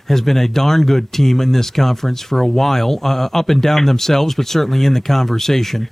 has been a darn good team in this conference for a while, uh, up and down themselves, but certainly in the conversation.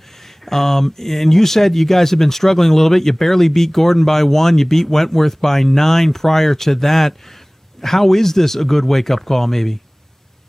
Um, and you said you guys have been struggling a little bit. You barely beat Gordon by one. You beat Wentworth by nine prior to that. How is this a good wake up call, maybe?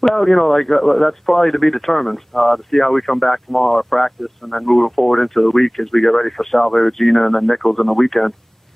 Well, you know, like uh, that's probably to be determined uh, to see how we come back tomorrow at practice, and then moving forward into the week as we get ready for Salve Regina and then Nichols in the weekend.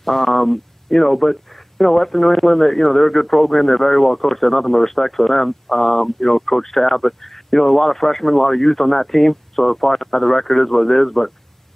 Um, you know, but you know, Western New England, they, you know, they're a good program. They're very well coached. I have nothing but respect for them. Um, you know, Coach Tab, but you know, a lot of freshmen, a lot of youth on that team. So part of the record is what it is. But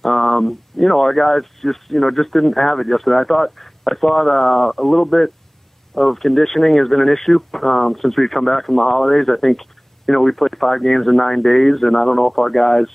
um, you know, our guys just you know just didn't have it yesterday. I thought I thought uh, a little bit of conditioning has been an issue um, since we've come back from the holidays. I think you know we played five games in nine days, and I don't know if our guys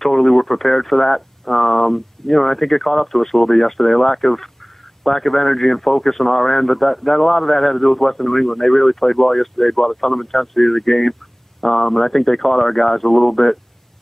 totally were prepared for that. Um, you know, I think it caught up to us a little bit yesterday. Lack of lack of energy and focus on our end, but that, that a lot of that had to do with Western New England. They really played well yesterday, brought a ton of intensity to the game, um, and I think they caught our guys a little bit.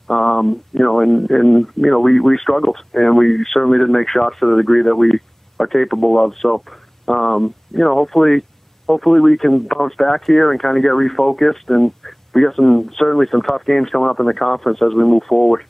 Um, you know, and, and you know we we struggled, and we certainly didn't make shots to the degree that we are capable of. So, um, you know, hopefully, hopefully we can bounce back here and kind of get refocused, and we got some certainly some tough games coming up in the conference as we move forward.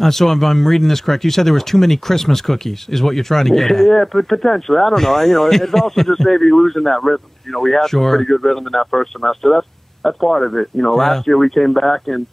Uh, so if I'm reading this correct, you said there was too many Christmas cookies, is what you're trying to get at. Yeah, but potentially. I don't know. You know, it's also just maybe losing that rhythm. You know, we had Sure. some pretty good rhythm in that first semester. That's that's part of it. You know, last year we came back and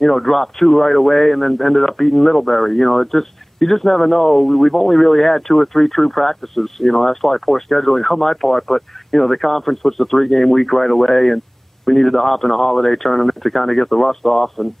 you know dropped two right away, and then ended up beating Middlebury. You know, it just you just never know. We- We've only really had two or three true practices. You know, that's probably poor scheduling on my part, but you know, the conference puts the three game week right away, and we needed to hop in a holiday tournament to kind of get the rust off and.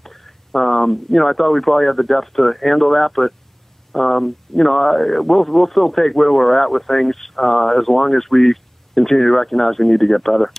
Um, you know, I thought we probably had the depth to handle that, but um, you know, I, we'll we'll still take where we're at with things uh, as long as we continue to recognize we need to get better.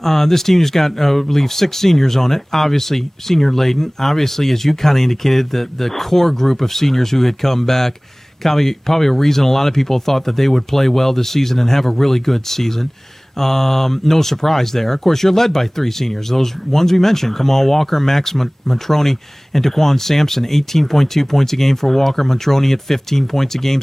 Uh, this team has got, uh, I believe, six seniors on it. Obviously, senior laden. Obviously, as you kind of indicated, the the core group of seniors who had come back. Probably, probably a reason a lot of people thought that they would play well this season and have a really good season. Um, no surprise there. Of course, you're led by three seniors. Those ones we mentioned: Kamal Walker, Max Mat- Matroni, and Daquan Sampson. 18.2 points a game for Walker. Matroni at 15 points a game.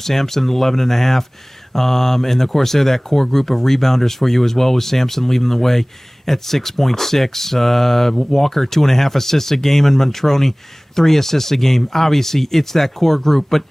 Sampson 11 and a half. Um, and of course, they're that core group of rebounders for you as well, with Sampson leading the way at 6.6. Uh, Walker, two and a half assists a game, and Matroni, three assists a game. Obviously, it's that core group, but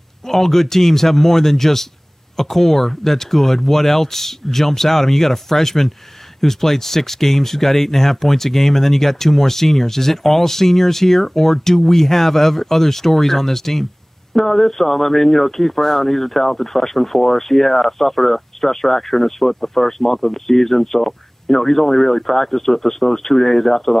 all good teams have more than just a core that's good. What else jumps out? I mean, you got a freshman who's played six games, who's got eight and a half points a game, and then you got two more seniors. Is it all seniors here, or do we have other stories on this team? No, there's some. I mean, you know, Keith Brown, he's a talented freshman for us. He uh, suffered a stress fracture in his foot the first month of the season, so you know he's only really practiced with us those two days after the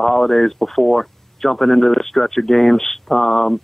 holidays before jumping into this stretch of games. Um,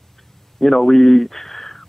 you know, we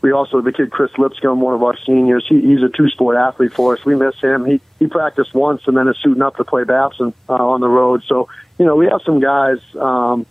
we also the kid Chris Lipscomb, one of our seniors. He, he's a two sport athlete for us. We miss him. He he practiced once and then is suiting up to play Babson uh, on the road. So you know we have some guys. Um,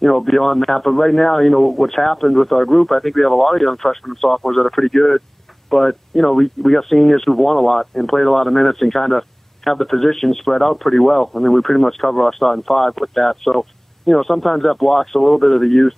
you know, beyond that. But right now, you know, what's happened with our group, I think we have a lot of young freshmen and sophomores that are pretty good. But, you know, we, we got seniors who've won a lot and played a lot of minutes and kind of have the position spread out pretty well. I mean, we pretty much cover our starting five with that. So, you know, sometimes that blocks a little bit of the youth.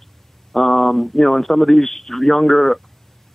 Um, you know, and some of these younger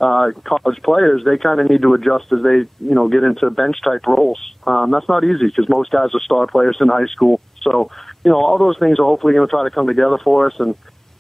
uh, college players, they kind of need to adjust as they, you know, get into bench type roles. Um, that's not easy because most guys are star players in high school. So, you know, all those things are hopefully going to try to come together for us, and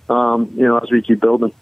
um, you know, as we keep building.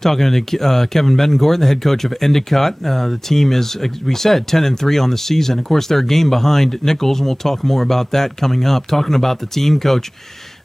Talking to uh, Kevin Bettencourt, the head coach of Endicott. Uh, the team is, as we said, 10 and 3 on the season. Of course, they're a game behind Nichols, and we'll talk more about that coming up. Talking about the team coach,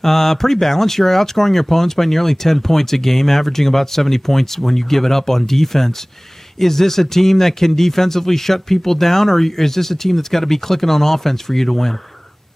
Uh, pretty balanced. You're outscoring your opponents by nearly 10 points a game, averaging about 70 points when you give it up on defense. Is this a team that can defensively shut people down, or is this a team that's got to be clicking on offense for you to win?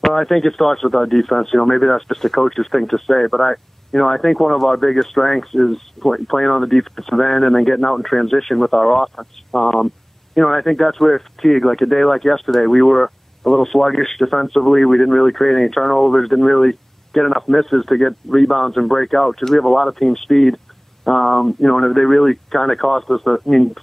Well, I think it starts with our defense. You know, maybe that's just a coach's thing to say, but I, you know, I think one of our biggest strengths is play, playing on the defensive end and then getting out in transition with our offense. Um, you know, and I think that's where fatigue, like a day like yesterday, we were a little sluggish defensively. We didn't really create any turnovers, didn't really get enough misses to get rebounds and break out because we have a lot of team speed. Um, you know, and they really kind of cost us to, I mean,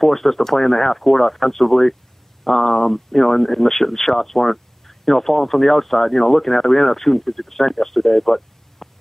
forced us to play in the half court offensively. Um, you know, and, and the, sh- the shots weren't, you know, falling from the outside. You know, looking at it, we ended up shooting 50% yesterday. But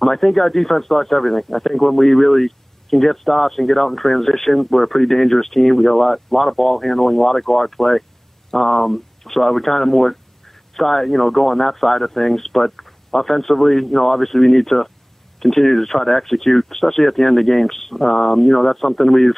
um, I think our defense starts everything. I think when we really can get stops and get out in transition, we're a pretty dangerous team. We got a lot, a lot of ball handling, a lot of guard play. Um, so I would kind of more side, you know, go on that side of things. But offensively, you know, obviously we need to continue to try to execute, especially at the end of games. Um, you know, that's something we've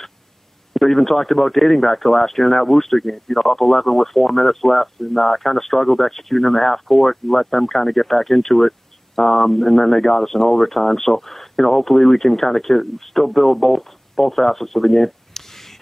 know, even talked about dating back to last year in that Worcester game. You know, up 11 with four minutes left, and uh, kind of struggled executing in the half court and let them kind of get back into it. Um, and then they got us in overtime. So, you know, hopefully we can kind of still build both both facets of the game.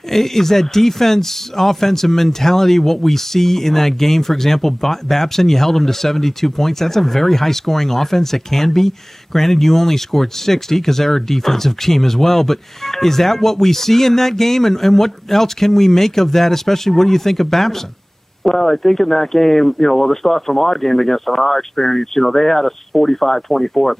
Is that defense offensive mentality what we see in that game? For example, Babson, you held him to 72 points. That's a very high scoring offense. It can be. Granted, you only scored 60 because they're a defensive team as well. But is that what we see in that game? And, and what else can we make of that, especially what do you think of Babson? Well, I think in that game, you know, well, the start from our game against our experience, you know, they had us 45-24 at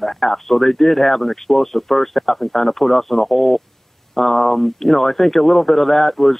the half. So they did have an explosive first half and kind of put us in a hole um, you know, I think a little bit of that was,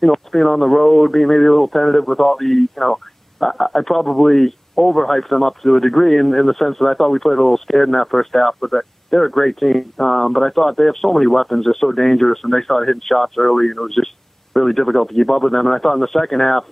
you know, being on the road, being maybe a little tentative with all the, you know, I, I probably overhyped them up to a degree in, in the sense that I thought we played a little scared in that first half, but that they're a great team. Um, but I thought they have so many weapons, they're so dangerous, and they started hitting shots early, and it was just really difficult to keep up with them. And I thought in the second half,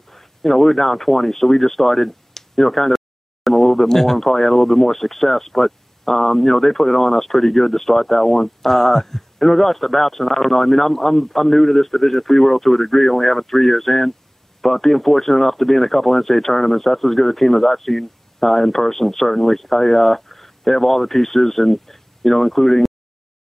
you know, we were down 20, so we just started, you know, kind of a little bit more and probably had a little bit more success. But um, you know, they put it on us pretty good to start that one. Uh, in regards to Babson, I don't know. I mean, I'm I'm I'm new to this Division Three world to a degree, only having three years in, but being fortunate enough to be in a couple NCAA tournaments, that's as good a team as I've seen uh, in person. Certainly, I uh, they have all the pieces, and you know, including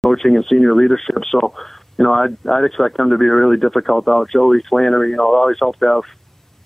coaching and senior leadership. So, you know, I'd I'd expect them to be a really difficult out. Joey Flannery, you know, it always helps to have.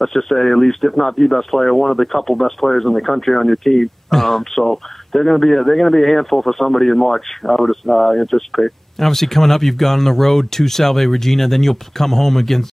Let's just say, at least if not the best player, one of the couple best players in the country on your team. Um, so they're going to be a, they're going to be a handful for somebody in March. I would uh, anticipate. Obviously, coming up, you've gone on the road to Salve Regina. Then you'll come home against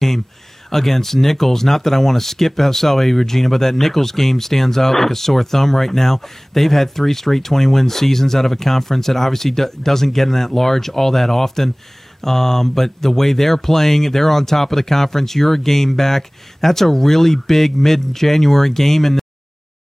game against Nichols. Not that I want to skip Salve Regina, but that Nichols game stands out like a sore thumb right now. They've had three straight 20 win seasons out of a conference that obviously do- doesn't get in that large all that often. Um, but the way they're playing, they're on top of the conference. You're a game back. That's a really big mid January game, and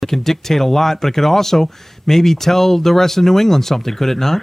it can dictate a lot, but it could also maybe tell the rest of New England something, could it not?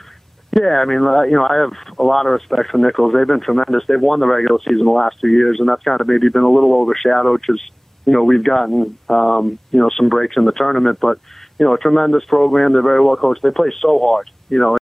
Yeah, I mean, uh, you know, I have a lot of respect for Nichols. They've been tremendous. They've won the regular season the last two years, and that's kind of maybe been a little overshadowed because, you know, we've gotten, um, you know, some breaks in the tournament. But, you know, a tremendous program. They're very well coached. They play so hard, you know.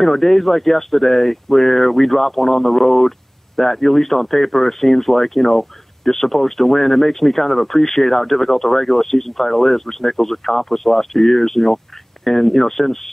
You know, days like yesterday where we drop one on the road that, at least on paper, it seems like, you know, you're supposed to win. It makes me kind of appreciate how difficult a regular season title is, which Nichols accomplished the last two years, you know. And, you know, since –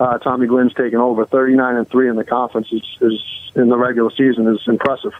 uh, Tommy Glynn's taken over. 39 and three in the conference is, is in the regular season is impressive.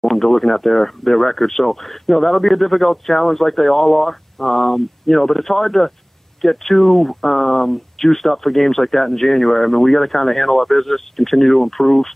When to looking at their their record, so you know that'll be a difficult challenge, like they all are. Um, you know, but it's hard to get too um, juiced up for games like that in January. I mean, we got to kind of handle our business, continue to improve.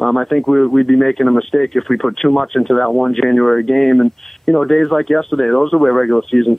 Um, I think we, we'd be making a mistake if we put too much into that one January game. And you know, days like yesterday, those are where regular season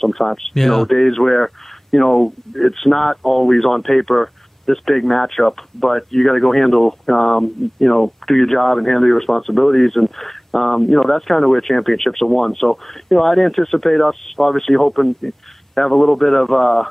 sometimes. Yeah. You know, days where you know, it's not always on paper this big matchup, but you got to go handle, um, you know, do your job and handle your responsibilities. And, um, you know, that's kind of where championships are won. So, you know, I'd anticipate us obviously hoping to have a little bit of, uh,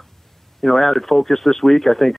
you know, added focus this week. I think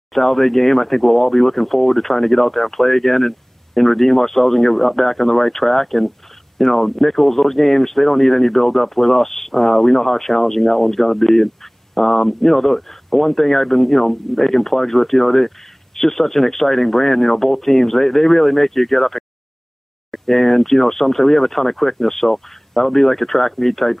Salve game, I think we'll all be looking forward to trying to get out there and play again and, and redeem ourselves and get back on the right track. And, you know, Nichols, those games, they don't need any build up with us. Uh, we know how challenging that one's going to be. And, um, you know, the, the one thing I've been, you know, making plugs with, you know, they, it's just such an exciting brand. You know, both teams, they, they really make you get up and, and, you know, sometimes we have a ton of quickness. So that'll be like a track meet type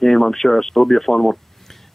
game, I'm sure. So it'll be a fun one.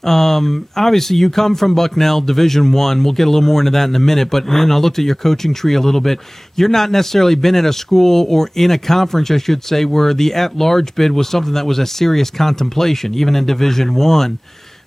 Um, obviously, you come from Bucknell Division One. We'll get a little more into that in a minute. But then I looked at your coaching tree a little bit. You're not necessarily been at a school or in a conference, I should say, where the at-large bid was something that was a serious contemplation, even in Division One.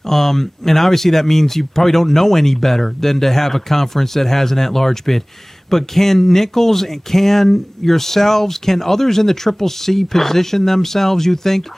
Um, and obviously, that means you probably don't know any better than to have a conference that has an at-large bid. But can Nichols and can yourselves, can others in the Triple C position themselves? You think?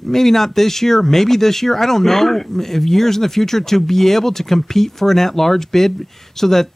Maybe not this year, maybe this year. I don't know. if years in the future to be able to compete for an at-large bid, so that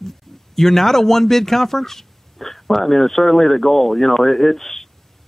you're not a one-bid conference. Well, I mean, it's certainly the goal. You know, it, it's.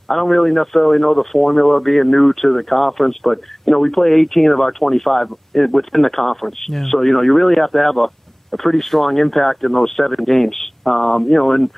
I don't really necessarily know the formula being new to the conference, but you know, we play 18 of our 25 in, within the conference. Yeah. So you know, you really have to have a, a pretty strong impact in those seven games. Um, you know, and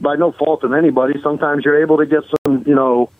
by no fault of anybody, sometimes you're able to get some, you know,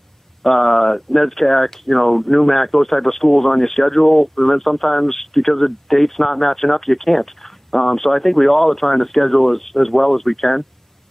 uh, NESCAC, you know, NEWMAC, those type of schools on your schedule. And then sometimes because the date's not matching up, you can't. Um, so I think we all are trying to schedule as, as well as we can.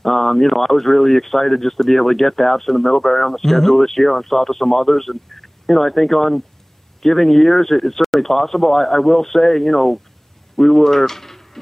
Um, you know, I was really excited just to be able to get the Babson and Middlebury on the schedule this year on top of some others. And, you know, I think on given years, it, it's certainly possible. I, I will say, you know, we were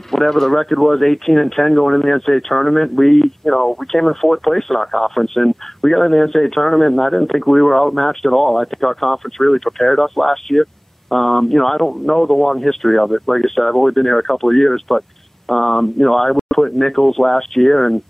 whatever the record was, 18 and 10 going in the NCAA tournament. We, you know, we came in fourth place in our conference, and we got in the NCAA tournament, and I didn't think we were outmatched at all. I think our conference really prepared us last year. Um, you know, I don't know the long history of it. Like I said, I've only been here a couple of years, but um, you know, I would put Nichols last year and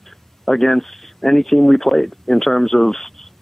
against any team we played in terms of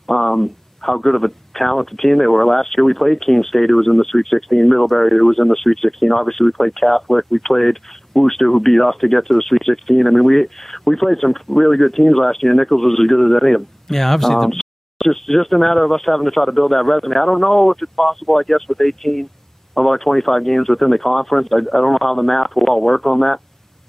um, how good of a talented team they were. Last year we played Keene State, who was in the Sweet 16, Middlebury, who was in the Sweet 16. Obviously, we played Catholic. We played Worcester, who beat us to get to the Sweet 16. I mean, we we played some really good teams last year. Nichols was as good as any of them. Yeah, obviously. Um, so it's just just a matter of us having to try to build that resume. I don't know if it's possible. I guess with 18 of our 25 games within the conference, I, I don't know how the math will all work on that.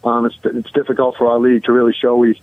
Um, it's it's difficult for our league to really show we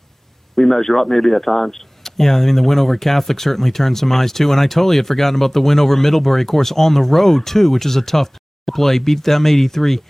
we measure up maybe at times. Yeah, I mean the win over Catholic certainly turned some eyes too, and I totally had forgotten about the win over Middlebury, of course, on the road too, which is a tough play. Beat them 83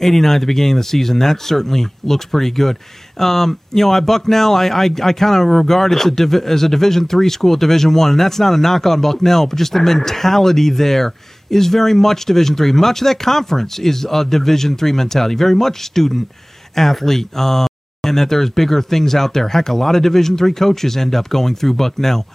89 at the beginning of the season. That certainly looks pretty good. Um, you know, I Bucknell, I I, I kind of regard as a divi- as a Division three school at Division one, and that's not a knock on Bucknell, but just the mentality there is very much Division three. Much of that conference is a Division three mentality, very much student athlete. Um, and that there's bigger things out there. Heck, a lot of Division three coaches end up going through Bucknell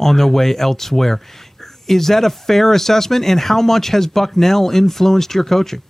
on their way elsewhere. Is that a fair assessment? And how much has Bucknell influenced your coaching?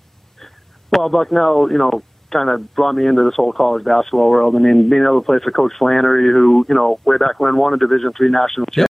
Well, Bucknell, you know, kind of brought me into this whole college basketball world. I mean, being able to play for Coach Flannery, who you know, way back when won a Division three national championship,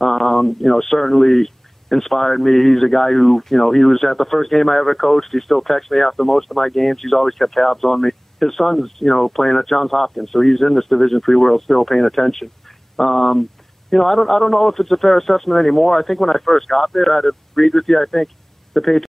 um, you know, certainly inspired me. He's a guy who, you know, he was at the first game I ever coached. He still texts me after most of my games. He's always kept tabs on me. His son's, you know, playing at Johns Hopkins, so he's in this Division three world, still paying attention. Um, you know, I don't, I don't know if it's a fair assessment anymore. I think when I first got there, I'd agreed with you. I think the Patriots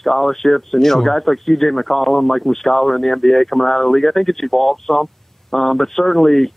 scholarships and you know guys like C.J. McCollum, Mike Muscala in the NBA coming out of the league. I think it's evolved some, um, but certainly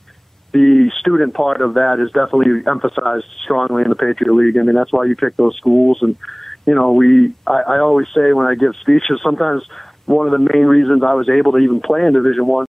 the student part of that is definitely emphasized strongly in the Patriot League. I mean, that's why you pick those schools. And you know, we I, I always say when I give speeches, sometimes one of the main reasons I was able to even play in Division One,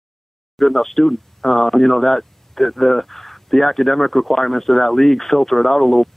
good enough student. Uh, you know that the, the the academic requirements of that league filter it out a little.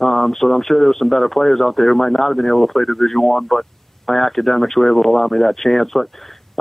Um, so I'm sure there were some better players out there who might not have been able to play Division One, but my academics were able to allow me that chance. But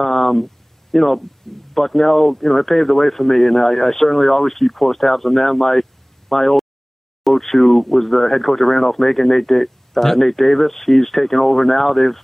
um, you know, Bucknell, you know, it paved the way for me, and I, I certainly always keep close tabs on them. My my old coach, who was the head coach of Randolph Macon, Nate da- uh, Yep. Nate Davis, he's taken over now. They've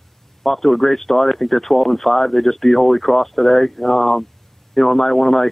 off to a great start. I think they're 12 and five. They just beat Holy Cross today. Um, you know, my one of my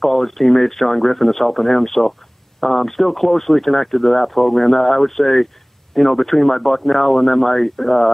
college teammates, John Griffin, is helping him. So, um, still closely connected to that program. I would say, you know, between my Bucknell and then my uh,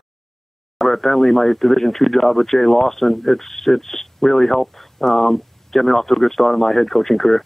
at Bentley, my Division two job with Jay Lawson, it's it's really helped um, get me off to a good start in my head coaching career.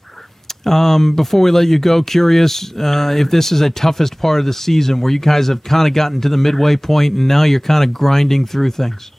Um, before we let you go, curious uh, if this is a toughest part of the season where you guys have kind of gotten to the midway point and now you're kind of grinding through things.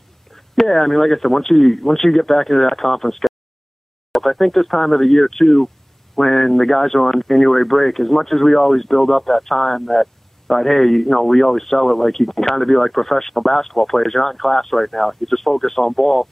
Yeah, I mean, like I said, once you once you get back into that conference, schedule, I think this time of the year too, when the guys are on January break, as much as we always build up that time that, that hey, you know, we always sell it like you can kind of be like professional basketball players. You're not in class right now. You just focus on ball.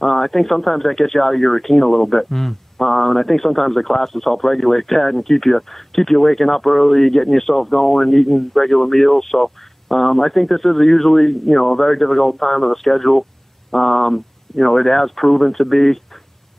Uh, I think sometimes that gets you out of your routine a little bit. Mm. Um, and I think sometimes the classes help regulate that and keep you keep you waking up early, getting yourself going, eating regular meals. So um, I think this is usually you know a very difficult time of the schedule. Um, you know, it has proven to be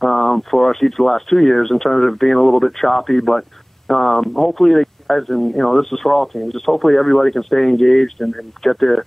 um, for us each the last two years in terms of being a little bit choppy, but um, hopefully the guys and you know this is for all teams. Just hopefully everybody can stay engaged and, and get their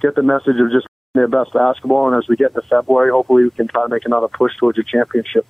get the message of just their best basketball. And as we get into February, hopefully we can try to make another push towards a championship.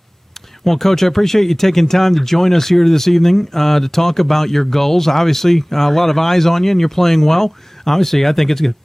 Well, Coach, I appreciate you taking time to join us here this evening uh, to talk about your goals. Obviously, uh, a lot of eyes on you, and you're playing well. Obviously, I think it's good.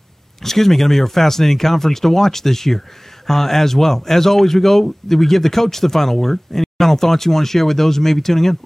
Excuse me, going to be a fascinating conference to watch this year uh, as well. As always, we go. We give the coach the final word. Any final thoughts you want to share with those who may be tuning in?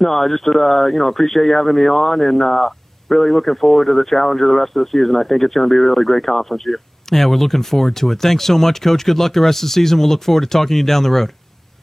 No, I just uh, you know appreciate you having me on, and uh, really looking forward to the challenge of the rest of the season. I think it's going to be a really great conference year. Yeah, we're looking forward to it. Thanks so much, Coach. Good luck the rest of the season. We'll look forward to talking to you down the road.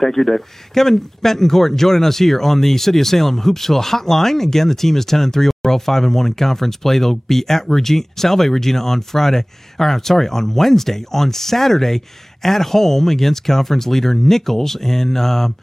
Thank you, Dave. Kevin Bettencourt joining us here on the City of Salem Hoopsville Hotline. Again, the team is ten and three overall, five and one in conference play. They'll be at Regina, Salve Regina on Friday, or I'm sorry, on Wednesday. On Saturday, at home against conference leader Nichols, and um,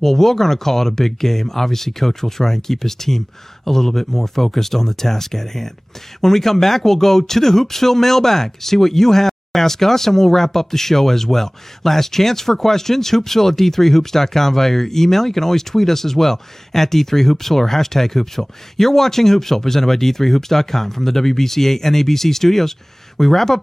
well, we're going to call it a big game. Obviously, coach will try and keep his team a little bit more focused on the task at hand. When we come back, we'll go to the Hoopsville mailbag, see what you have ask us, and we'll wrap up the show as well. Last chance for questions, hoopsville at d3hoops.com via your email. You can always tweet us as well at d3hoopsville or hashtag hoopsville. You're watching Hoopsville, presented by d3hoops.com from the WBCA NABC studios. We wrap up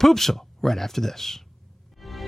Hoopsville right after this.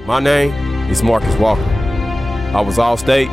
My name is Marcus Walker. I was All State,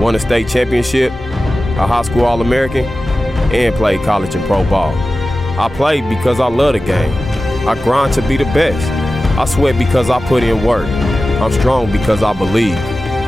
won a state championship, a high school All American, and played college and pro ball. I played because I love the game. I grind to be the best. I sweat because I put in work. I'm strong because I believe.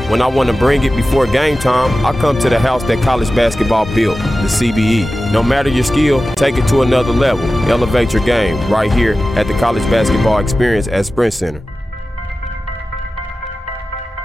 When I want to bring it before game time, I come to the house that college basketball built, the CBE. No matter your skill, take it to another level. Elevate your game right here at the College Basketball Experience at Sprint Center.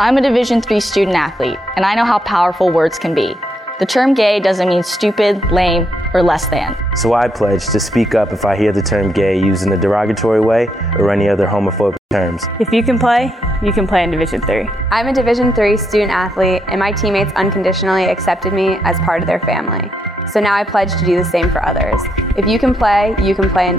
I'm a Division III student athlete, and I know how powerful words can be. The term gay doesn't mean stupid, lame, or less than. So I pledge to speak up if I hear the term gay used in a derogatory way or any other homophobic terms. If you can play, you can play in Division 3. I'm a Division 3 student athlete, and my teammates unconditionally accepted me as part of their family. So now I pledge to do the same for others. If you can play, you can play in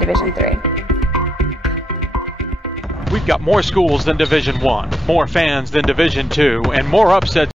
Division 3. We've got more schools than Division 1, more fans than Division 2, and more upsets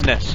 than this.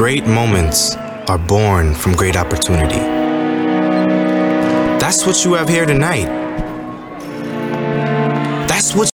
Great moments are born from great opportunity. That's what you have here tonight. That's what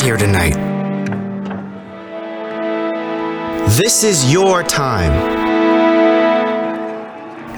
here tonight. This is your time.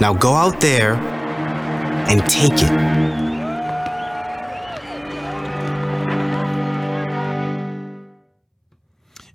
Now go out there and take it.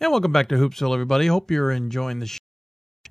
And welcome back to Hoopsville, everybody. Hope you're enjoying the show.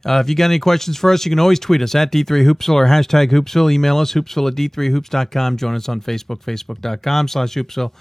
Uh, if you got any questions for us, you can always tweet us at D3Hoopsville or hashtag Hoopsville. Email us, hoopsville at D3Hoops.com. Join us on Facebook, Facebook.com slash Hoopsville.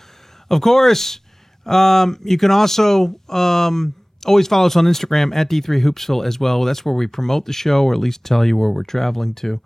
Of course, um, you can also um, always follow us on Instagram at D3Hoopsville as well. That's where we promote the show or at least tell you where we're traveling to,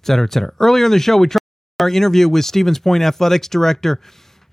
et cetera, et cetera. Earlier in the show, we tried our interview with Stevens Point Athletics Director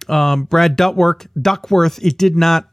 um, Brad Duckworth. Duckworth. It did not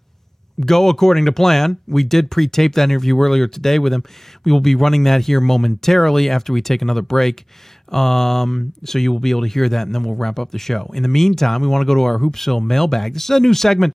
go according to plan. We did pre-tape that interview earlier today with him. We will be running that here momentarily after we take another break. Um, so you will be able to hear that, and then we'll wrap up the show. In the meantime, we want to go to our Hoopsville mailbag. This is a new segment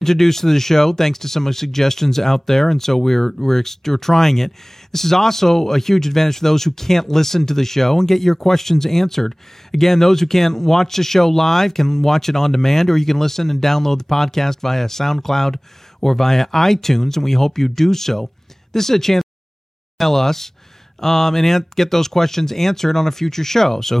introduced to the show thanks to some suggestions out there, and so we're we're we're trying it. This is also a huge advantage for those who can't listen to the show and get your questions answered. Again, those who can't watch the show live can watch it on demand, or you can listen and download the podcast via SoundCloud or via iTunes, and we hope you do so. This is a chance to tell us um, and get those questions answered on a future show. So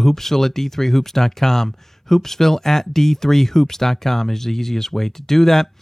hoopsville at d3hoops.com. Hoopsville at d3hoops.com is the easiest way to do that.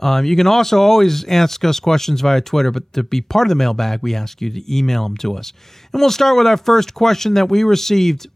Um, you can also always ask us questions via Twitter, but to be part of the mailbag, we ask you to email them to us. And we'll start with our first question that we received.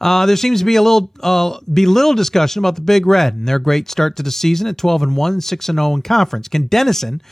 Uh, there seems to be a little uh, be little discussion about the Big Red and their great start to the season at 12 and 1, 6 and 0 in conference. Can Denison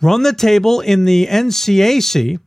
run the table in the NCAC?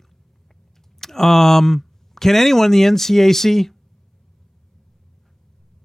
Um, can anyone in the NCAC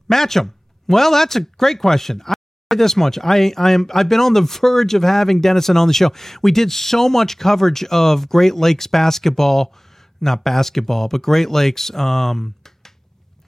match them? Well, that's a great question. I this much. I, I am I've been on the verge of having Denison on the show. We did so much coverage of Great Lakes basketball, not basketball, but Great Lakes um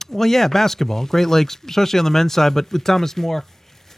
well yeah, basketball. Great Lakes, especially on the men's side, but with Thomas More,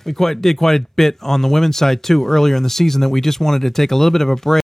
we quite did quite a bit on the women's side too earlier in the season that we just wanted to take a little bit of a break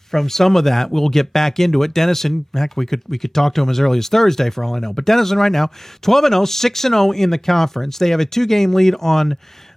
from some of that. We'll get back into it. Denison, heck, we could we could talk to him as early as Thursday for all I know. But Denison right now, 12 and 0, 6 and 0 in the conference. They have a two-game lead on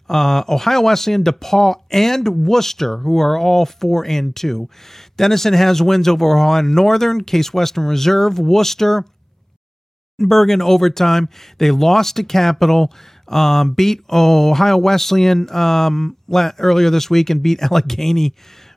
uh, Ohio Wesleyan, DePauw, and Wooster, who are all 4 and 2. Denison has wins over Ohio Northern, Case Western Reserve, Wooster, Bergen overtime. They lost to Capital, um, beat Ohio Wesleyan um, earlier this week, and beat Allegheny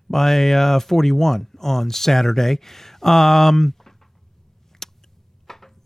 by uh, 41 on Saturday. Um,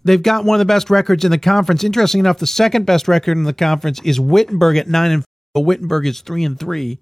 they've got one of the best records in the conference. Interesting enough, the second best record in the conference is Wittenberg at nine and. Four. Wittenberg is three and three.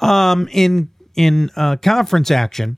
Um, in in uh, conference action.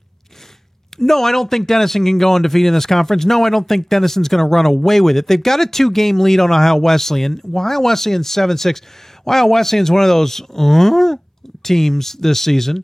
No, I don't think Denison can go undefeated in this conference. No, I don't think Denison's going to run away with it. They've got a two game lead on Ohio Wesleyan. Ohio Wesleyan 7 6. Ohio Wesleyan's one of those uh, teams this season.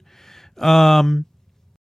Um,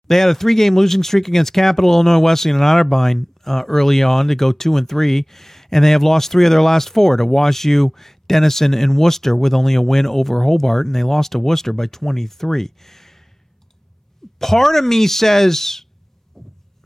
they had a three game losing streak against Capital, Illinois Wesleyan, and Otterbein uh, early on to go two and three. And they have lost three of their last four to WashU, Denison, and Wooster with only a win over Hobart. And they lost to Wooster by 23. Part of me says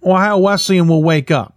Ohio Wesleyan will wake up.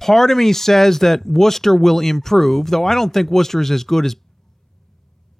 Part of me says that Wooster will improve, though I don't think Wooster is as good as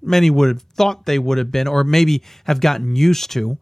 many would have thought they would have been, or maybe have gotten used to.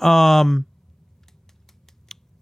Um,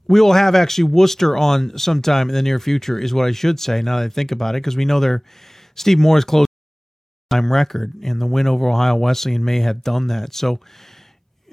we will have actually Wooster on sometime in the near future, is what I should say. Now that I think about it, because we know they're Steve Moore's close time record, and the win over Ohio Wesleyan may have done that. So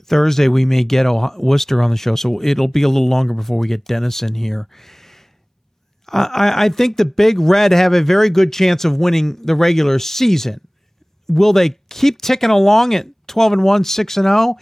Thursday we may get Wooster on the show, so it'll be a little longer before we get Denison here. I, I think the Big Red have a very good chance of winning the regular season. Will they keep ticking along at 12 and 1, 6 and 0?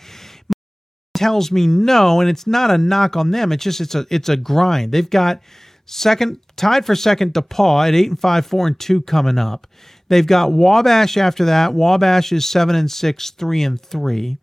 tells me no, and it's not a knock on them. It's just it's a it's a grind. They've got second tied for second DePauw at 8 and 5, 4 and 2 coming up. They've got Wabash after that. Wabash is 7 and 6, 3 and 3.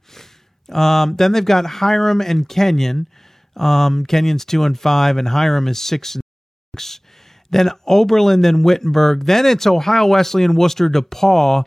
Um, then they've got Hiram and Kenyon. Um, Kenyon's 2 and 5 and Hiram is 6 and 6. Then Oberlin, then Wittenberg. Then it's Ohio Wesleyan, Wooster, DePauw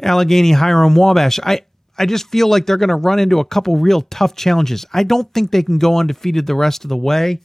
Allegheny, Hiram, Wabash. I, I just feel like they're going to run into a couple real tough challenges. I don't think they can go undefeated the rest of the way.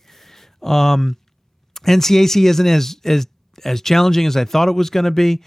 Um, NCAC isn't as as as challenging as I thought it was going to be.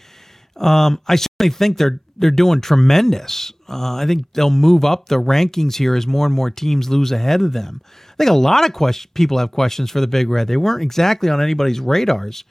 Um, I certainly think they're they're doing tremendous. Uh, I think they'll move up the rankings here as more and more teams lose ahead of them. I think a lot of question, people have questions for the Big Red. They weren't exactly on anybody's radars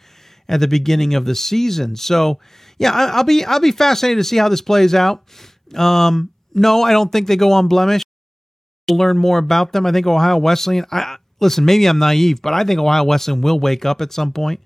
at the beginning of the season. So yeah, I, will be I'll be fascinated to see how this plays out. Um, no, I don't think they go on blemish. We'll learn more about them. I think Ohio Wesleyan. I listen. Maybe I'm naive, but I think Ohio Wesleyan will wake up at some point,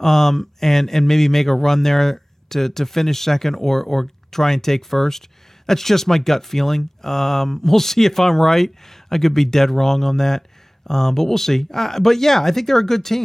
um, and and maybe make a run there to to finish second or or try and take first. That's just my gut feeling. Um, we'll see if I'm right. I could be dead wrong on that, um, but we'll see. Uh, but yeah, I think they're a good team.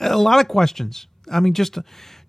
A lot of questions. I mean, just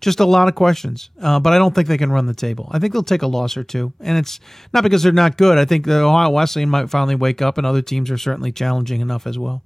just a lot of questions. Uh, but I don't think they can run the table. I think they'll take a loss or two, and it's not because they're not good. I think the Ohio Wesleyan might finally wake up, and other teams are certainly challenging enough as well.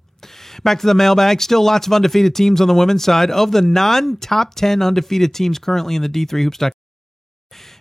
Back to the mailbag. Still lots of undefeated teams on the women's side. Of the non top 10 undefeated teams currently in the D3 Hoops.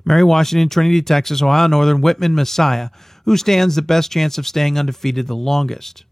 Mary Washington, Trinity, Texas, Ohio Northern, Whitman, Messiah. Who stands the best chance of staying undefeated the longest?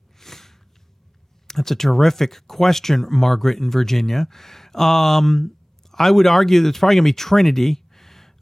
That's a terrific question, Margaret in Virginia. Um, I would argue that it's probably going to be Trinity.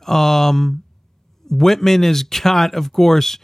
Um, Whitman has got, of course,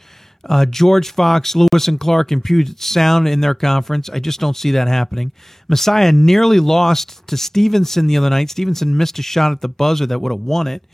uh, George Fox, Lewis, and Clark and Puget Sound in their conference. I just don't see that happening. Messiah nearly lost to Stevenson the other night. Stevenson missed a shot at the buzzer that would have won it.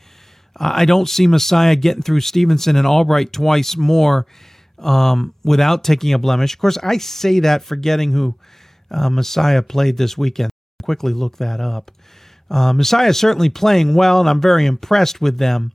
Uh, I don't see Messiah getting through Stevenson and Albright twice more um, without taking a blemish. Of course, I say that forgetting who uh, Messiah played this weekend. quickly look that up. Uh, Messiah is certainly playing well, and I'm very impressed with them.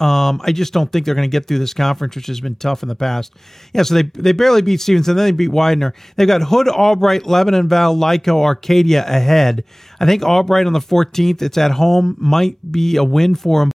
Um, I just don't think they're going to get through this conference, which has been tough in the past. Yeah, so they they barely beat Stevenson, then they beat Widener. They've got Hood, Albright, Lebanon Val, Lyco, Arcadia ahead. I think Albright on the 14th. It's at home, might be a win for them.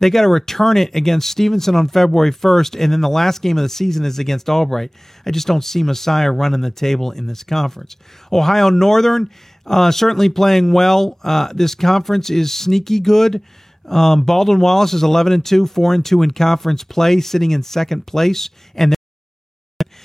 They got to return it against Stevenson on February 1st, and then the last game of the season is against Albright. I just don't see Messiah running the table in this conference. Ohio Northern uh, certainly playing well. Uh, this conference is sneaky good. Um, Baldwin Wallace is 11 and 2, 4 and 2 in conference play, sitting in second place. And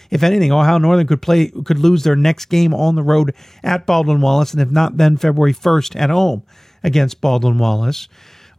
if anything, Ohio Northern could play could lose their next game on the road at Baldwin Wallace, and if not, then February 1st at home against Baldwin Wallace.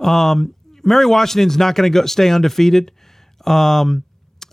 Um, Mary Washington's not going to stay undefeated. Um,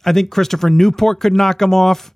I think Christopher Newport could knock them off.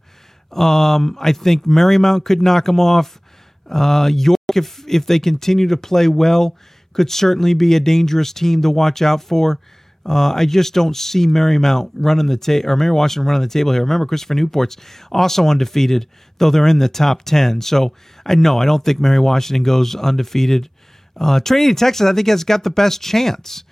Um, I think Marymount could knock them off. Uh, York, if if they continue to play well, could certainly be a dangerous team to watch out for. Uh, I just don't see Marymount running the table or Mary Washington running the table here. Remember, Christopher Newport's also undefeated, though they're in the top ten. So I know I don't think Mary Washington goes undefeated. Uh, Trinity, Texas, I think has got the best chance.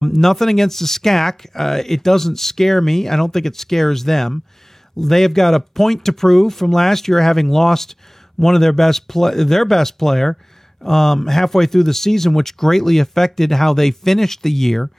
Nothing against the SCAC. Uh, it doesn't scare me. I don't think it scares them. They have got a point to prove from last year, having lost one of their best play, their best player um, halfway through the season, which greatly affected how they finished the year.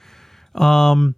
Um,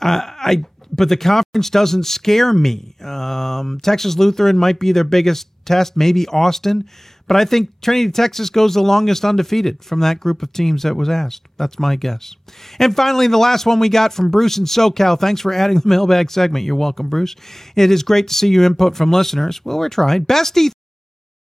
I, I but the conference doesn't scare me. Um, Texas Lutheran might be their biggest test, maybe Austin, but I think Trinity, Texas goes the longest undefeated from that group of teams that was asked. That's my guess. And finally, the last one we got from Bruce and SoCal. Thanks for adding the mailbag segment. You're welcome, Bruce. It is great to see your input from listeners. Well, we're trying. Bestie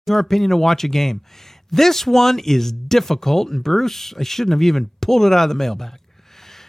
your opinion to watch a game. This one is difficult, and Bruce, I shouldn't have even pulled it out of the mailbag.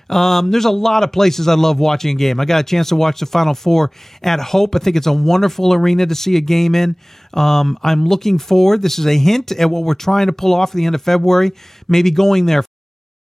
Um, there's a lot of places I love watching a game. I got a chance to watch the Final Four at Hope. I think it's a wonderful arena to see a game in. Um, I'm looking forward. This is a hint at what we're trying to pull off at the end of February. Maybe going there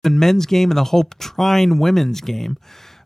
the men's game and the Hope Trine women's game.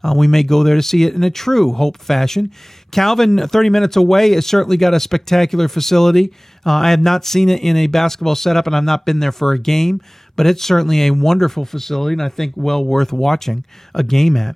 Uh, we may go there to see it in a true Hope fashion. Calvin, 30 minutes away, has certainly got a spectacular facility. Uh, I have not seen it in a basketball setup, and I've not been there for a game, but it's certainly a wonderful facility, and I think well worth watching a game at.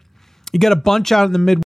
You got a bunch out in the Midwest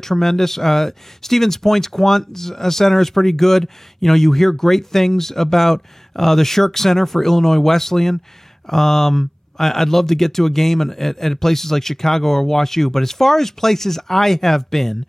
tremendous. Uh, Stevens Point's Quandt uh, Center is pretty good. You know, you hear great things about uh, the Shirk Center for Illinois Wesleyan. Um, I, would love to get to a game at, at, places like Chicago or Wash U. But as far as places I have been,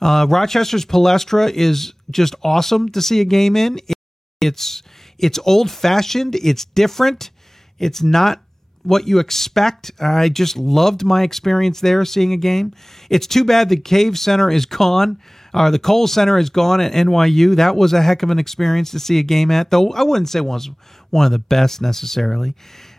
uh, Rochester's Palestra is just awesome to see a game in. It, it's it's old fashioned. It's different. It's not what you expect. I just loved my experience there seeing a game. It's too bad the Cave Center is gone. Uh, the Cole Center is gone at NYU. That was a heck of an experience to see a game at, though I wouldn't say it was one of the best necessarily.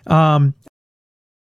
Um,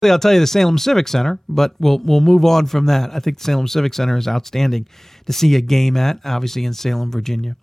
I'll tell you the Salem Civic Center, but we'll we'll move on from that. I think the Salem Civic Center is outstanding to see a game at, obviously in Salem, Virginia.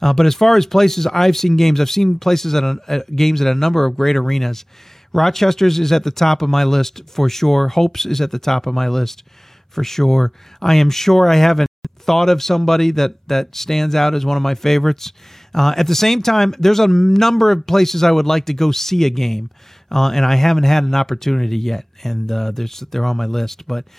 Uh, but as far as places I've seen games, I've seen places at, a, at, games at a number of great arenas. Rochester's is at the top of my list for sure. Hope's is at the top of my list for sure. I am sure I haven't thought of somebody that that stands out as one of my favorites. Uh, at the same time, there's a number of places I would like to go see a game, uh, and I haven't had an opportunity yet. And uh, they're on my list. But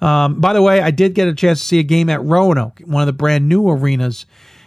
um, by the way, I did get a chance to see a game at Roanoke, one of the brand new arenas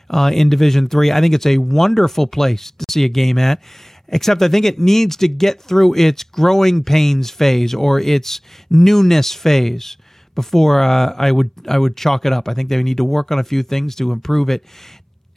uh, in Division Three. I think it's a wonderful place to see a game at. Except I think it needs to get through its growing pains phase or its newness phase before uh, I would I would chalk it up. I think they need to work on a few things to improve it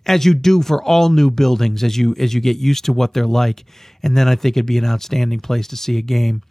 as you do for all new buildings as you as you get used to what they're like and then i think it'd be an outstanding place to see a game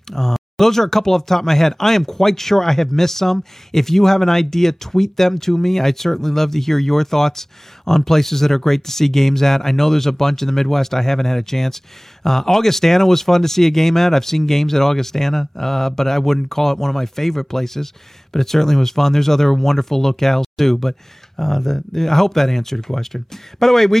uh, those are a couple off the top of my head. I am quite sure I have missed some. If you have an idea, tweet them to me. I'd certainly love to hear your thoughts on places that are great to see games at. I know there's a bunch in the Midwest I haven't had a chance. Uh, Augustana was fun to see a game at. I've seen games at Augustana, uh, but I wouldn't call it one of my favorite places. But it certainly was fun. There's other wonderful locales too. But uh, the, the, I hope that answered the question. By the way, we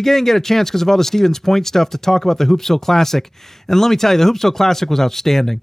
didn't get a chance because of all the Stevens Point stuff to talk about the Hoopsville Classic. And let me tell you, the Hoopsville Classic was outstanding.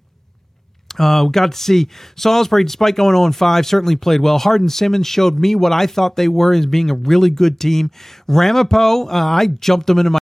Uh, we got to see Salisbury, despite going 0 5, certainly played well. Hardin Simmons showed me what I thought they were as being a really good team. Ramapo, uh, I jumped them into my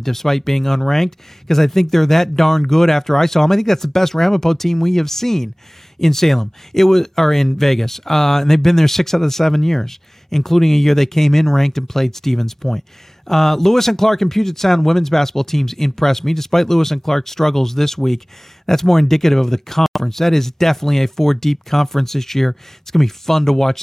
despite being unranked, because I think they're that darn good after I saw them. I think that's the best Ramapo team we have seen in Salem. It was or in Vegas, uh, and they've been there six out of seven years, including a year they came in ranked and played Stevens Point. Uh, Lewis and Clark and Puget Sound women's basketball teams impressed me, despite Lewis and Clark's struggles this week. That's more indicative of the conference. That is definitely a four deep conference this year. It's going to be fun to watch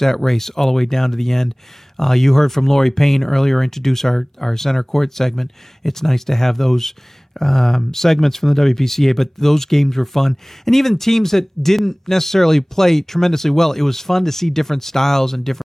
that race all the way down to the end. Uh, you heard from Lori Payne earlier introduce our, our center court segment. It's nice to have those um, segments from the WBCA, but those games were fun. And even teams that didn't necessarily play tremendously well, it was fun to see different styles and different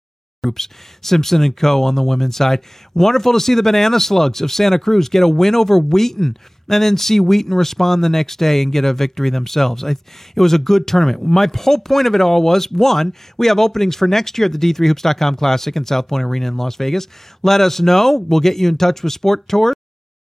groups. Simpson and Co. on the women's side. Wonderful to see the Banana Slugs of Santa Cruz get a win over Wheaton and then see Wheaton respond the next day and get a victory themselves. I, it was a good tournament. My whole point of it all was one, we have openings for next year at the D3Hoops.com Classic in South Point Arena in Las Vegas. Let us know. We'll get you in touch with Sport Tours.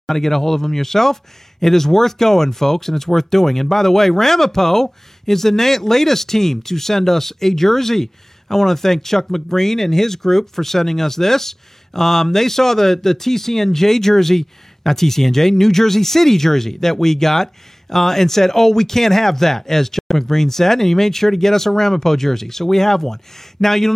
How to get a hold of them yourself. It is worth going, folks, and it's worth doing. And by the way, Ramapo is the na- latest team to send us a jersey I want to thank Chuck McBreen and his group for sending us this. Um, they saw the the TCNJ jersey, not TCNJ, New Jersey City jersey that we got, uh, and said, "Oh, we can't have that," as Chuck McBreen said, and he made sure to get us a Ramapo jersey, so we have one. Now you'll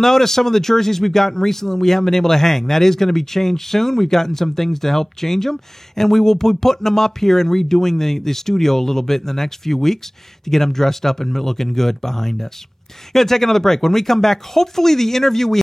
notice some of the jerseys we've gotten recently we haven't been able to hang. That is going to be changed soon. We've gotten some things to help change them, and we will be putting them up here and redoing the the studio a little bit in the next few weeks to get them dressed up and looking good behind us. Going to take another break. When we come back, hopefully the interview we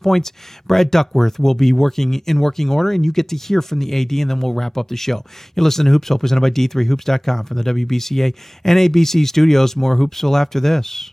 points brad duckworth will be working in working order and you get to hear from the ad and then we'll wrap up the show. You're listening to hoops hoopsville presented by d3hoops.com from the wbca and abc studios. More hoopsville after this.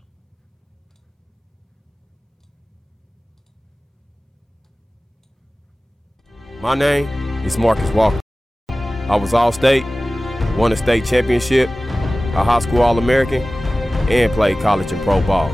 My name is marcus walker. I was all state won a state championship a high school all-american and played college and pro ball.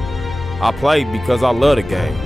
I played because I love the game.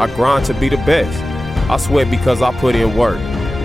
I grind to be the best. I sweat because I put in work.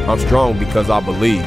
I'm strong because I believe.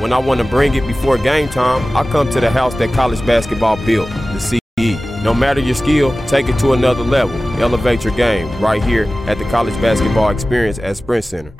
When I want to bring it before game time, I come to the house that college basketball built, the CE. No matter your skill, take it to another level. Elevate your game right here at the College Basketball Experience at Sprint Center.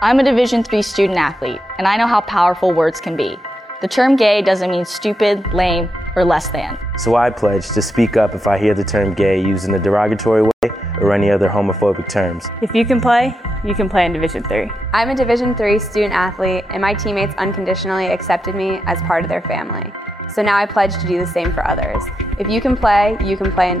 I'm a Division III student athlete, and I know how powerful words can be. The term gay doesn't mean stupid, lame, or less than. So I pledge to speak up if I hear the term gay used in a derogatory way or any other homophobic terms. If you can play, you can play in Division 3. I'm a Division 3 student athlete, and my teammates unconditionally accepted me as part of their family. So now I pledge to do the same for others. If you can play, you can play in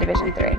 Division 3.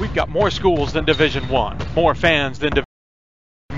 We've got more schools than Division 1, more fans than Division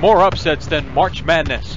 more upsets than March Madness.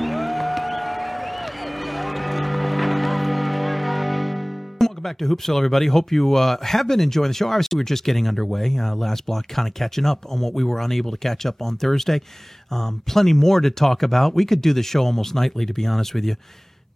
Back to Hoopsville, everybody. Hope you uh, have been enjoying the show. Obviously, we're just getting underway. Uh, last block, kind of catching up on what we were unable to catch up on Thursday. Um, plenty more to talk about. We could do the show almost nightly, to be honest with you.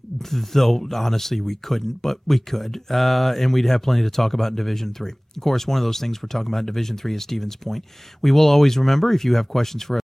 Though honestly, we couldn't, but we could, uh, and we'd have plenty to talk about in Division Three. Of course, one of those things we're talking about in Division Three is Stevens Point. We will always remember if you have questions for us,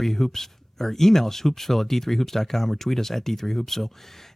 hoops or email us hoopsville at d3hoops.com or tweet us at d3hoopsville.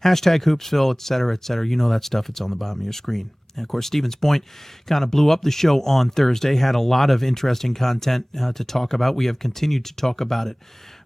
Hashtag hoopsville, et cetera, et cetera. You know that stuff. It's on the bottom of your screen. And of course, Stevens Point kind of blew up the show on Thursday, had a lot of interesting content uh, to talk about. We have continued to talk about it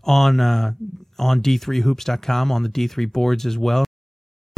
on uh, on d3hoops.com, on the D3 boards as well,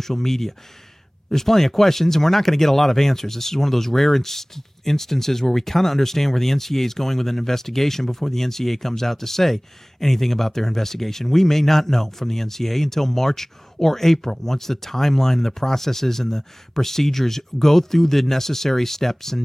social media there's plenty of questions, and we're not going to get a lot of answers. This is one of those rare inst- instances where we kind of understand where the NCAA is going with an investigation before the NCAA comes out to say anything about their investigation. We may not know from the NCAA until March or April, once the timeline and the processes and the procedures go through the necessary steps and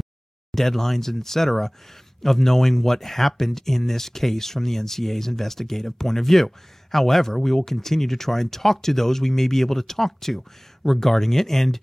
deadlines, etc., of knowing what happened in this case from the NCAA's investigative point of view. However, we will continue to try and talk to those we may be able to talk to regarding it, and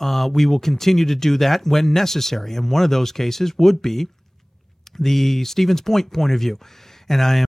uh, we will continue to do that when necessary. And one of those cases would be the Stevens Point point of view. And I am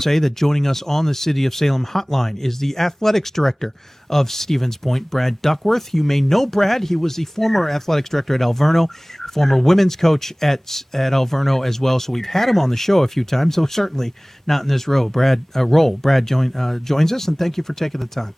say that joining us on the City of Salem hotline is the athletics director of Stevens Point, Brad Duckworth. You may know Brad. He was the former athletics director at Alverno, former women's coach at at Alverno as well. So we've had him on the show a few times. So certainly not in this row. Brad uh, role. Brad join, uh, joins us, and thank you for taking the time.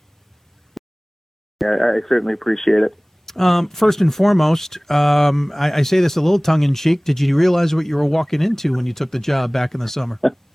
Yeah, I certainly appreciate it. Um, first and foremost, um, I, I, say this a little tongue in cheek. Did you realize what you were walking into when you took the job back in the summer?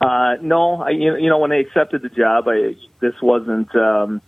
uh, no, I, you know, when I accepted the job, I, this wasn't, um,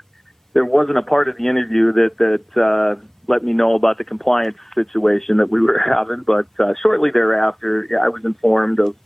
there wasn't a part of the interview that, that, uh, let me know about the compliance situation that we were having. But, uh, shortly thereafter, yeah, I was informed of,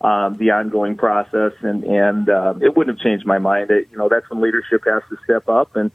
um, the ongoing process and, and, uh, it wouldn't have changed my mind. It, you know, that's when leadership has to step up and,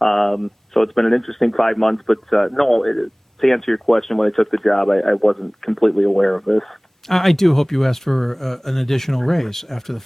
um, so it's been an interesting five months. But uh, no, it, to answer your question, when I took the job, I, I wasn't completely aware of this. I do hope you asked for uh, an additional raise after the.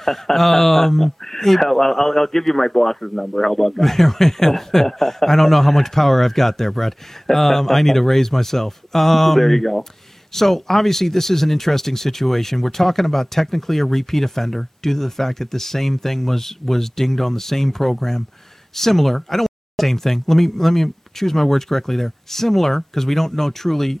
Um, it, I'll, I'll, I'll, give you my boss's number. How about that? I don't know how much power I've got there, Brad. Um, I need a raise myself. Um, there you go. So obviously, this is an interesting situation. We're talking about technically a repeat offender due to the fact that the same thing was was dinged on the same program, similar. I don't same thing. Let me let me choose my words correctly there. Similar because we don't know truly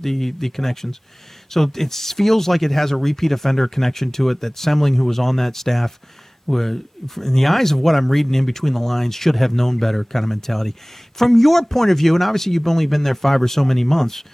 the the connections. So it feels like it has a repeat offender connection to it. That Semling, who was on that staff, in the eyes of what I'm reading in between the lines, should have known better kind of mentality. From your point of view, and obviously you've only been there five or so many months,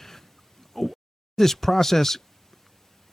this process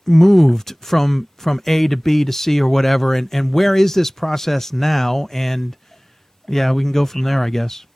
moved from from A to B to C or whatever, and and where is this process now? And yeah, we can go from there, I guess.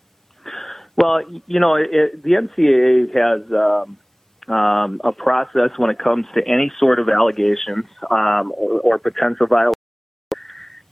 Well, you know, it, the NCAA has um, um, a process when it comes to any sort of allegations um, or, or, potential violations.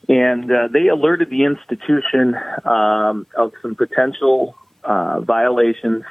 And uh, they alerted the institution um, of some potential uh, violations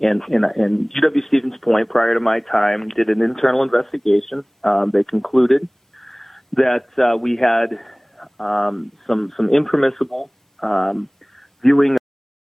And, in, in, UW Stevens Point prior to my time, did an internal investigation. Um, they concluded that uh, we had um, some, some impermissible viewing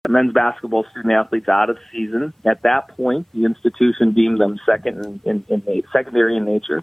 men's basketball student athletes out of season. At that point, the institution deemed them second in, in, in secondary in nature.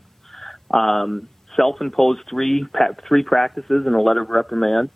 Um, self-imposed three three practices and a letter of reprimand,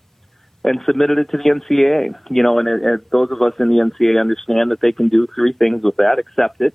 and submitted it to the NCAA. You know, and, and those of us in the NCAA understand that they can do three things with that: accept it,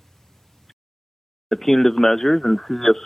the punitive measures, and see if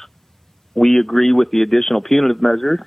we agree with the additional punitive measures,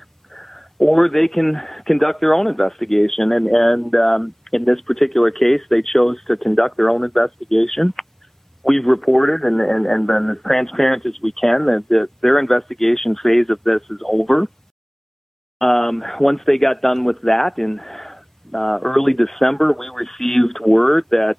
or they can conduct their own investigation. And, and um, in this particular case, they chose to conduct their own investigation. We've reported and, and, and been as transparent as we can that the, their investigation phase of this is over. Um, once they got done with that in uh, early December, we received word that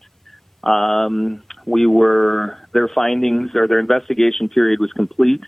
um, we were their findings or their investigation period was complete,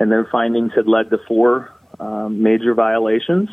and their findings had led to four um, major violations.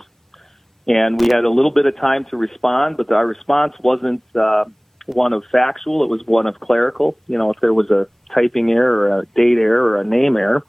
And we had a little bit of time to respond, but our response wasn't uh, one of factual, it was one of clerical. You know, if there was a typing error or a date error or a name error.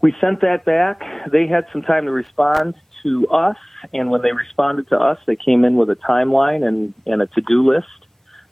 We sent that back. They had some time to respond to us, and when they responded to us, they came in with a timeline and, and a to do list.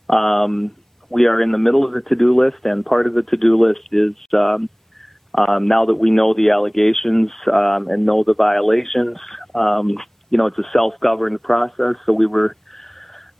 Um, we are in the middle of the to do list, and part of the to do list is um, um, now that we know the allegations um, and know the violations, um, you know, it's a self-governed process. So we were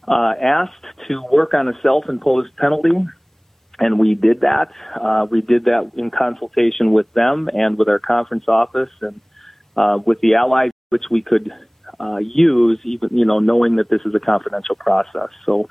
uh, asked to work on a self-imposed penalty, and we did that. Uh, we did that in consultation with them and with our conference office and uh, with the allies, which we could uh, use, even you know, knowing that this is a confidential process. So.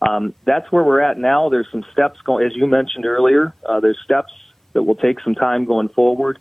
Um, that's where we're at now. There's some steps going, as you mentioned earlier. Uh, there's steps that will take some time going forward.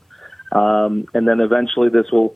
Um, and then eventually this will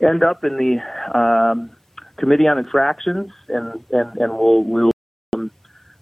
end up in the um, Committee on Infractions, and, and, and we'll, we'll, um,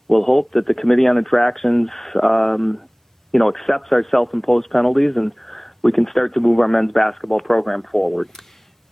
we'll hope that the Committee on Infractions, um, you know, accepts our self-imposed penalties and we can start to move our men's basketball program forward.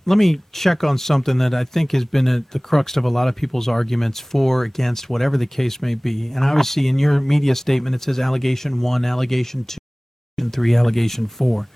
Let me check on something that I think has been at the crux of a lot of people's arguments for, against, whatever the case may be. And obviously, in your media statement, it says allegation one, allegation two three, allegation four.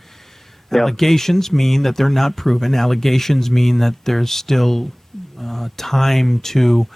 Allegations mean that they're not proven. Allegations mean that there's still uh, time to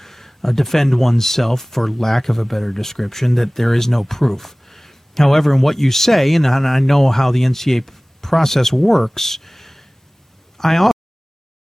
uh, defend oneself, for lack of a better description, that there is no proof. However, in what you say, and I know how the NCAA process works, I also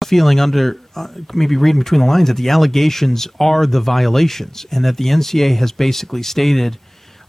have feeling under uh, maybe reading between the lines that the allegations are the violations, and that the NCAA has basically stated,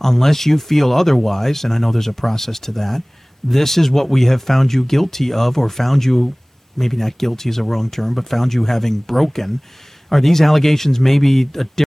unless you feel otherwise, and I know there's a process to that, this is what we have found you guilty of, or found you, maybe not guilty is a wrong term, but found you having broken. Are these allegations maybe a different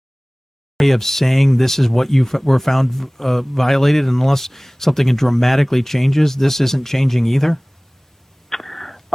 way of saying this is what you f- were found uh, violated, unless something dramatically changes, this isn't changing either?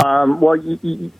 Um, well, you,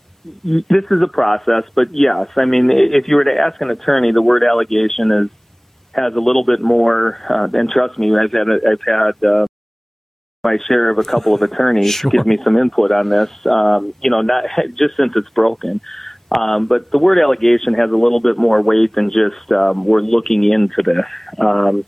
this is a process, but yes, I mean, if you were to ask an attorney, the word allegation is has a little bit more. Uh, and trust me, I've had I've had uh, my share of a couple of attorneys give me some input on this. Um, you know, not just since it's broken. Um, but the word allegation has a little bit more weight than just um, we're looking into this. Um,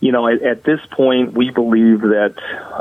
you know, at, at this point, we believe that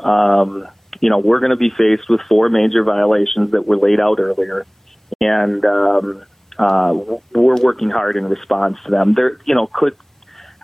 um, you know we're going to be faced with four major violations that were laid out earlier, and um, uh, we're working hard in response to them. There, you know, could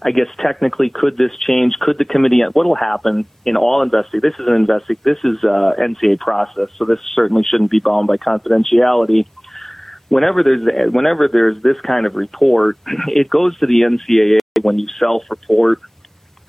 I guess technically could this change? Could the committee? What will happen in all investing? This is an investing. This is a NCAA process, so this certainly shouldn't be bound by confidentiality whenever there's whenever there's this kind of report, it goes to the NCAA when you self-report,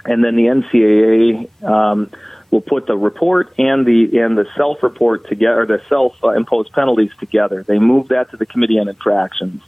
and then the NCAA um, will put the report and the and the self-report together, or the self-imposed penalties together. They move that to the Committee on Infractions.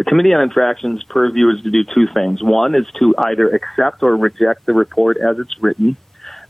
The Committee on Infractions' purview is to do two things. One is to either accept or reject the report as it's written.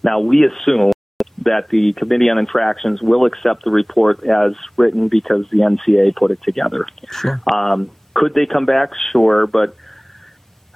Now, we assume that the Committee on Infractions will accept the report as written because the NCAA put it together. Sure. Um, could they come back? Sure, but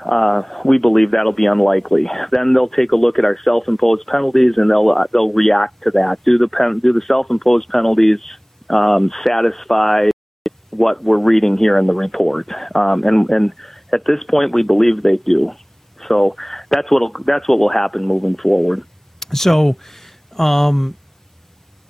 uh, we believe that'll be unlikely. Then they'll take a look at our self-imposed penalties and they'll uh, they'll react to that. Do the pen, do the self-imposed penalties um, satisfy what we're reading here in the report? Um, and and at this point, we believe they do. So that's what that's what will happen moving forward. So, um,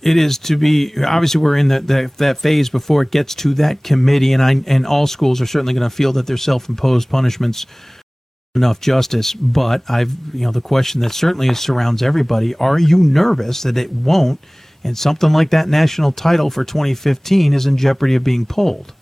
it is to be obviously we're in that that phase before it gets to that committee, and I and all schools are certainly going to feel that their self-imposed punishments enough justice. But I've you know the question that certainly surrounds everybody: Are you nervous that it won't, and something like that national title for 2015 is in jeopardy of being pulled?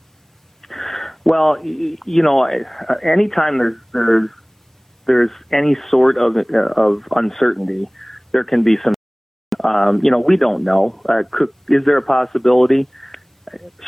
Well, you know, uh, anytime there's there's there's any sort of uh, of uncertainty, there can be some. Um, you know, we don't know. Uh, could, is there a possibility?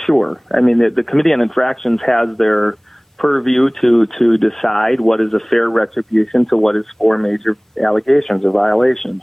Sure. I mean, the, the Committee on Infractions has their purview to to decide what is a fair retribution to what is four major allegations or violations.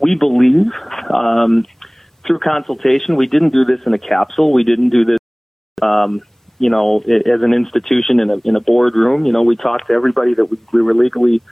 We believe um, through consultation. We didn't do this in a capsule. We didn't do this. Um, you know, as an institution in a in a boardroom, you know, we talked to everybody that we, we were legally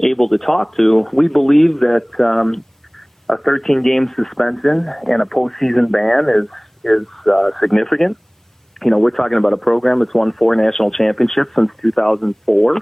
able to talk to. We believe that um, a 13 game suspension and a postseason ban is is uh, significant. You know, we're talking about a program that's won four national championships since 2004.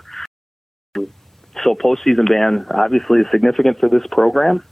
So postseason ban obviously is significant for this program,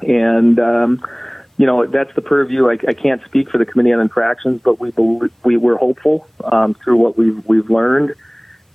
and um, you know that's the purview. I, I can't speak for the committee on infractions, but we believe, we we're hopeful um, through what we've we've learned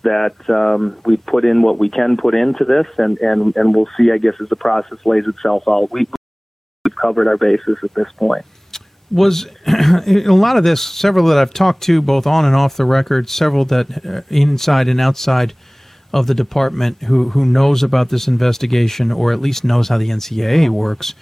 that um, we put in what we can put into this, and and and we'll see. I guess as the process lays itself out, we, we've covered our bases at this point. was a lot of this several that i've talked to both on and off the record several that uh, inside and outside of the department who who knows about this investigation or at least knows how the ncaa works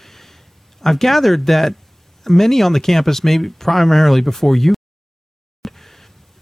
i've gathered that many on the campus maybe primarily before you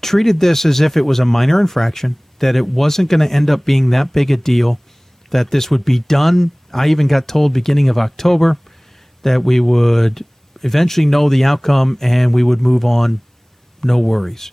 treated this as if it was a minor infraction that it wasn't going to end up being that big a deal that this would be done i even got told beginning of october that we would eventually know the outcome and we would move on, no worries.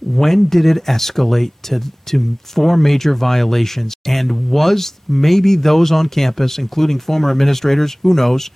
When did it escalate to, to four major violations? And was maybe those on campus, including former administrators, who knows,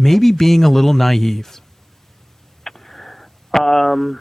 maybe being a little naive? Um,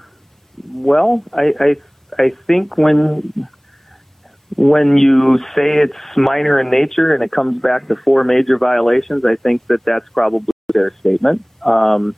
well, I, I I think when when you say it's minor in nature and it comes back to four major violations, I think that that's probably their statement. Um,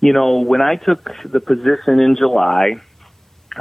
you know, when I took the position in July,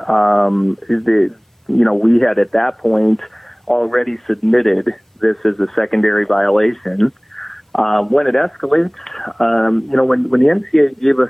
um, the you know we had at that point already submitted this as a secondary violation. Um, when it escalates, um, you know, when when the NCAA gave us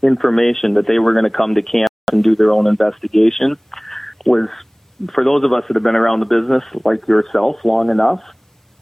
information that they were going to come to camp and do their own investigation, was for those of us that have been around the business like yourself long enough.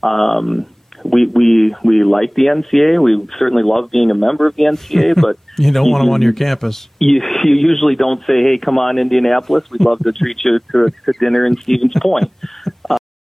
Um, we we we like the NCAA. We certainly love being a member of the NCAA, but you don't want them on your campus. You, you usually don't say, "Hey, come on, Indianapolis. We'd love to treat you to, to dinner in Stevens Point."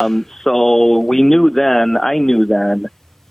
Um, so we knew then. I knew then.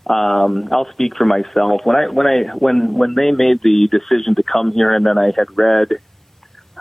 Um, I'll speak for myself. When I when I when when they made the decision to come here, and then I had read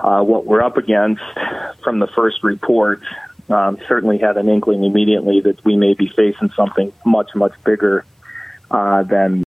uh, what we're up against from the first report, um, certainly had an inkling immediately that we may be facing something much, much bigger uh, than,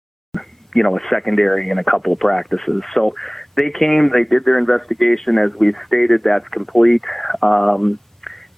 you know, a secondary and a couple of practices. So they came, they did their investigation. As we've stated, that's complete. Um,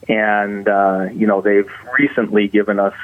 and, uh, you know, they've recently given us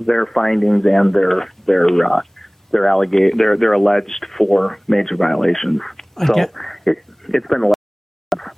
their findings and their, their, uh, their allegate, their, their alleged four major violations. So it, it's been a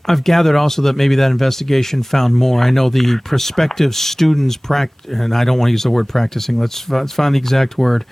I've gathered also that maybe that investigation found more. I know the prospective students pract, and I don't want to use the word practicing. Let's let's find the exact word.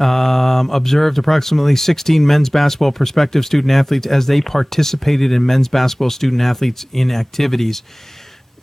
Um, observed approximately 16 men's basketball prospective student athletes as they participated in men's basketball student athletes in activities.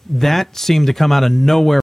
That seemed to come out of nowhere.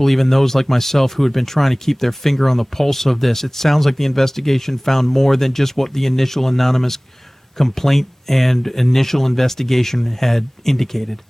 Even those like myself who had been trying to keep their finger on the pulse of this, it sounds like the investigation found more than just what the initial anonymous complaint and initial investigation had indicated?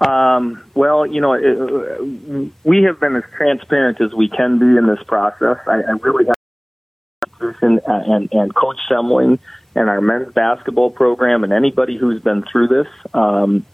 Um, well, you know, it, we have been as transparent as we can be in this process. I, I really have and, and, and Coach Semling and our men's basketball program and anybody who's been through this. Um,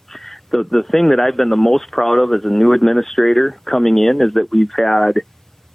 the, the thing that I've been the most proud of as a new administrator coming in is that we've had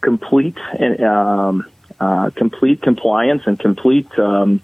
complete and um, uh, complete compliance and complete um,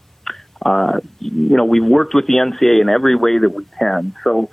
uh, you know, we've worked with the NCAA in every way that we can. So,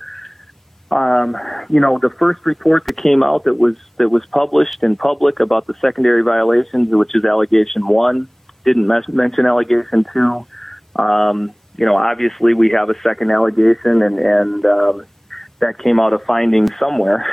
um, you know, the first report that came out that was that was published in public about the secondary violations, which is allegation one, didn't mention allegation two. Um, you know, obviously we have a second allegation, and and um, that came out of findings somewhere,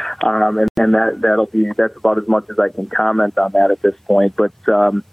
um, and, and that that'll be that's about as much as I can comment on that at this point. But um,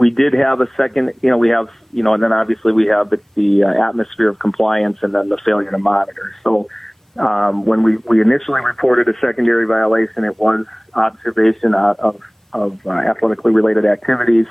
we did have a second, you know, we have, you know, and then obviously we have the, the uh, atmosphere of compliance and then the failure to monitor. So um, when we, we initially reported a secondary violation, it was observation of, of uh, athletically related activities.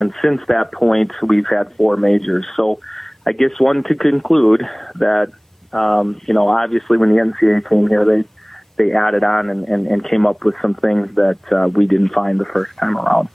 And since that point, we've had four majors. So I guess one could conclude that, um, you know, obviously when the NCAA came here, they, they added on and, and, and came up with some things that uh, we didn't find the first time around.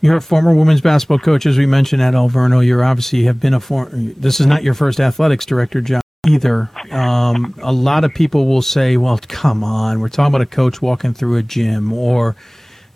You're a former women's basketball coach, as we mentioned at Alverno. You're obviously have been a former. This is not your first athletics director job either. Um, a lot of people will say, "Well, come on, we're talking about a coach walking through a gym, or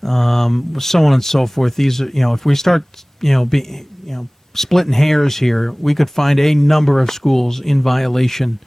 um, so on and so forth." These, you know, if we start, you know, be, you know, splitting hairs here, we could find a number of schools in violation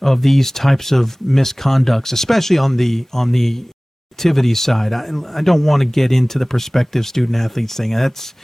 of these types of misconducts, especially on the on the activity side. I, I don't want to get into the prospective student athletes thing. That's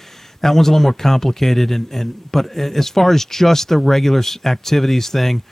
that one's a little more complicated. And, and but as far as just the regular activities thing,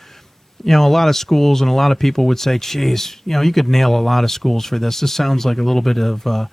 you know, a lot of schools and a lot of people would say, "Geez, you know, you could nail a lot of schools for this." This sounds like a little bit of uh,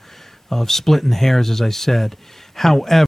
of splitting hairs, as I said. However,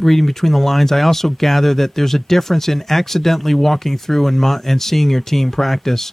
reading between the lines, I also gather that there's a difference in accidentally walking through and mo- and seeing your team practice,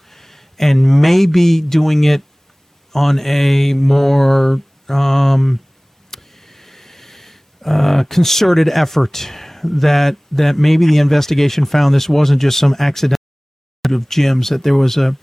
and maybe doing it on a more um, uh, concerted effort that that maybe the investigation found this wasn't just some accident of gyms that there was a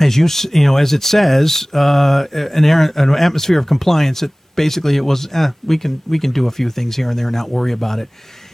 as you you know as it says uh, an, air, an atmosphere of compliance that basically it was eh, we can we can do a few things here and there and not worry about it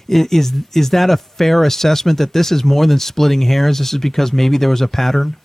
is is that a fair assessment that this is more than splitting hairs this is because maybe there was a pattern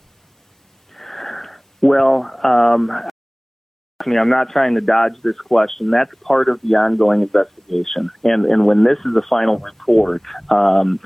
well, um, I mean, I'm not trying to dodge this question. That's part of the ongoing investigation. And, and when this is a final report, um,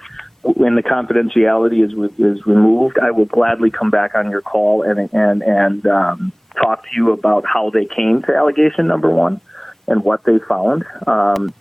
when the confidentiality is, is removed, I will gladly come back on your call and, and, and um, talk to you about how they came to allegation number one and what they found. Um,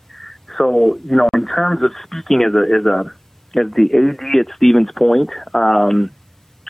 so you know, in terms of speaking as a as a as the AD at Stevens Point, um,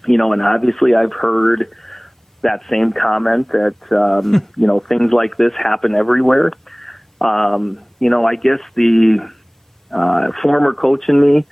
you know, and obviously I've heard that same comment that um, you know things like this happen everywhere. Um, you know, I guess the uh, former coach in me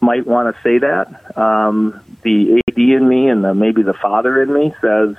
might want to say that. Um, the AD in me and the, maybe the father in me says,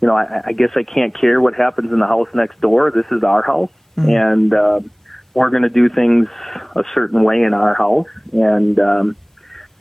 you know, I, I guess I can't care what happens in the house next door. This is our house, mm-hmm. and uh, we're going to do things a certain way in our house. And um,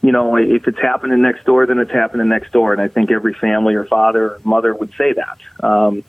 you know, if it's happening next door, then it's happening next door. And I think every family or father or mother would say that. Um,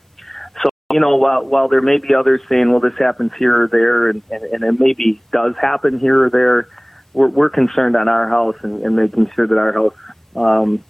so, you know, while, while there may be others saying, well, this happens here or there, and, and, and it maybe does happen here or there, we're, we're concerned on our house and, and making sure that our house um,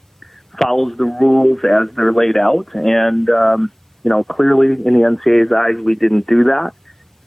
follows the rules as they're laid out. And, um, you know, clearly in the NCAA's eyes, we didn't do that.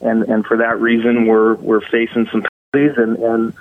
And, and for that reason, we're, we're facing some penalties and, and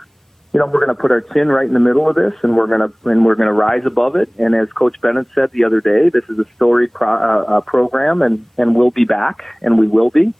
you know, we're going to put our chin right in the middle of this, and we're going to and we're going to rise above it. And as Coach Bennett said the other day, this is a storied pro, uh, uh, program, and and we'll be back, and we will be,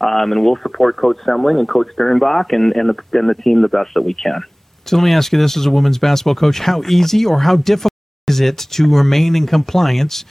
um, and we'll support Coach Semling and Coach Sternbach and and the, and the team the best that we can. So let me ask you this: as a women's basketball coach, how easy or how difficult it to remain in compliance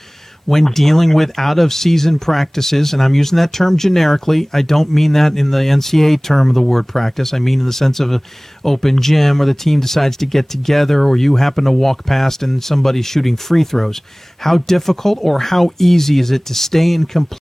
when dealing with out of season practices, and I'm using that term generically. I don't mean that in the NCAA term of the word practice. I mean in the sense of an open gym where the team decides to get together or you happen to walk past and somebody's shooting free throws. How difficult or how easy is it to stay in compliance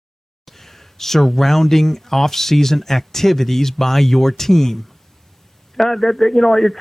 surrounding off season activities by your team? Uh, that, that, you know, it's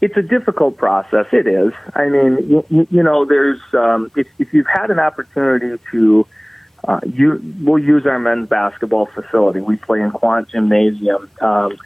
it's a difficult process. It is. I mean, you, you know, there's um, if, if you've had an opportunity to, uh, you we'll use our men's basketball facility. We play in Quandt Gymnasium. Um,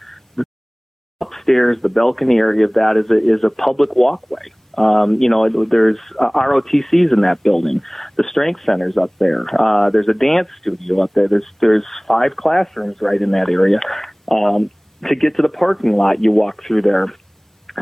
upstairs, the balcony area of that is a, is a public walkway. Um, you know, there's uh, ROTCs in that building. The strength center's up there. Uh, there's a dance studio up there. There's there's five classrooms right in that area. Um, to get to the parking lot, you walk through there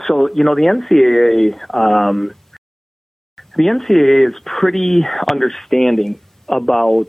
so you know the NCAA, um, the NCAA is pretty understanding about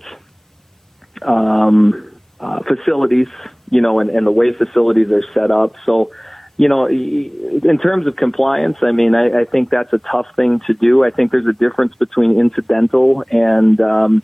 um, uh, facilities, you know, and, and the way facilities are set up. So, you know, in terms of compliance, I mean, I, I think that's a tough thing to do. I think there's a difference between incidental and um,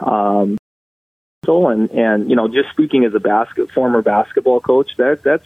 um, and and you know, just speaking as a basket former basketball coach, that that's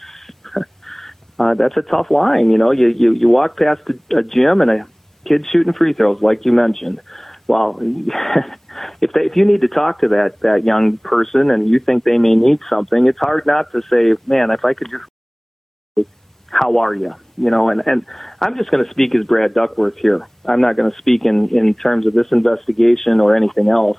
uh, that's a tough line. You know, you, you, you walk past a, a gym and a kid shooting free throws, like you mentioned. Well, if they, if you need to talk to that that young person and you think they may need something, it's hard not to say, "Man, if I could just, how are you?" You know, and and I'm just going to speak as Brad Duckworth here. I'm not going to speak in in terms of this investigation or anything else.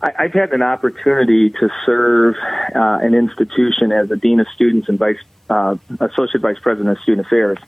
I, I've had an opportunity to serve uh, an institution as a dean of students and vice uh, associate vice president of student affairs.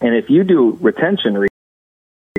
And if you do retention,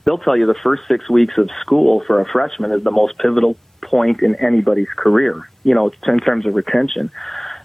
they'll tell you the first six weeks of school for a freshman is the most pivotal point in anybody's career. You know, in terms of retention.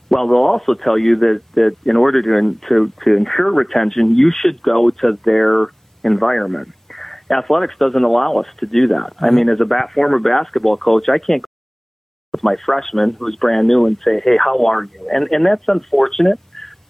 Well, they'll also tell you that, that in order to, to, to ensure retention, you should go to their environment. Athletics doesn't allow us to do that. I mean, as a bat, former basketball coach, I can't go with my freshman who's brand new and say, "Hey, how are you?" And and that's unfortunate.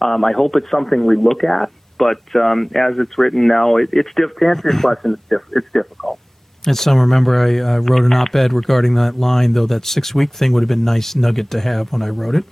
Um, I hope it's something we look at, but um, as it's written now, it, it's diff- to answer your question, it's, diff- it's difficult. And some remember I uh, wrote an op-ed regarding that line, though that six-week thing would have been a nice nugget to have when I wrote it.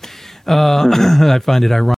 Uh, mm-hmm. I find it ironic.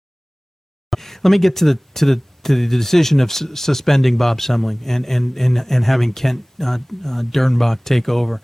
Let me get to the to the to the decision of su- suspending Bob Semling and and and, and having Kent uh, uh, Dernbach take over.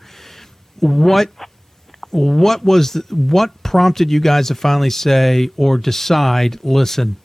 What what was the, what prompted you guys to finally say or decide? Listen,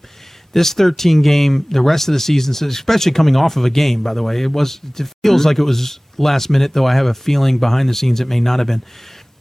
this 13 game, the rest of the season, especially coming off of a game, by the way, it was it feels mm-hmm. like it was last minute. Though I have a feeling behind the scenes it may not have been.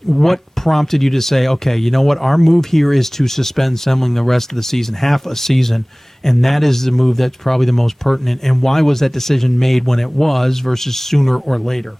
What prompted you to say, okay, you know what, our move here is to suspend Semling the rest of the season, half a season, and that is the move that's probably the most pertinent. And why was that decision made when it was versus sooner or later?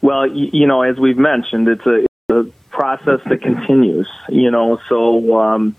Well, you, know, as we've mentioned, it's a, it's a process that continues. You know, so um,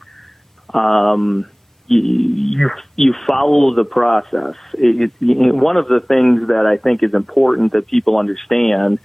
um, you, you follow the process. It, it, one of the things that I think is important that people understand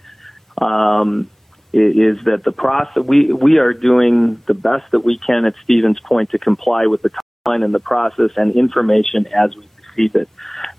um, is that the process we we are doing the best that we can at Stevens Point to comply with the timeline and the process and information as we receive it.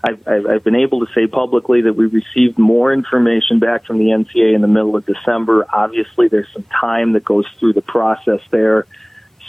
I've, I've, been able to say publicly that we received more information back from the NCAA in the middle of December. Obviously, there's some time that goes through the process there.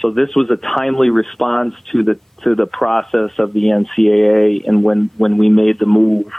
So this was a timely response to the to the process of the NCAA, and when when we made the move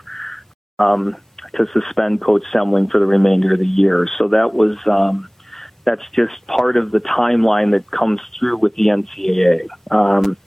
um, to suspend Coach Semling for the remainder of the year. So that was um, that's just part of the timeline that comes through with the NCAA. Um,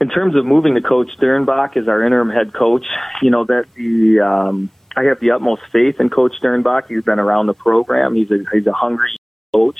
in terms of moving to Coach Dernbach as our interim head coach, you know that the um, I have the utmost faith in Coach Dernbach. He's been around the program. He's a he's a hungry coach.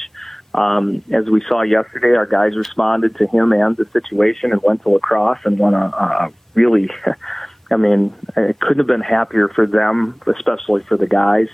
Um, as we saw yesterday, our guys responded to him and the situation and went to La Crosse and won a, a really, I mean, it couldn't have been happier for them, especially for the guys.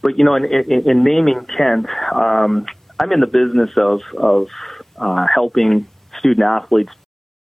But, you know, in, in, in naming Kent, um, I'm in the business of, of uh, helping student athletes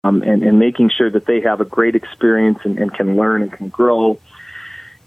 um, and, and making sure that they have a great experience and, and can learn and can grow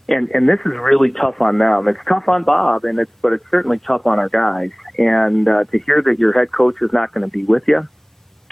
and and this is really tough on them. It's tough on Bob, and it's but it's certainly tough on our guys. And uh, to hear that your head coach is not going to be with you,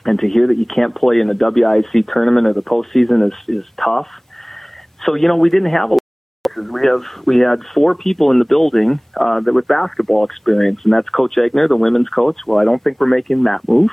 and to hear that you can't play in the WIAC tournament or the postseason is is tough. So you know we didn't have a we have we had four people in the building uh, that with basketball experience, and that's Coach Egner, the women's coach. Well, I don't think we're making that move.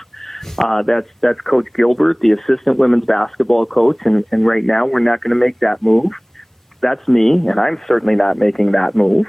Uh, that's that's Coach Gilbert, the assistant women's basketball coach, and, and right now we're not going to make that move that's me, and I'm certainly not making that move.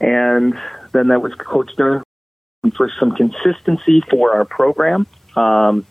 And then that was Coach Stern for some consistency for our program. Um,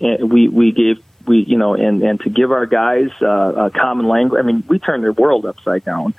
and we we gave we you know and and to give our guys uh, a common language. I mean, we turn their world upside down.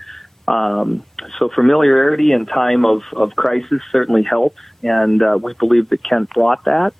Um, so familiarity in time of, of crisis certainly helps, and uh, we believe that Kent brought that,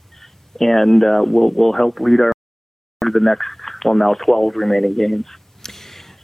and uh, will will help lead our the next well now twelve remaining games.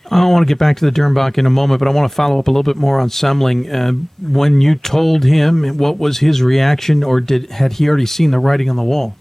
I want to get back to the Dernbach in a moment, but I want to follow up a little bit more on Semling. Uh, when you told him, what was his reaction, or did had he already seen the writing on the wall?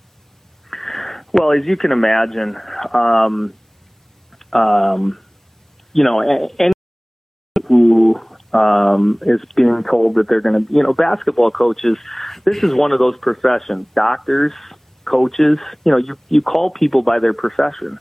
Well, as you can imagine, um, um, you know, anyone who um, is being told that they're going to, you know, basketball coaches. This is one of those professions. Doctors, coaches. You know, you you call people by their profession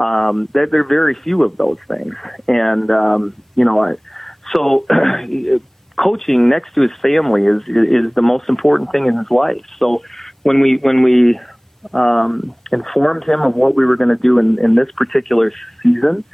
um, there, there are very few of those things. And, um, you know, I, so coaching next to his family is, is the most important thing in his life. So when we, when we, um, informed him of what we were going to do in, in this particular season,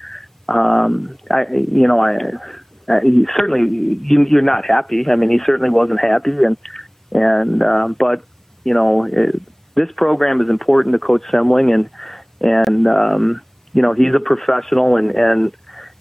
um, I, you know, I, I he certainly you, you're not happy. I mean, he certainly wasn't happy, and and um, but you know, it, this program is important to Coach Semling, and and um, you know, he's a professional, and and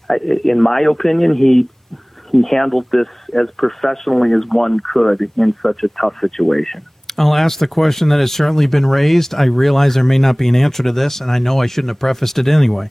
I, in my opinion, he he handled this as professionally as one could in such a tough situation. I'll ask the question that has certainly been raised. I realize there may not be an answer to this, and I know I shouldn't have prefaced it anyway.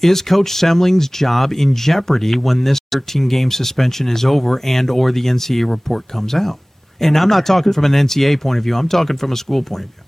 Is Coach Semling's job in jeopardy when this 13 game suspension is over and or the NCAA report comes out? And I'm not talking from an NCAA point of view. I'm talking from a school point of view.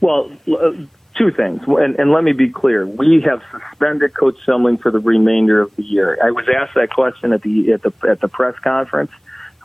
Well, uh, two things, and, and let me be clear: we have suspended Coach Semling for the remainder of the year. I was asked that question at the at the at the press conference,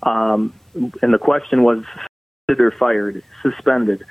um, and the question was or fired? Suspended.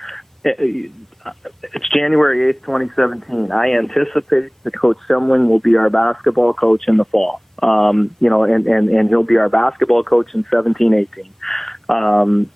It's January eighth, twenty seventeen. I anticipate that Coach Semling will be our basketball coach in the fall. Um, you know, and, and, and he'll be our basketball coach in seventeen, eighteen. Um,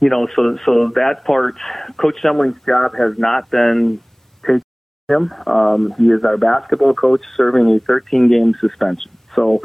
you know, so so that part, Coach Semling's job has not been taken him. Um, he is our basketball coach, serving a 13 game suspension. So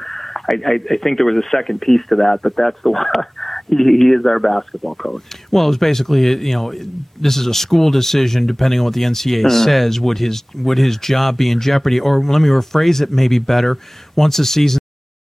I, I, I think there was a second piece to that, but that's the one. he, he is our basketball coach. Well, it was basically, you know, this is a school decision. Depending on what the NCAA Mm-hmm. says, would his would his job be in jeopardy? Or let me rephrase it, maybe better. Once the season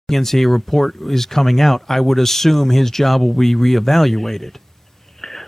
the NCAA report is coming out, I would assume his job will be reevaluated.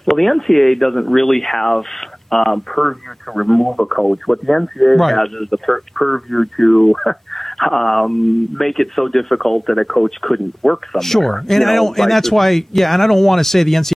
Well, the NCAA doesn't really have um, purview to remove a coach. What the NCAA Right. has is the per- purview to um, make it so difficult that a coach couldn't work somewhere. Sure, and You I know, don't, and that's why, yeah, and I don't want to say the NCAA.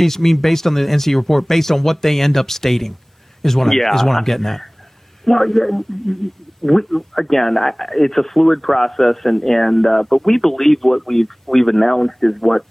I mean, based on the NCAA report, based on what they end up stating, is what I'm, Yeah. is what I'm getting at. Well, yeah, we, again, I, it's a fluid process, and and uh, but we believe what we've we've announced is what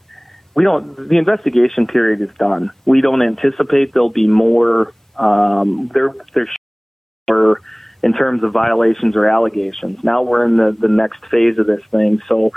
we don't. The investigation period is done. We don't anticipate there'll be more. Um, there, there's more in terms of violations or allegations. Now we're in the the next phase of this thing. So,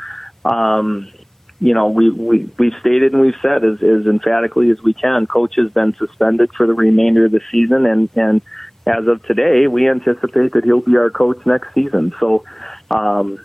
um, you know, we we we've stated and we've said as, as emphatically as we can. Coach has been suspended for the remainder of the season, and and as of today, we anticipate that he'll be our coach next season. So, um,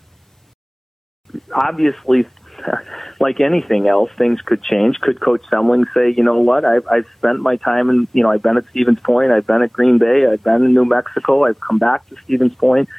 obviously, like anything else, things could change. Could Coach Semling say, you know what, I've, I've spent my time in, you know, I've been at Stevens Point, I've been at Green Bay, I've been in New Mexico, I've come back to Stevens Point,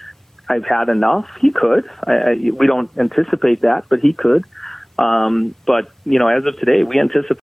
I've had enough. He could. I, I, we don't anticipate that, but he could. Um, but you know, as of today, we anticipate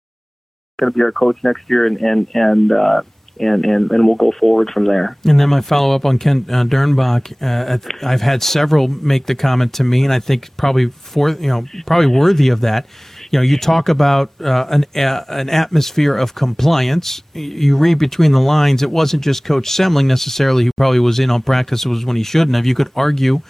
going to be our coach next year, and and and uh, and, and, and we'll go forward from there. And then my follow up on Ken uh, Dernbach, uh, I've had several make the comment to me, and I think probably for you know probably worthy of that. You know, you talk about uh, an uh, an atmosphere of compliance. You read between the lines. It wasn't just Coach Semling necessarily who probably was in on practice. It was when he shouldn't have. You could argue,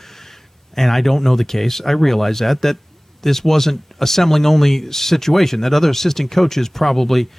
and I don't know the case. I realize that that this wasn't a Semling only situation. That other assistant coaches probably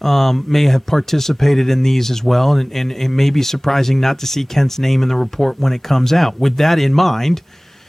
um, may have participated in these as well, and, and it may be surprising not to see Kent's name in the report when it comes out. With that in mind,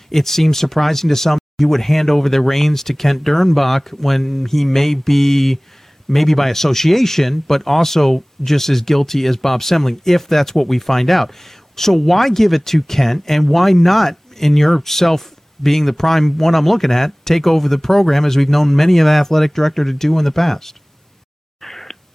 it seems surprising to some you would hand over the reins to Kent Dernbach when he may be, maybe by association, but also just as guilty as Bob Semling, if that's what we find out. So why give it to Kent, and why not, in yourself being the prime one I'm looking at, take over the program as we've known many of athletic director to do in the past?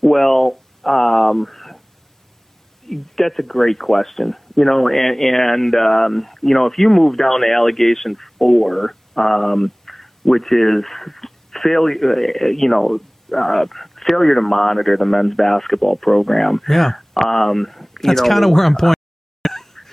Well, um, that's a great question. You know, and, and um, you know, if you move down to allegation four, um, which is failure, uh, you know, uh, failure to monitor the men's basketball program. Yeah, um, that's kind of where I'm pointing.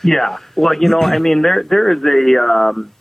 Yeah, well, you know, I mean, there there is a um,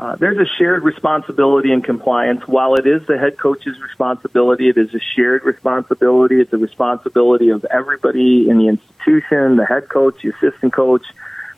uh, there's a shared responsibility in compliance. While it is the head coach's responsibility, it is a shared responsibility. It's a responsibility of everybody in the institution, the head coach, the assistant coach,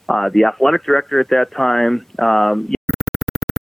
uh, the athletic director at that time. Um,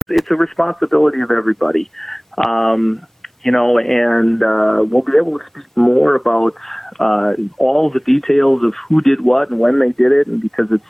it's a responsibility of everybody. Um, you know, and uh, we'll be able to speak more about uh, all the details of who did what and when they did it, and because it's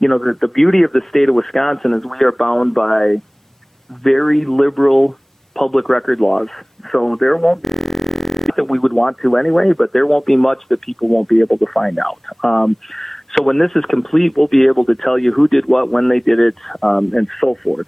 you know, the, the beauty of the state of Wisconsin is we are bound by very liberal public record laws. So there won't be that we would want to anyway, but there won't be much that people won't be able to find out. Um, so when this is complete, we'll be able to tell you who did what, when they did it, um, and so forth.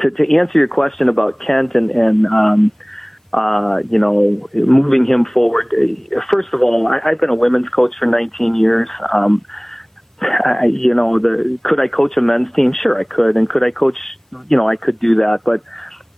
To, to answer your question about Kent and, and um, uh, you know, moving him forward, first of all, I, I've been a women's coach for 19 years. Um, I, you know, the could I coach a men's team? Sure, I could, and could I coach? You know, I could do that, but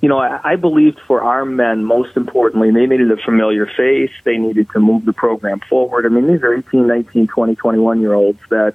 you know, I, I believed for our men, most importantly, they needed a familiar face. They needed to move the program forward. I mean, these are 18, 19, 20, 21 year olds that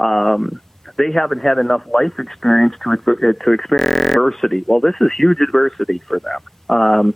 um, they haven't had enough life experience to to experience adversity. Well, this is huge adversity for them. Um,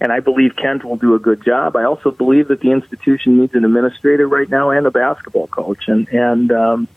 and I believe Kent will do a good job. I also believe that the institution needs an administrator right now and a basketball coach, and and um,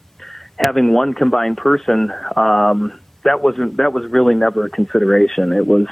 having one combined person um, that wasn't that was really never a consideration. It was,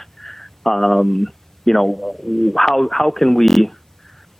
um, you know, how how can we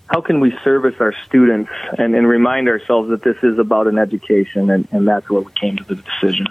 how can we service our students and, and remind ourselves that this is about an education, and, and that's where we came to the decision.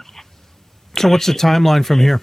So, what's the timeline from here?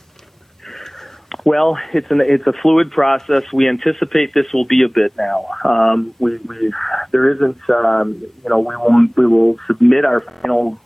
Well, it's an it's a fluid process. We anticipate this will be a bit now. Um, we, we there isn't um, you know we will we will submit our final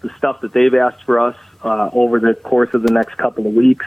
the stuff that they've asked for us uh, over the course of the next couple of weeks.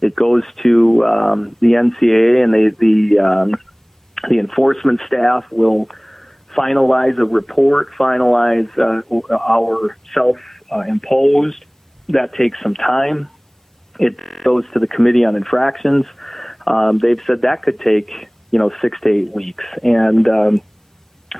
It goes to um, the NCAA and they, the um, the enforcement staff will finalize a report, finalize uh, our self uh, imposed. That takes some time. It goes to the Committee on Infractions. Um, they've said that could take you know six to eight weeks, and um,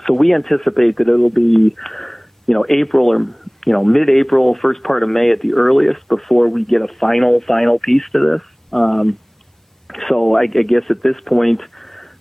so we anticipate that it'll be you know April or you know mid-April, first part of May at the earliest before we get a final final piece to this. Um, so I, I guess at this point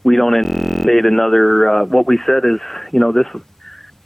we don't anticipate another. Uh, what we said is you know this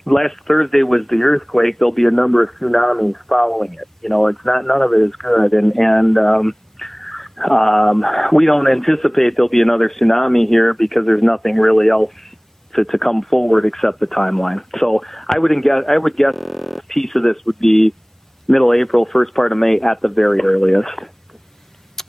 last Thursday was the earthquake. There'll be a number of tsunamis following it. You know, it's not none of it is good, and and um, um, we don't anticipate there'll be another tsunami here because there's nothing really else to, to come forward except the timeline. So I would guess I would guess piece of this would be middle April, first part of May at the very earliest.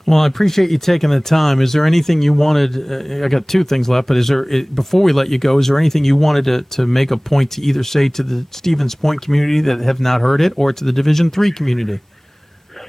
Well, I appreciate you taking the time. Is there anything you wanted? Uh, I got two things left, but is there before we let you go? Is there anything you wanted to, to make a point to either say to the Stevens Point community that have not heard it, or to the Division Three community?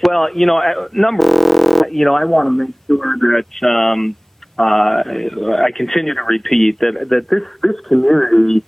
Well, you know, number, you know, I want to make sure that um, uh, I continue to repeat that that this this community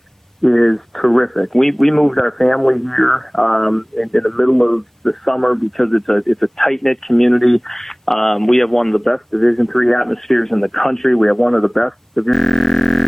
is terrific. We we moved our family here um, in, in the middle of the summer because it's a it's a tight knit community. Um, we have one of the best Division three atmospheres in the country. We have one of the best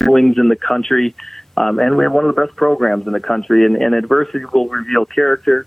wings in the country, um, and we have one of the best programs in the country. And, and adversity will reveal character,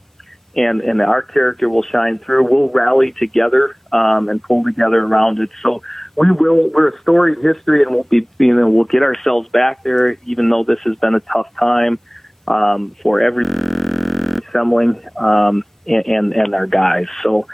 and and our character will shine through. We'll rally together um, and pull together around it. So we will. We're a storied history, and we'll be. You know, we'll get ourselves back there, even though this has been a tough time um, for every assembling um, and, and and our guys. So,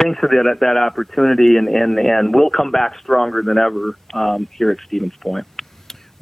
thanks for that that opportunity, and and and we'll come back stronger than ever um, here at Stevens Point.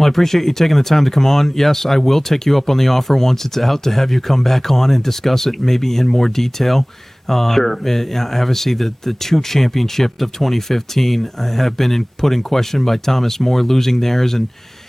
Well, I appreciate you taking the time to come on. Yes, I will take you up on the offer once it's out to have you come back on and discuss it maybe in more detail. Um, sure. Obviously, the, the two championships of 2015 uh, have been in, put in question by Thomas More losing theirs, and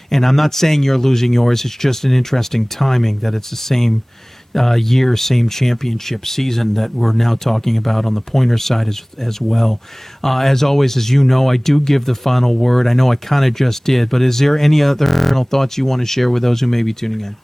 and I'm not saying you're losing yours. It's just an interesting timing that it's the same uh, year, same championship season that we're now talking about on the pointer side as as well. Uh, as always, as you know, I do give the final word. I know I kind of just did, but is there any other final thoughts you want to share with those who may be tuning in?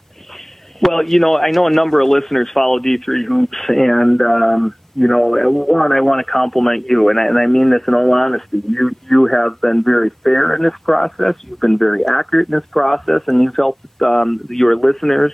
Well, you know, I know a number of listeners follow D3 Hoops, and um, you know, one, I want to compliment you, and I, and I mean this in all honesty. You you have been very fair in this process. You've been very accurate in this process, and you've helped um, your listeners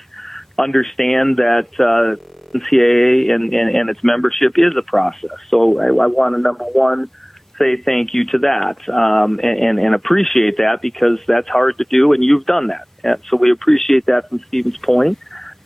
understand that uh, NCAA and, and, and its membership is a process. So I, I want to number one say thank you to that um, and, and, and appreciate that because that's hard to do, and you've done that. And so we appreciate that from Stevens Point.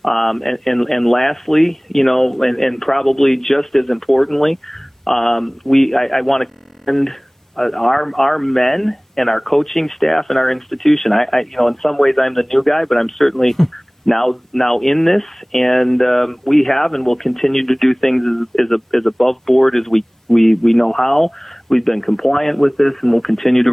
Um, and, and, and lastly, you know, and, and probably just as importantly, um, we I, I want to commend uh, our our men and our coaching staff and our institution. I, I, you know, in some ways, I'm the new guy, but I'm certainly now now in this, and um, we have and will continue to do things as, as, as above board as we, we we know how. We've been compliant with this, and we'll continue to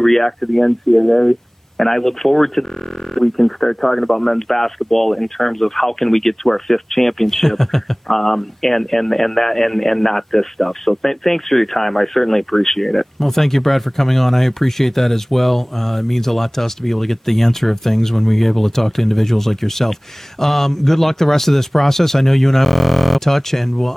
react to the NCAA and I look forward to we can start talking about men's basketball in terms of how can we get to our fifth championship, um, and and and that and and not this stuff. So th- thanks for your time. I certainly appreciate it. Well, thank you, Brad, for coming on. I appreciate that as well. Uh, it means a lot to us to be able to get the answer of things when we're able to talk to individuals like yourself. Um, good luck the rest of this process. I know you and I will touch, and we'll,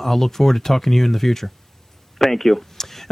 I'll look forward to talking to you in the future. Thank you.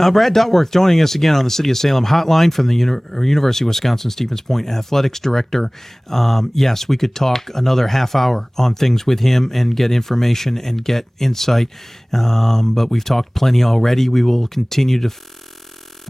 Uh, Brad Duckworth joining us again on the City of Salem hotline from the Uni- University of Wisconsin Stevens Point Athletics Director. Um, yes, we could talk another half hour on things with him and get information and get insight, um, but we've talked plenty already. We will continue to. F-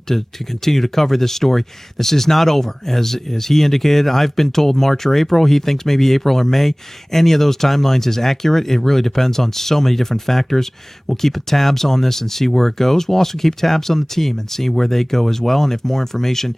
to, to continue to cover this story. This is not over. As, as he indicated, I've been told March or April. He thinks maybe April or May. Any of those timelines is accurate. It really depends on so many different factors. We'll keep tabs on this and see where it goes. We'll also keep tabs on the team and see where they go as well. And if more information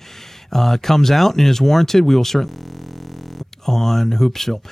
uh, comes out and is warranted, we will certainly on Hoopsville.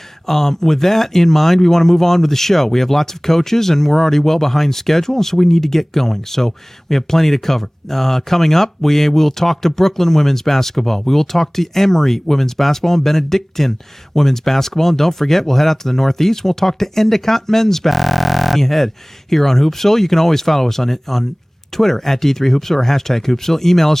Um, with that in mind, we want to move on with the show. We have lots of coaches, and we're already well behind schedule, so we need to get going. So we have plenty to cover. Uh, coming up, we will talk to Brooklyn women's basketball. We will talk to Emory women's basketball and Benedictine women's basketball. And don't forget, we'll head out to the Northeast. We'll talk to Endicott men's basketball ahead here on Hoopsville. You can always follow us on on Twitter at D3Hoopsville or hashtag Hoopsville. Email us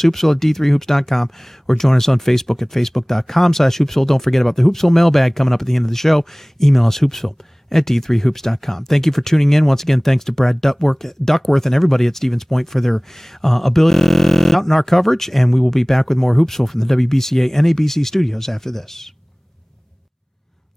hoopsville at D3Hoops.com or join us on Facebook at Facebook.com slash Hoopsville. Don't forget about the Hoopsville mailbag coming up at the end of the show. Email us Hoopsville at D3Hoops.com. Thank you for tuning in. Once again, thanks to Brad Duckworth, Duckworth and everybody at Stevens Point for their uh, ability out in our coverage. And we will be back with more Hoopsville from the WBCA NABC studios after this.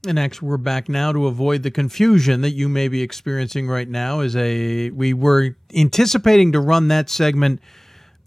And next, we're back now to avoid the confusion that you may be experiencing right now. As a we were anticipating to run that segment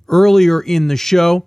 earlier in the show.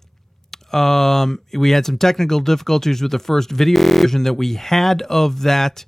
Um, we had some technical difficulties with the first video version that we had of that,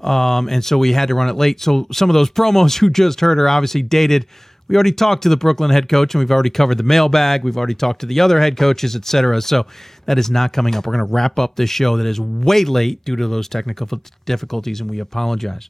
um, and so we had to run it late. So some of those promos you just heard are obviously dated we already talked to the Brooklyn head coach, and we've already covered the mailbag. We've already talked to the other head coaches, etc. So that is not coming up. We're going to wrap up this show that is way late due to those technical difficulties, and we apologize.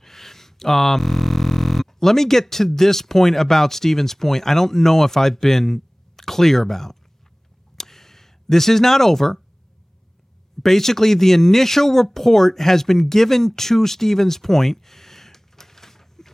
Um, let me get to this point about Stevens' point. I don't know if I've been clear about. This is not over. Basically, the initial report has been given to Stevens' point.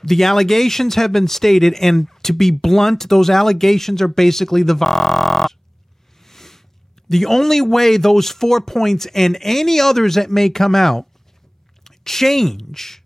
The allegations have been stated, and to be blunt, those allegations are basically the virus. The only way those four points and any others that may come out change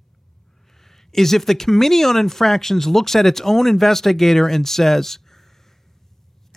is if the Committee on Infractions looks at its own investigator and says,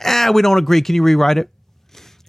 ah, we don't agree. Can you rewrite it?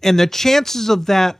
And the chances of that.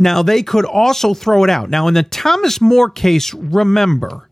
Now, they could also throw it out. Now, in the Thomas More case, remember,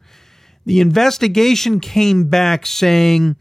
the investigation came back saying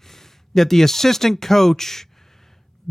that the assistant coach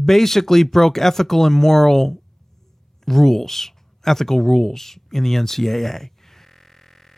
basically broke ethical and moral rules, ethical rules in the NCAA.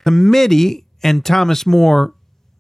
Committee and Thomas More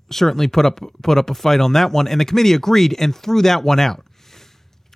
certainly put up put up a fight on that one, and the committee agreed and threw that one out.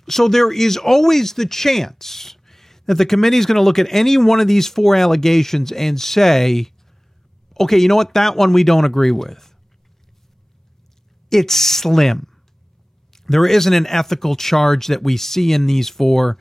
So there is always the chance that the committee is going to look at any one of these four allegations and say, okay, you know what? That one we don't agree with. It's slim. There isn't an ethical charge that we see in these four.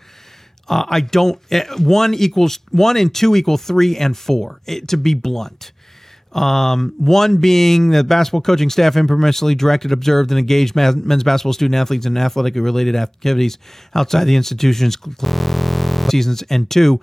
Uh, I don't. Uh, one equals one and two equal three and four. It, to be blunt, um, one being the basketball coaching staff impermissibly directed, observed, and engaged men's basketball student athletes in athletically related activities outside the institution's seasons. And two,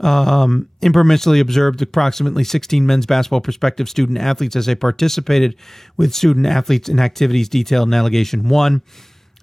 um, impermissibly observed approximately 16 men's basketball prospective student athletes as they participated with student athletes in activities detailed in allegation one.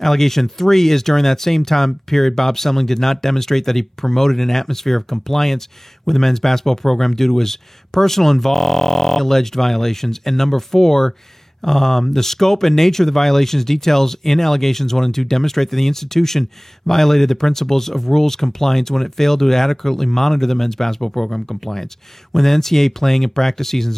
Allegation three is during that same time period, Bob Semling did not demonstrate that he promoted an atmosphere of compliance with the men's basketball program due to his personal involvement in alleged violations. And number four, um, the scope and nature of the violations details in allegations one and two demonstrate that the institution violated the principles of rules compliance when it failed to adequately monitor the men's basketball program compliance with NCAA playing and practice seasons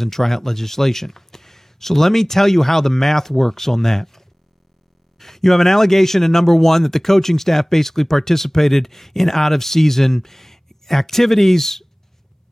and tryout legislation. So let me tell you how the math works on that. You have an allegation in number one that the coaching staff basically participated in out of season activities,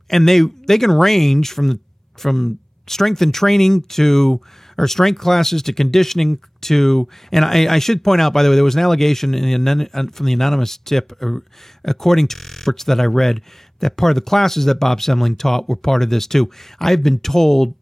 and they they can range from from strength and training to or strength classes to conditioning to and I, I should point out by the way there was an allegation the, from the anonymous tip uh, according to reports that I read that part of the classes that Bob Semling taught were part of this too. I've been told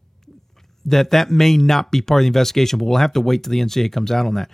that that may not be part of the investigation, but we'll have to wait till the NCAA comes out on that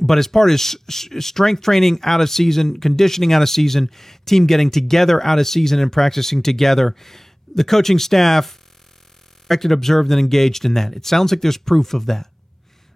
but as part of strength training out of season, conditioning out of season, team getting together out of season and practicing together, the coaching staff observed, and engaged in that. It sounds like there's proof of that.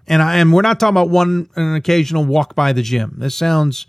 And I and we're not talking about one an occasional walk by the gym. This sounds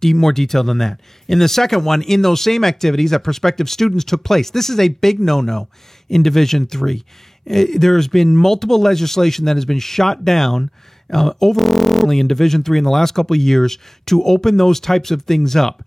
deep, more detailed than that. In the second one, in those same activities that prospective students took place. This is a big no-no in Division Three. Eh, there's been multiple legislation that has been shot down uh, overly in Division Three in the last couple of years to open those types of things up.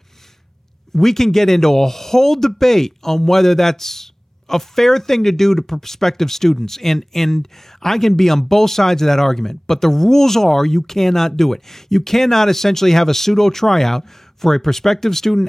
We can get into a whole debate on whether that's a fair thing to do to prospective students, and and I can be on both sides of that argument. But the rules are you cannot do it. You cannot essentially have a pseudo tryout for a prospective student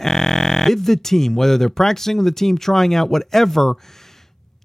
with the team, whether they're practicing with the team, trying out, whatever,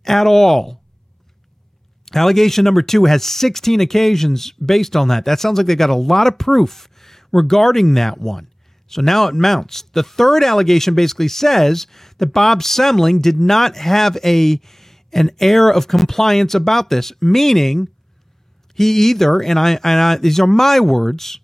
at all Allegation number two has 16 occasions based on that. That sounds like they got a lot of proof regarding that one. So now it mounts. The third allegation basically says that Bob Semling did not have a an air of compliance about this, meaning he either and I and I, these are my words,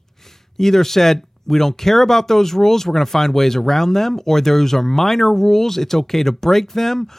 either said we don't care about those rules, we're going to find ways around them, or those are minor rules, it's okay to break them,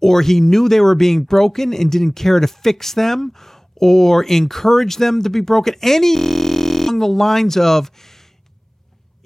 or he knew they were being broken and didn't care to fix them or encourage them to be broken. Any along the lines of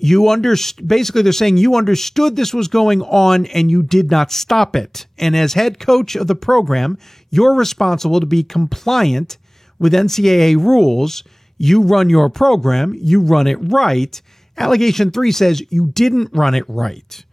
you understood basically they're saying you understood this was going on and you did not stop it. And as head coach of the program, you're responsible to be compliant with NCAA rules. You run your program, you run it right. Allegation 3 says you didn't run it right.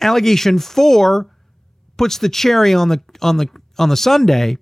Allegation 4 puts the cherry on the on the on the sundae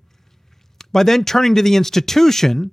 by then turning to the institution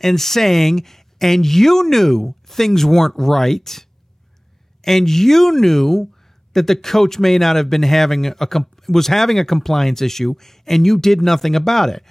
and saying, and you knew things weren't right, and you knew that the coach may not have been having a was having a compliance issue, and you did nothing about it.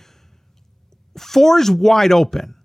Four is wide open.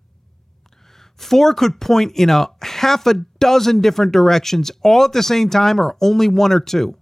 Four could point in a half a dozen different directions all at the same time, or only one or two.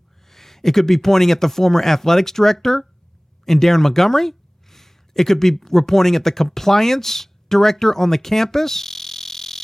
It could be pointing at the former athletics director in Daron Montgomery. It could be reporting at the compliance director on the campus,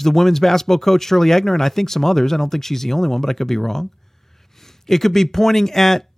the women's basketball coach Shirley Egner, and I think some others. I don't think she's the only one, but I could be wrong. It could be pointing at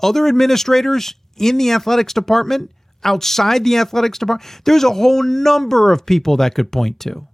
other administrators in the athletics department, outside the athletics department. There's a whole number of people that could point to.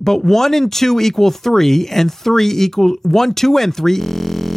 But one and two equal three, and three equal one, two, and three,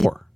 four.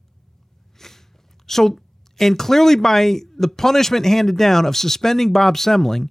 So, and clearly by the punishment handed down of suspending Bob Semling,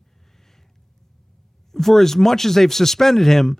for as much as they've suspended him,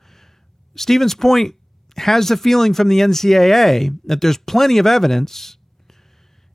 Stevens Point has the feeling from the NCAA that there's plenty of evidence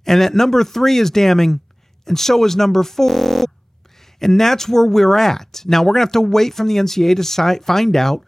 and that number three is damning, and so is number four. And that's where we're at. Now, we're going to have to wait from the NCAA to si- find out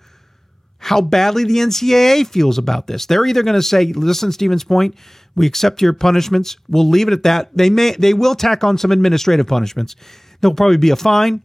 how badly the NCAA feels about this. They're either going to say, listen, Stevens Point, we accept your punishments. We'll leave it at that. They may, they will tack on some administrative punishments. There'll probably be a fine.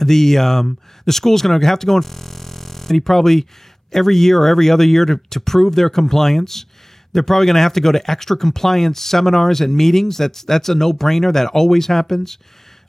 The, um, the school's going to have to go and he probably every year or every other year to, to prove their compliance. They're probably going to have to go to extra compliance seminars and meetings. That's that's a no brainer. That always happens.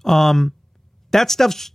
Um, that stuff's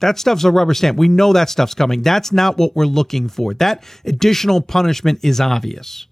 that stuff's a rubber stamp. We know that stuff's coming. That's not what we're looking for. That additional punishment is obvious.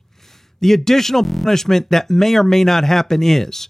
The additional punishment that may or may not happen is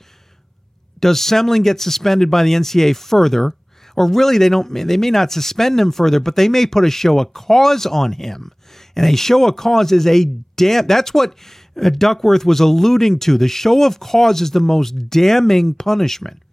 does Semling get suspended by the NCAA further? Or really, they don't. They may not suspend him further, but they may put a show of cause on him. And a show of cause is a damn. That's what uh, Duckworth was alluding to. The show of cause is the most damning punishment.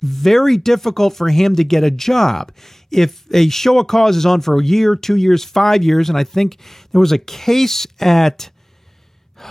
Very difficult for him to get a job. If a show of cause is on for a year, two years, five years, and I think there was a case at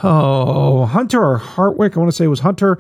oh Hunter or Hartwick, I want to say it was Hunter,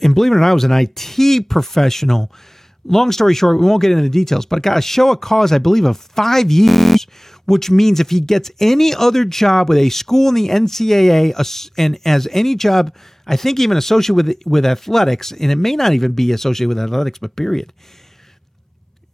and believe it or not, I was an IT professional. Long story short, we won't get into the details, but got a show of cause, I believe, of five years which means if he gets any other job with a school in the NCAA and as any job, I think even associated with with athletics, and it may not even be associated with athletics, but period,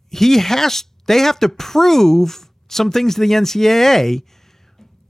he has they have to prove some things to the NCAA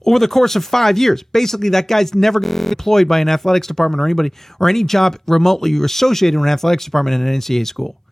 over the course of five years. Basically, that guy's never employed by an athletics department or anybody or any job remotely associated with an athletics department in an NCAA school.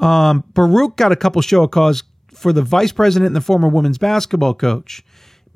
Um, Baruch got a couple show of cause for the vice president and the former women's basketball coach,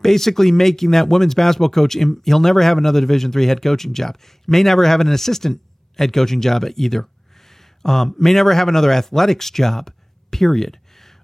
basically making that women's basketball coach, he'll never have another Division three head coaching job. May never have an assistant head coaching job either. Um, may never have another athletics job, period.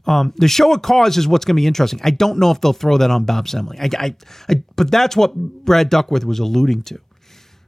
Um, the show of cause is what's going to be interesting. I don't know if they'll throw that on Bob Semling. I, I, I, but that's what Brad Duckworth was alluding to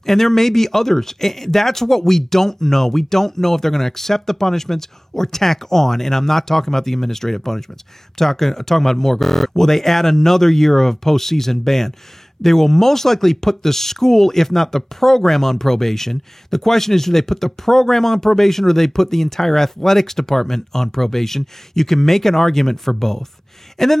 and there may be others. That's what we don't know. We don't know if they're going to accept the punishments or tack on. And I'm not talking about the administrative punishments. I'm talking I'm talking about more. Will they add another year of postseason ban? They will most likely put the school, if not the program, on probation. The question is, do they put the program on probation or do they put the entire athletics department on probation? You can make an argument for both. And then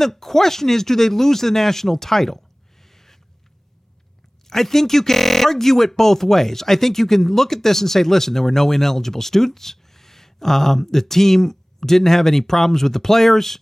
the question is, do they lose the national title? I think you can argue it both ways. I think you can look at this and say, listen, there were no ineligible students. Um, the team didn't have any problems with the players.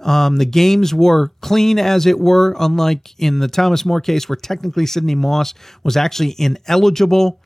Um, the games were clean, as it were, unlike in the Thomas More case, where technically Sydney Moss was actually ineligible,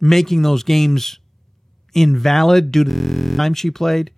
making those games invalid due to the time she played.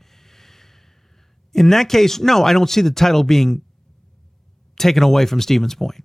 In that case, no, I don't see the title being taken away from Stevens Point.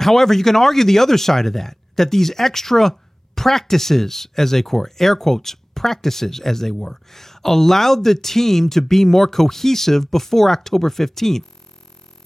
However, you can argue the other side of that, that these extra practices, as they were, air quotes, practices as they were, allowed the team to be more cohesive before October 15th.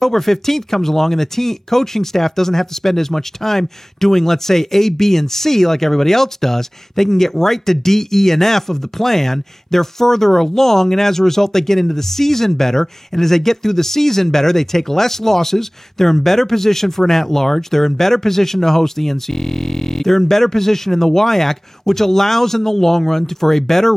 October 15th comes along and the team coaching staff doesn't have to spend as much time doing, let's say, A, B, and C like everybody else does. They can get right to D, E, and F of the plan. They're further along, and as a result, they get into the season better. And as they get through the season better, they take less losses. They're in better position for an at large. They're in better position to host the NCAA. They're in better position in the WIAC, which allows in the long run for a better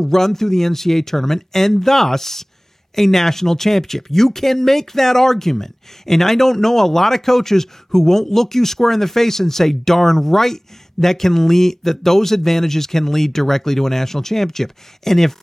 run through the NCAA tournament and thus a national championship. You can make that argument. And I don't know a lot of coaches who won't look you square in the face and say, darn right, that can lead, that those advantages can lead directly to a national championship. And if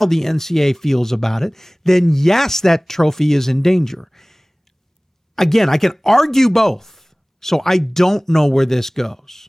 the NCAA feels about it, then yes, that trophy is in danger. Again, I can argue both. So I don't know where this goes.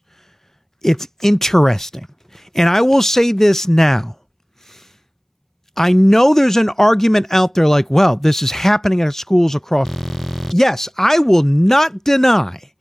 It's interesting. And I will say this now I know there's an argument out there like, well, this is happening at schools across. Yes, I will not deny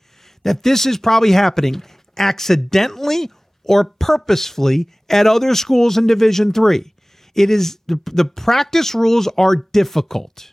that this is probably happening accidentally or purposefully at other schools in Division 3. It is the, the practice rules are difficult.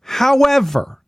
However,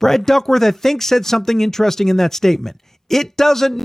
Brad Duckworth, I think, said something interesting in that statement. It doesn't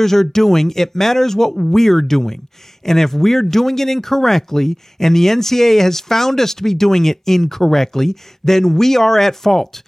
others are doing. It matters what we're doing. And if we're doing it incorrectly and the NCAA has found us to be doing it incorrectly, then we are at fault.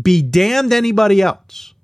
Be damned anybody else.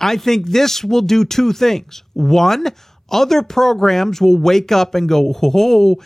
I think this will do two things. One, other programs will wake up and go, oh,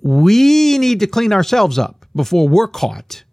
we need to clean ourselves up before we're caught.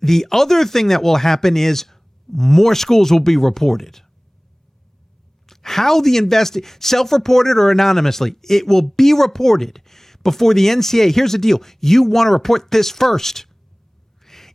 The other thing that will happen is more schools will be reported how the invest self-reported or anonymously, it will be reported before the NCA. Here's the deal. You want to report this first.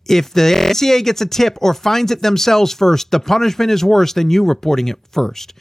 If the NCA gets a tip or finds it themselves first, the punishment is worse than you reporting it first.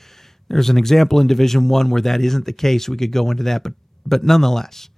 There's an example in Division 1 where that isn't the case. We could go into that, but but nonetheless.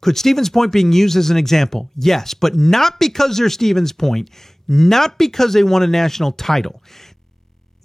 Could Stevens Point being used as an example? Yes, but not because they're Stevens Point, not because they won a national title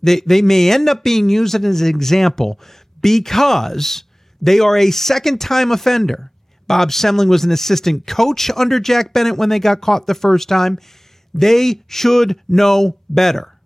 they, they may end up being used as an example because they are a second time offender. Bob Semling was an assistant coach under Jack Bennett when they got caught the first time. They should know better.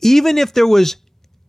Even if there was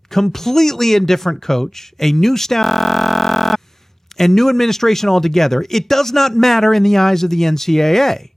completely a different coach, a new staff, and new administration altogether, it does not matter in the eyes of the NCAA.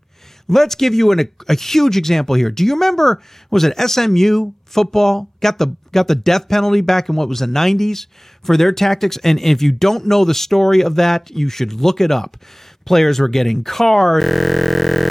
Let's give you an, a, a huge example here. Do you remember? Was it SMU football got the got the death penalty back in what was the 90s for their tactics? And if you don't know the story of that, you should look it up. Players were getting cars.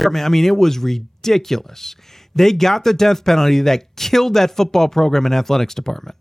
I mean, it was ridiculous. They got the death penalty that killed that football program and athletics department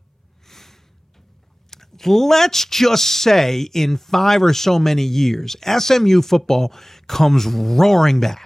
let's just say in five or so many years, SMU football comes roaring back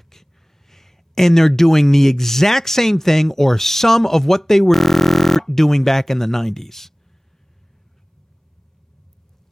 and they're doing the exact same thing or some of what they were doing back in the 90s.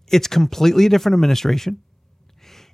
It's completely a different administration.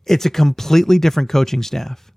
It's a completely different coaching staff.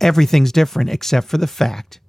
Everything's different except for the fact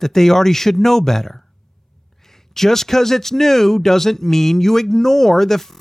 that they already should know better. Just because it's new doesn't mean you ignore the f-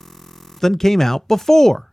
that came out before.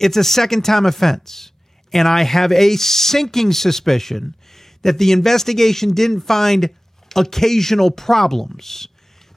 It's a second time offense. And I have a sinking suspicion that the investigation didn't find occasional problems.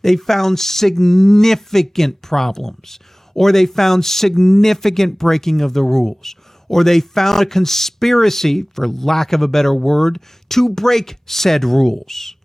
They found significant problems, or they found significant breaking of the rules, or they found a conspiracy, for lack of a better word, to break said rules.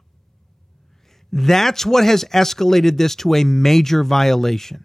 That's what has escalated this to a major violation.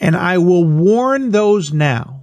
And I will warn those now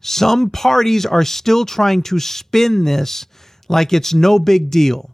some parties are still trying to spin this like it's no big deal.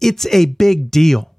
It's a big deal.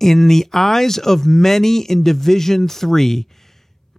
In the eyes of many in Division 3,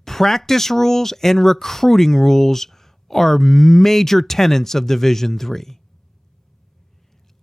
practice rules and recruiting rules are major tenets of Division 3.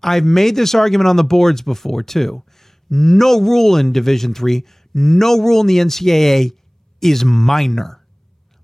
I've made this argument on the boards before too. No rule in Division 3, no rule in the NCAA is minor.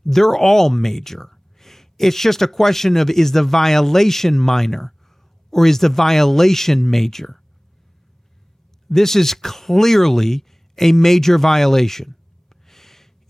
They're all major. It's just a question of is the violation minor or is the violation major? This is clearly a major violation.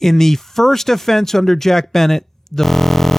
In the first offense under Jack Bennett, the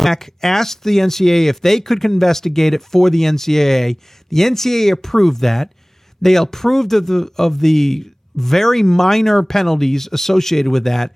MAC asked the NCAA if they could investigate it for the NCAA. The NCAA approved that. They approved of the of the very minor penalties associated with that.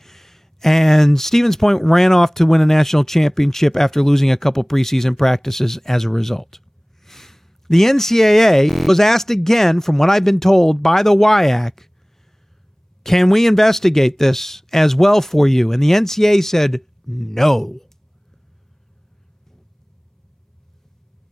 And Stevens Point ran off to win a national championship after losing a couple preseason practices as a result. The NCAA was asked again, from what I've been told by the WIAC, can we investigate this as well for you? And the NCAA said no.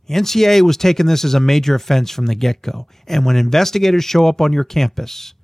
NCAA was taking this as a major offense from the get go. And when investigators show up on your campus,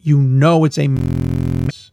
you know it's a mess.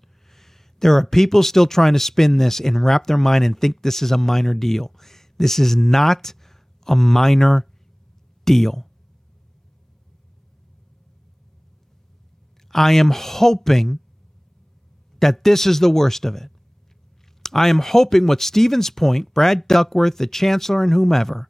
There are people still trying to spin this and wrap their mind and think this is a minor deal. This is not a minor deal. I am hoping that this is the worst of it. I am hoping what Stevens Point, Brad Duckworth, the chancellor, and whomever,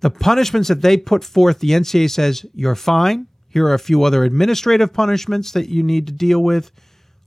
the punishments that they put forth, the NCAA says, you're fine. Here are a few other administrative punishments that you need to deal with.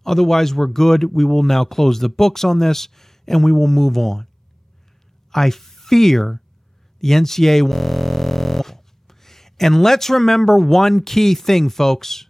Otherwise, we're good. We will now close the books on this and we will move on. I fear the NCAA Won't. And let's remember one key thing, folks.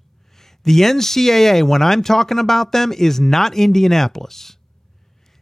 The NCAA, when I'm talking about them, is not Indianapolis.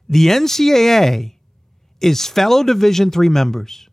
The NCAA is fellow Division three members.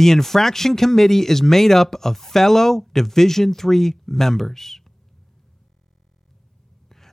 The infraction committee is made up of fellow Division 3 members.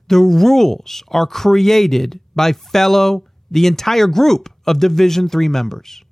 The rules are created by fellow the entire group of Division 3 members.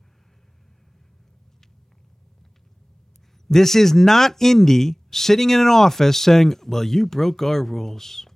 This is not Indy sitting in an office saying, "Well, you broke our rules.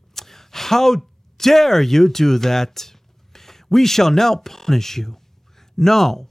How dare you do that? We shall now punish you." No.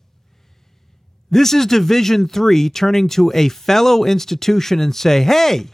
This is Division 3 turning to a fellow institution and say, "Hey,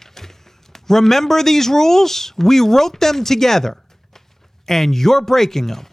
remember these rules? We wrote them together and you're breaking them."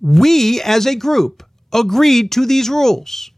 We as a group agreed to these rules.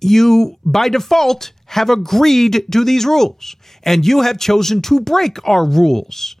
You by default have agreed to these rules and you have chosen to break our rules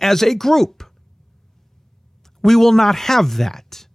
as a group. We will not have that.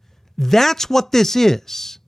That's what this is.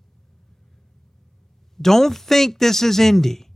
Don't think this is Indy.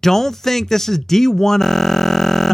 Don't think this is D1.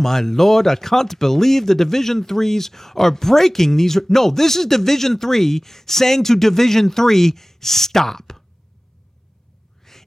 my lord, I can't believe the Division 3s are breaking these. No, this is Division 3 saying to Division 3, stop.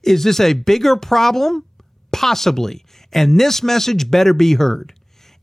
Is this a bigger problem? Possibly. And this message better be heard.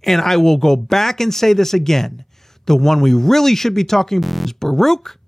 And I will go back and say this again. The one we really should be talking about is Baruch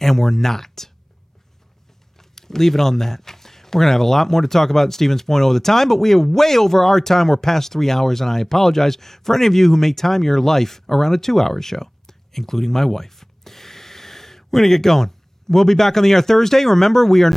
and we're not. Leave it on that. We're going to have a lot more to talk about Stevens Point over the time, but we are way over our time. We're past three hours, and I apologize for any of you who may time your life around a two hour show, including my wife. We're going to get going. We'll be back on the air Thursday. Remember, we are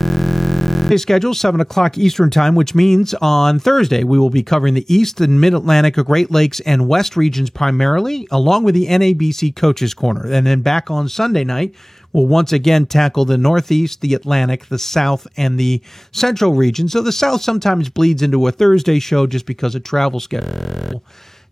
schedule 7 o'clock eastern time which means on thursday we will be covering the east and mid-atlantic great lakes and west regions primarily along with the nabc coaches corner and then back on sunday night will once again tackle the Northeast, the Atlantic, the South, and the Central region. So the South sometimes bleeds into a Thursday show just because of travel schedule.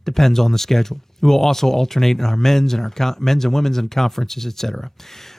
Depends on the schedule. We will also alternate in our men's and our co- men's and women's and conferences, etc.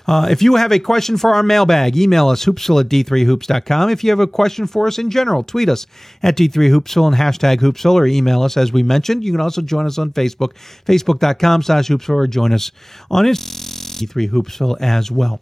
Uh, if you have a question for our mailbag, email us hoopsville at d3hoops.com. If you have a question for us in general, tweet us at d3hoopsville and hashtag hoopsville or email us as we mentioned. You can also join us on Facebook, facebook.com slash hoopsville or join us on Instagram D3 Hoopsville as well.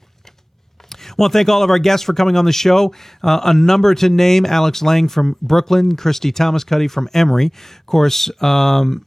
I want to thank all of our guests for coming on the show. Uh, a number to name Alex Lang from Brooklyn, Christy Thomaskutty from Emory. Of course, um,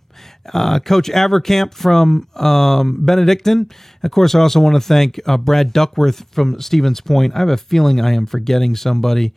uh, Coach Avercamp from um, Benedictine. Of course, I also want to thank uh, Brad Duckworth from Stevens Point. I have a feeling I am forgetting somebody.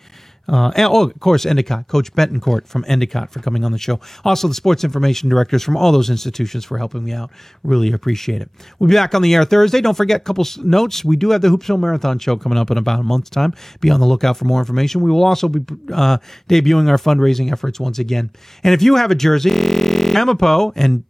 Uh, and, oh, of course, Endicott, Coach Bettencourt from Endicott for coming on the show. Also, the sports information directors from all those institutions for helping me out. Really appreciate it. We'll be back on the air Thursday. Don't forget a couple notes. We do have the Hoopsville Marathon show coming up in about a month's time. Be on the lookout for more information. We will also be uh, debuting our fundraising efforts once again. And if you have a jersey, Ramapo and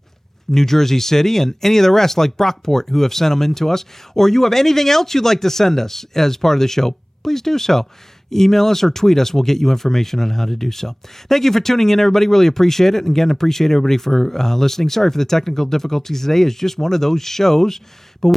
New Jersey City and any of the rest, like Brockport, who have sent them in to us, or you have anything else you'd like to send us as part of the show, please do so email us or tweet us. We'll get you information on how to do so. Thank you for tuning in, everybody. Really appreciate it. And again, appreciate everybody for uh, listening. Sorry for the technical difficulties today. It's just one of those shows. But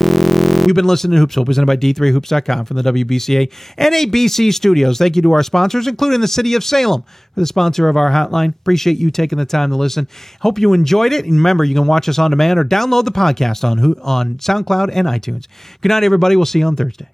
we've been listening to Hoopsville, presented by D3Hoops.com from the WBCA and NABC studios. Thank you to our sponsors, including the City of Salem, for the sponsor of our hotline. Appreciate you taking the time to listen. Hope you enjoyed it. And remember, you can watch us on demand or download the podcast on on SoundCloud and iTunes. Good night, everybody. We'll see you on Thursday.